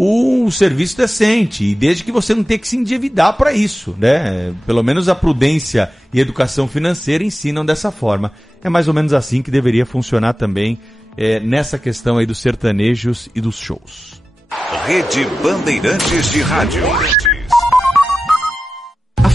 um serviço decente, e desde que você não tenha que se endividar para isso, né? Pelo menos a prudência e a educação financeira ensinam dessa forma. É mais ou menos assim que deveria funcionar também é, nessa questão aí dos sertanejos e dos shows. Rede Bandeirantes de Rádio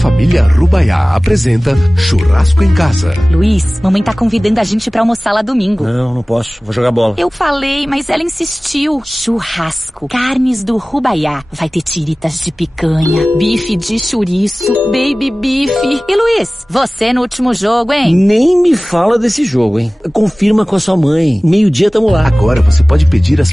família Rubaiá apresenta Churrasco em Casa. Luiz, mamãe tá convidando a gente para almoçar lá domingo. Não, não posso. Vou jogar bola. Eu falei, mas ela insistiu. Churrasco, carnes do Rubaiá. Vai ter tiritas de picanha, bife de chouriço, baby bife. E Luiz, você no último jogo, hein? Nem me fala desse jogo, hein? Confirma com a sua mãe. Meio-dia tamo lá. Agora você pode pedir as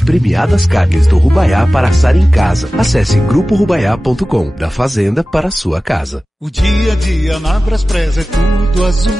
premiadas carnes do Rubaiá para assar em casa. Acesse gruporubaiá.com. Da fazenda para a sua casa. O dia a dia na Braspress é tudo azul.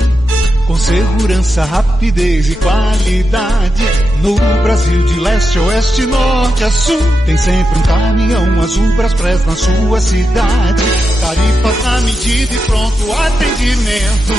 Com segurança, rapidez e qualidade. No Brasil, de leste a oeste, norte a sul. Tem sempre um caminhão azul Braspress na sua cidade. Tarifas na medida e pronto atendimento.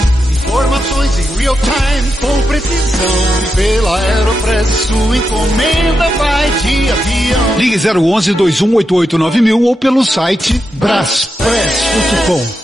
Informações em real time com precisão. E pela Aeropress sua encomenda vai de avião. Ligue 011 2188 mil ou pelo site braspress.com.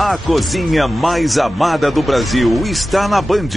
A cozinha mais amada do Brasil está na Band.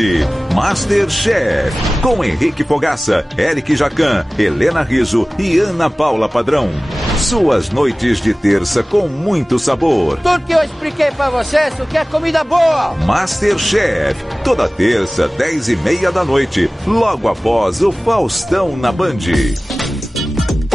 Masterchef. Com Henrique Fogaça, Eric Jacan, Helena Riso e Ana Paula Padrão. Suas noites de terça com muito sabor. Tudo que eu expliquei para vocês, o que é comida boa. Masterchef. Toda terça, dez e meia da noite. Logo após o Faustão na Band.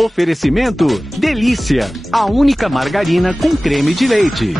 Oferecimento Delícia. A única margarina com creme de leite.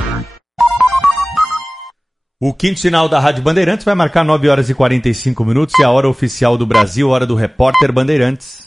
O quinto sinal da Rádio Bandeirantes vai marcar 9 horas e 45 minutos e a hora oficial do Brasil, hora do repórter Bandeirantes.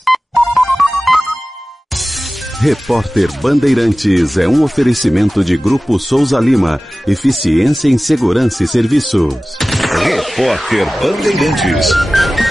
Repórter Bandeirantes é um oferecimento de Grupo Souza Lima. Eficiência em Segurança e Serviços. Repórter Bandeirantes.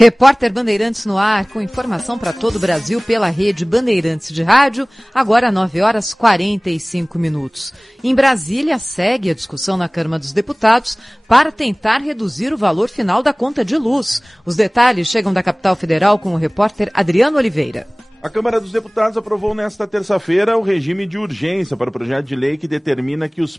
Repórter Bandeirantes no ar, com informação para todo o Brasil pela rede Bandeirantes de Rádio, agora 9 horas 45 minutos. Em Brasília, segue a discussão na Câmara dos Deputados para tentar reduzir o valor final da conta de luz. Os detalhes chegam da capital federal com o repórter Adriano Oliveira. A Câmara dos Deputados aprovou nesta terça-feira o regime de urgência para o projeto de lei que determina que os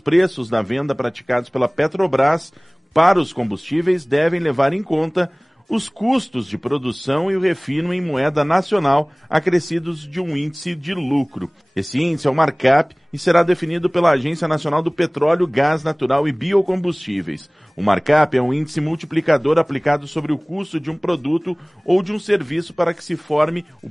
preços da venda praticados pela Petrobras para os combustíveis devem levar em conta os custos de produção e o refino em moeda nacional acrescidos de um índice de lucro. Esse índice é o markup e será definido pela Agência Nacional do Petróleo, Gás Natural e Biocombustíveis. O markup é um índice multiplicador aplicado sobre o custo de um produto ou de um serviço para que se forme o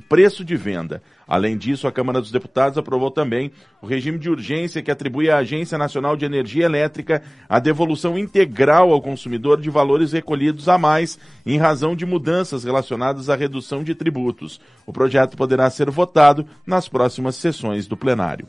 preço de venda. Além disso, a Câmara dos Deputados aprovou também o regime de urgência que atribui à Agência Nacional de Energia Elétrica a devolução integral ao consumidor de valores recolhidos a mais em razão de mudanças relacionadas à redução de tributos. O projeto poderá ser votado nas próximas sessões do plenário.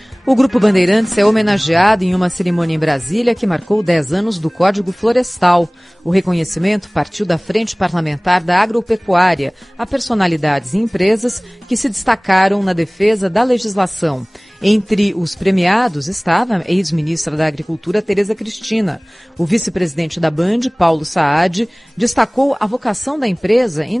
O Grupo Bandeirantes é homenageado em uma cerimônia em Brasília que marcou 10 anos do Código Florestal. O reconhecimento partiu da Frente Parlamentar da Agropecuária a personalidades e empresas que se destacaram na defesa da legislação. Entre os premiados estava a ex-ministra da Agricultura, Tereza Cristina. O vice-presidente da Band, Paulo Saad, destacou a vocação da empresa em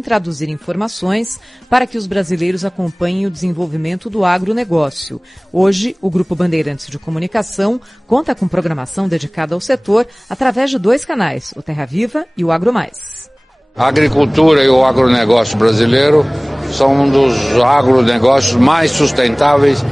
traduzir informações para que os brasileiros acompanhem o desenvolvimento do agronegócio. Hoje, o Grupo Bandeirantes de Comunicação conta com programação dedicada ao setor através de dois canais, o Terra Viva e o Agro Mais. A agricultura e o agronegócio brasileiro são um dos agronegócios mais sustentáveis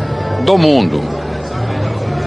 do mundo.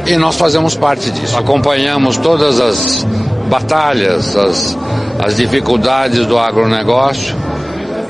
E nós fazemos parte disso. Acompanhamos todas as batalhas, as, as dificuldades do agronegócio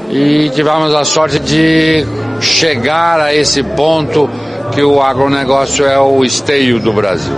e tivemos a sorte de chegar a esse ponto que o agronegócio é o esteio do Brasil.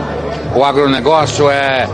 O agronegócio é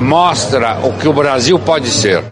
mostra o que o Brasil pode ser.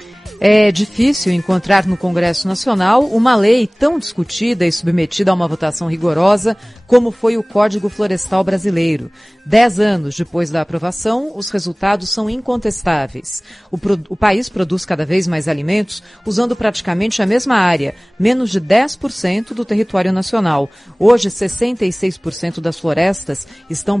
É difícil encontrar no Congresso Nacional uma lei tão discutida e submetida a uma votação rigorosa como foi o Código Florestal Brasileiro. Dez anos depois da aprovação, os resultados são incontestáveis. O, o, país produz cada vez mais alimentos usando praticamente a mesma área, menos de 10% do território nacional. Hoje, 66% das florestas estão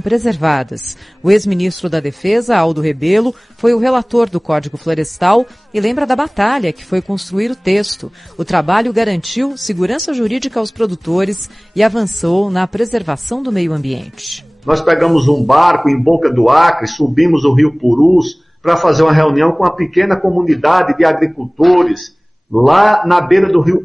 preservadas. O ex-ministro da Defesa, Aldo Rebelo, foi o relator do Código Florestal e lembra da batalha que foi construir o texto. O trabalho garantiu segurança jurídica aos produtores e avançou na preservação do meio ambiente. Nós pegamos um barco em Boca do Acre, subimos o rio Purus para fazer uma reunião com uma pequena comunidade de agricultores lá na beira do rio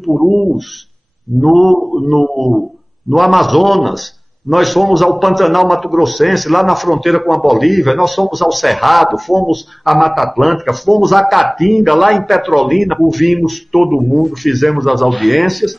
Purus, no, no, no Amazonas. Nós fomos ao Pantanal Mato Grossense, lá na fronteira com a Bolívia, nós fomos ao Cerrado, fomos à Mata Atlântica, fomos à Caatinga, lá em Petrolina, ouvimos todo mundo, fizemos as audiências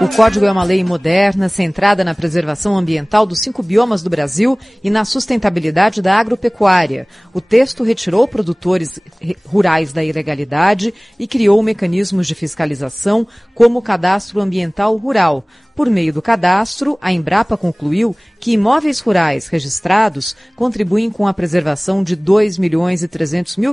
o código é uma lei moderna, centrada na preservação ambiental dos cinco biomas do Brasil e na sustentabilidade da agropecuária. O texto retirou produtores rurais da ilegalidade e criou mecanismos de fiscalização, como o cadastro ambiental rural, por meio do cadastro, a Embrapa concluiu que imóveis rurais registrados contribuem com a preservação de 2 milhões e 300 mil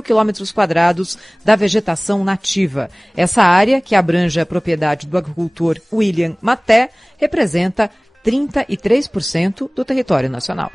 quilômetros quadrados da vegetação nativa. Essa área, que abrange a propriedade do agricultor William Maté, representa 33% do território nacional.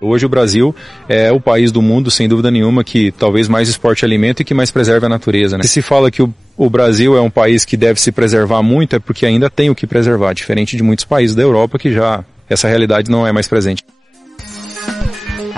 Hoje o Brasil é o país do mundo, sem dúvida nenhuma, que talvez mais exporte alimento e que mais preserve a natureza. Né? Se se fala que o, o Brasil é um país que deve se preservar muito, é porque ainda tem o que preservar, diferente de muitos países da Europa que já essa realidade não é mais presente.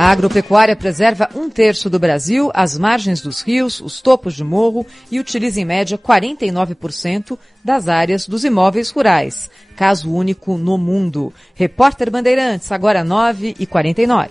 A agropecuária preserva um terço do Brasil, as margens dos rios, os topos de morro e utiliza em média 49% das áreas dos imóveis rurais. Caso único no mundo. Repórter Bandeirantes, agora 9 e 49.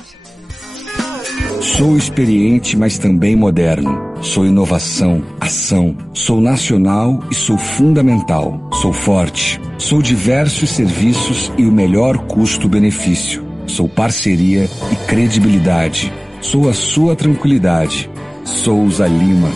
Sou experiente, mas também moderno. Sou inovação, ação. Sou nacional e sou fundamental. Sou forte. Sou diversos serviços e o melhor custo-benefício. Sou parceria e credibilidade. Sou a sua tranquilidade. Souza Lima.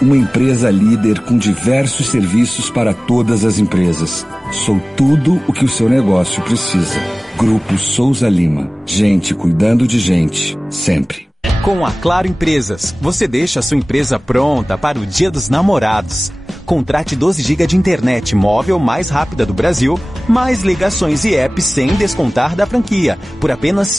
Uma empresa líder com diversos serviços para todas as empresas. Sou tudo o que o seu negócio precisa. Grupo Souza Lima. Gente cuidando de gente. Sempre. Com a Claro Empresas, você deixa a sua empresa pronta para o Dia dos Namorados. Contrate 12 GB de internet móvel mais rápida do Brasil, mais ligações e apps sem descontar da franquia, por apenas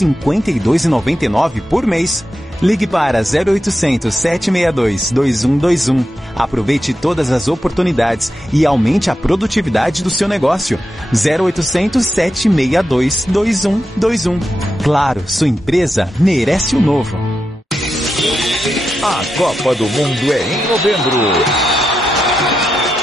R$ 52,99 por mês. Ligue para 0800 762 2121. Aproveite todas as oportunidades e aumente a produtividade do seu negócio. 0800 762 2121. Claro, sua empresa merece o novo. A Copa do Mundo é em novembro.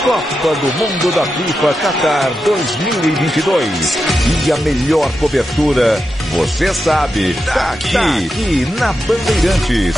Copa do Mundo da FIFA Qatar 2022. E a melhor cobertura, você sabe, tá aqui, tá aqui na Bandeirantes.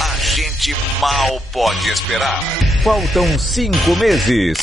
A gente mal pode esperar. Faltam cinco meses.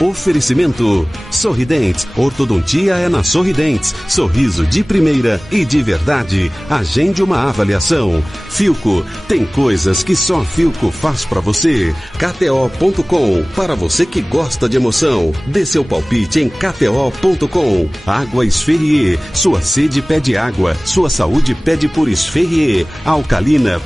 Oferecimento Sorridentes. Ortodontia é na Sorridentes. Sorriso de primeira e de verdade. Agende uma avaliação. Filco. Tem coisas que só Filco faz para você. KTO.com. Para você que gosta de emoção. Dê seu palpite em KTO.com. Água Esferrier. Sua sede pede água. Sua saúde pede por Esferrier. Alcalina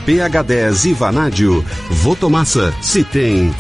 pH 10 e Vanádio. Votomassa. Se tem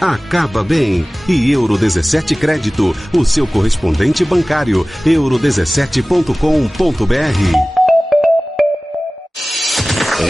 acaba bem. E Euro 17 Crédito, o seu correspondente bancário, euro17.com.br.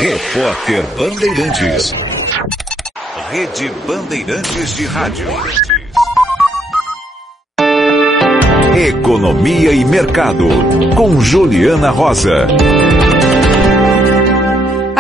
Repórter Bandeirantes. Rede Bandeirantes de Rádio. Economia e Mercado, com Juliana Rosa.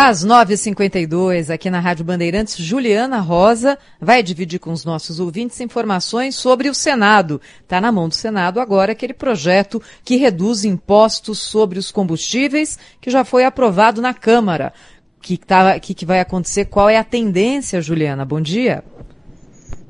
Às 9h52, aqui na Rádio Bandeirantes, Juliana Rosa vai dividir com os nossos ouvintes informações sobre o Senado. Está na mão do Senado agora aquele projeto que reduz impostos sobre os combustíveis, que já foi aprovado na Câmara. O que, tá, que, que vai acontecer? Qual é a tendência, Juliana? Bom dia.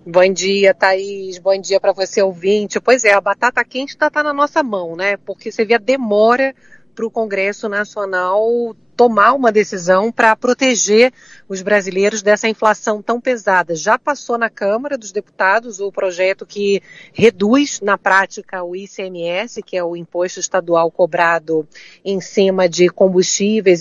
Bom dia, Thaís. Bom dia para você, ouvinte. Pois é, a batata quente está tá na nossa mão, né? Porque você vê a demora para o Congresso Nacional tomar uma decisão para proteger os brasileiros dessa inflação tão pesada. Já passou na Câmara dos Deputados o projeto que reduz, na prática, o ICMS, que é o imposto estadual cobrado em cima de combustíveis,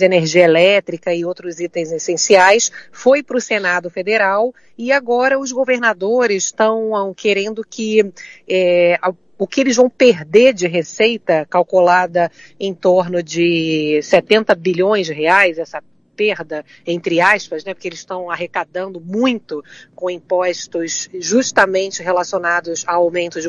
energia elétrica e outros itens essenciais. Foi para o Senado Federal e agora os governadores estão querendo que é, o que eles vão perder de receita, calculada em torno de 70 bilhões de reais, essa perda, entre aspas, né, porque eles estão arrecadando muito com impostos justamente relacionados ao aumento de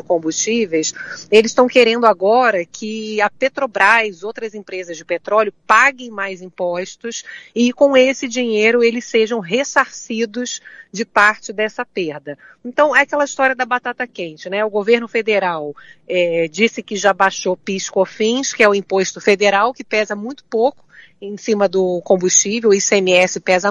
combustíveis, eles estão querendo agora que a Petrobras, outras empresas de petróleo, paguem mais impostos e com esse dinheiro eles sejam ressarcidos de parte dessa perda. Então, é aquela história da batata quente, né? O governo federal é, disse que já baixou PIS-COFINS, que é o imposto federal, que pesa muito pouco, em cima do combustível, o ICMS pesa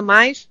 mais.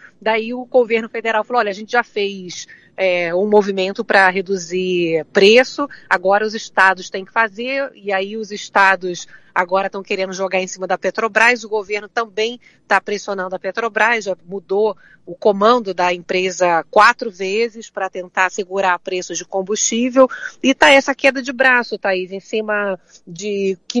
Daí o governo federal falou: olha, a gente já fez é, um movimento para reduzir preço, agora os estados têm que fazer, e aí os estados agora estão querendo jogar em cima da Petrobras, o governo também está pressionando a Petrobras, já mudou o comando da empresa quatro vezes para tentar segurar preços de combustível. E está essa queda de braço, Thaís, em cima de que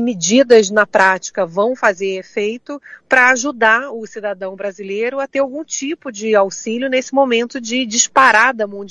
medidas na prática vão fazer efeito para ajudar o cidadão brasileiro a ter algum tipo de auxílio nesse momento de disparada mundial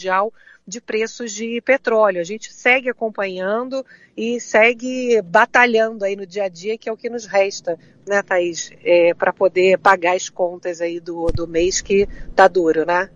de preços de petróleo. A gente segue acompanhando e segue batalhando aí no dia a dia, que é o que nos resta, né, Thaís, é, para poder pagar as contas aí do, do mês que tá duro, né?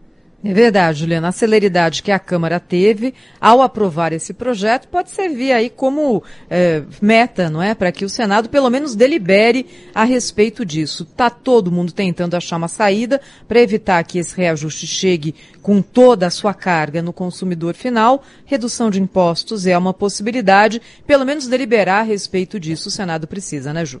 É verdade, Juliana. A celeridade que a Câmara teve ao aprovar esse projeto pode servir aí como é, meta, não é? Para que o Senado pelo menos delibere a respeito disso. Está todo mundo tentando achar uma saída para evitar que esse reajuste chegue com toda a sua carga no consumidor final. Redução de impostos é uma possibilidade. Pelo menos deliberar a respeito disso o Senado precisa, né, Ju?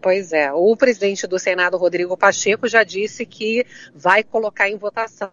Pois é. O presidente do Senado, Rodrigo Pacheco, já disse que vai colocar em votação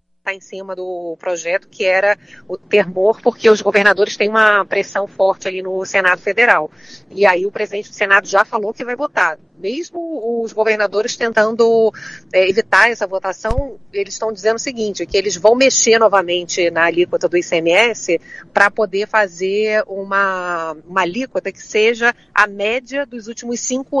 está em cima do projeto, que era o termor, porque os governadores têm uma pressão forte ali no Senado Federal. E aí o presidente do Senado já falou que vai votar mesmo os governadores tentando é, evitar essa votação, eles estão dizendo o seguinte, que eles vão mexer novamente na alíquota do ICMS para poder fazer uma, uma alíquota que seja a média dos últimos cinco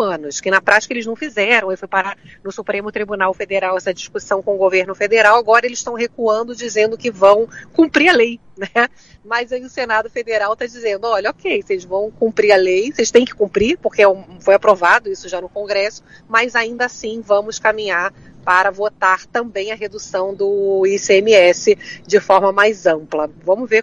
anos, que na prática eles não fizeram, e foi parar no Supremo Tribunal Federal essa discussão com o governo federal, agora eles estão recuando dizendo que vão cumprir a lei, né? Mas aí o Senado Federal está dizendo, olha, ok, vocês vão cumprir a lei, vocês têm que cumprir, porque é foi aprovado isso já no Congresso, mas ainda assim vamos caminhar para votar também a redução do ICMS de forma mais ampla. Vamos ver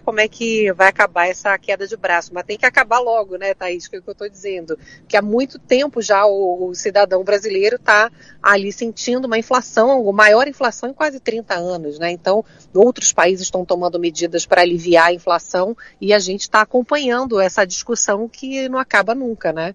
como é que vai acabar essa queda de braço, mas tem que acabar logo, né, Thaís, que é o que eu estou dizendo. Que há muito tempo já o, o cidadão brasileiro está ali sentindo uma inflação, maior inflação em quase 30 anos, né? Então, outros países estão tomando medidas para aliviar a inflação e a gente está acompanhando essa discussão que não acaba nunca, né?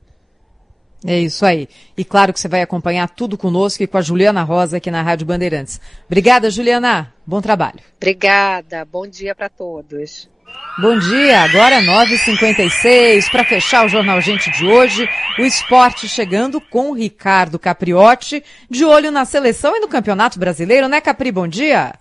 É isso aí. E claro que você vai acompanhar tudo conosco e com a Juliana Rosa aqui na Rádio Bandeirantes. Obrigada, Juliana. Bom trabalho. Obrigada. Bom dia para todos. Bom dia, agora 9h56. Para fechar o Jornal Gente de hoje, o esporte chegando com o Ricardo Capriotti, de olho na seleção e no Campeonato Brasileiro, né, Capri? Bom dia.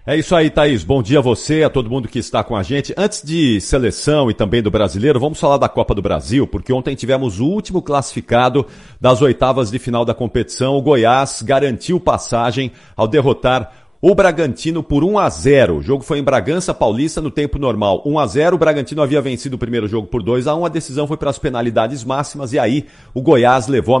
É isso aí, Thaís. Bom dia a você, a todo mundo que está com a gente. Antes de seleção e também do brasileiro, vamos falar da Copa do Brasil, porque ontem tivemos o último classificado das oitavas de final da competição. O Goiás garantiu passagem ao derrotar o Bragantino por 1 a 0. O jogo foi em Bragança Paulista no tempo normal. 1 a 0. O Bragantino havia vencido o primeiro jogo por 2 a 1. A decisão foi para as penalidades máximas e aí o Goiás levou a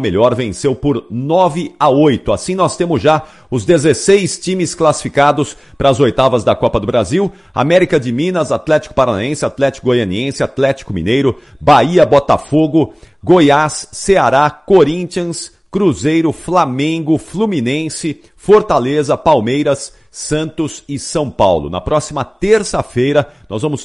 melhor, venceu por 9 a 8. Assim nós temos já os 16 times classificados para as oitavas da Copa do Brasil: América de Minas, Atlético Paranaense, Atlético Goianiense, Atlético Mineiro, Bahia, Botafogo, Goiás, Ceará, Corinthians, Cruzeiro, Flamengo, Fluminense, Fortaleza, Palmeiras, Santos e São Paulo. Na próxima terça-feira, nós vamos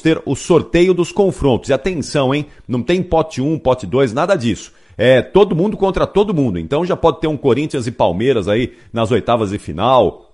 ter o sorteio dos confrontos. E atenção, hein? Não tem pote 1, pote 2, nada disso. É todo mundo contra todo mundo. Então já pode ter um Corinthians e Palmeiras aí nas oitavas de final,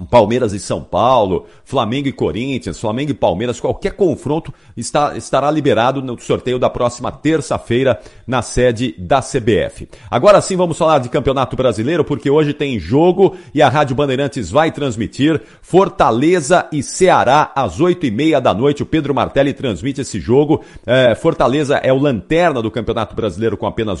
Palmeiras e São Paulo, Flamengo e Corinthians, Flamengo e Palmeiras, qualquer confronto está, estará liberado no sorteio da próxima terça-feira na sede da CBF. Agora sim vamos falar de Campeonato Brasileiro, porque hoje tem jogo e a Rádio Bandeirantes vai transmitir Fortaleza e Ceará às oito e meia da noite. O Pedro Martelli transmite esse jogo. É, Fortaleza é o lanterna do Campeonato Brasileiro com apenas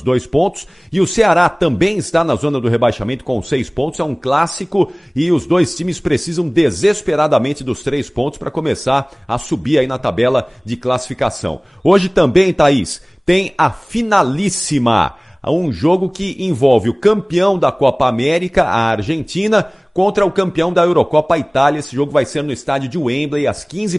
dois pontos e o Ceará também está na zona do rebaixamento com seis pontos. É um clássico e os dois times precisam desesperadamente dos três pontos para começar a subir aí na tabela de classificação. Hoje também, Thaís, tem a finalíssima. Um jogo que envolve o campeão da Copa América, a Argentina, contra o campeão da Eurocopa, a Itália. Esse jogo vai ser no estádio de Wembley, às 15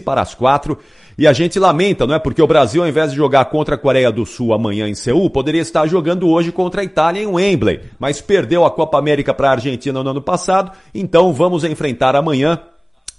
para as 4. E a gente lamenta, não é? Porque o Brasil, ao invés de jogar contra a Coreia do Sul amanhã em Seul, poderia estar jogando hoje contra a Itália em Wembley. Mas perdeu a Copa América para a Argentina no ano passado, então vamos enfrentar amanhã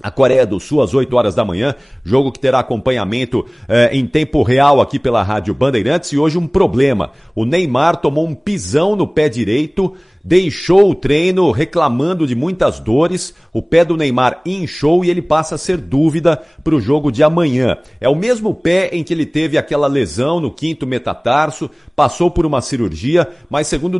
a Coreia do Sul às 8 horas da manhã, jogo que terá acompanhamento eh, em tempo real aqui pela Rádio Bandeirantes e hoje um problema. O Neymar tomou um pisão no pé direito, deixou o treino reclamando de muitas dores, o pé do Neymar inchou e ele passa a ser dúvida para o jogo de amanhã. É o mesmo pé em que ele teve aquela lesão no quinto metatarso, passou por uma cirurgia, mas segundo o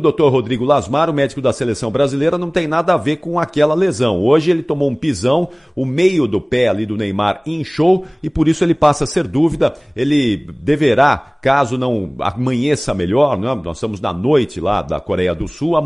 Dr. Rodrigo Lasmar, o médico da seleção brasileira, não tem nada a ver com aquela lesão. Hoje ele tomou um pisão, o meio do pé ali do Neymar inchou e por isso ele passa a ser dúvida. Ele deverá, caso não amanheça melhor, né? nós estamos na noite lá da Coreia do Sul,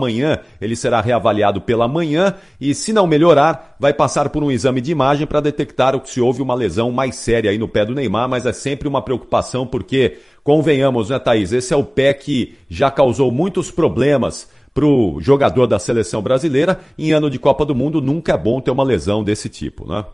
ele será reavaliado pela manhã e, se não melhorar, vai passar por um exame de imagem para detectar o que se houve uma lesão mais séria aí no pé do Neymar, mas é sempre uma preocupação porque, convenhamos, né, Thaís, esse é o pé que já causou muitos problemas para o jogador da seleção brasileira. Em ano de Copa do Mundo, nunca é bom ter uma lesão desse tipo, né?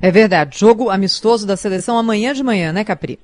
É verdade. Jogo amistoso da seleção amanhã de manhã, né, Capri?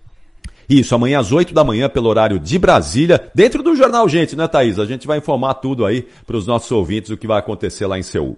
Isso, amanhã às 8 da manhã, pelo horário de Brasília, dentro do Jornal Gente, né, Thaís? A gente vai informar tudo aí para os nossos ouvintes o que vai acontecer lá em Seul.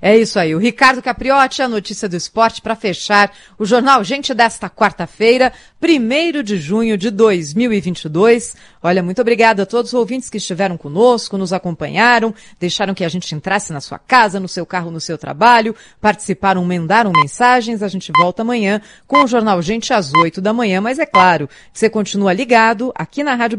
É isso aí. O Ricardo Capriotti, a notícia do esporte para fechar o jornal Gente desta quarta-feira, 1 de junho de 2022. Olha, muito obrigada a todos os ouvintes que estiveram conosco, nos acompanharam, deixaram que a gente entrasse na sua casa, no seu carro, no seu trabalho, participaram, mandaram mensagens. A gente volta amanhã com o jornal Gente às 8 da manhã, mas é claro, você continua ligado aqui na Rádio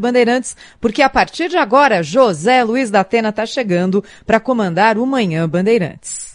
Bandeirantes, porque a partir de agora, José Luiz da Atena está chegando para comandar o Manhã Bandeirantes.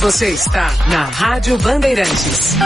Você está na Rádio Bandeirantes.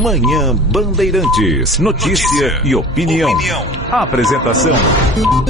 Manhã Bandeirantes. Notícia, Notícia e opinião. opinião. Apresentação: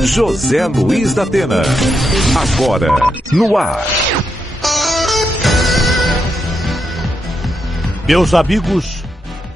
José Luiz da Atena. Agora, no ar. Meus amigos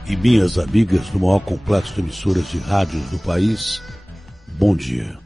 e minhas amigas do maior complexo de emissoras de rádios do país, bom dia.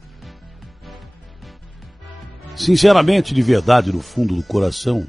Sinceramente, de verdade, no fundo do coração,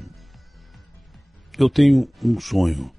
eu tenho um sonho.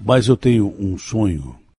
Mas eu tenho um sonho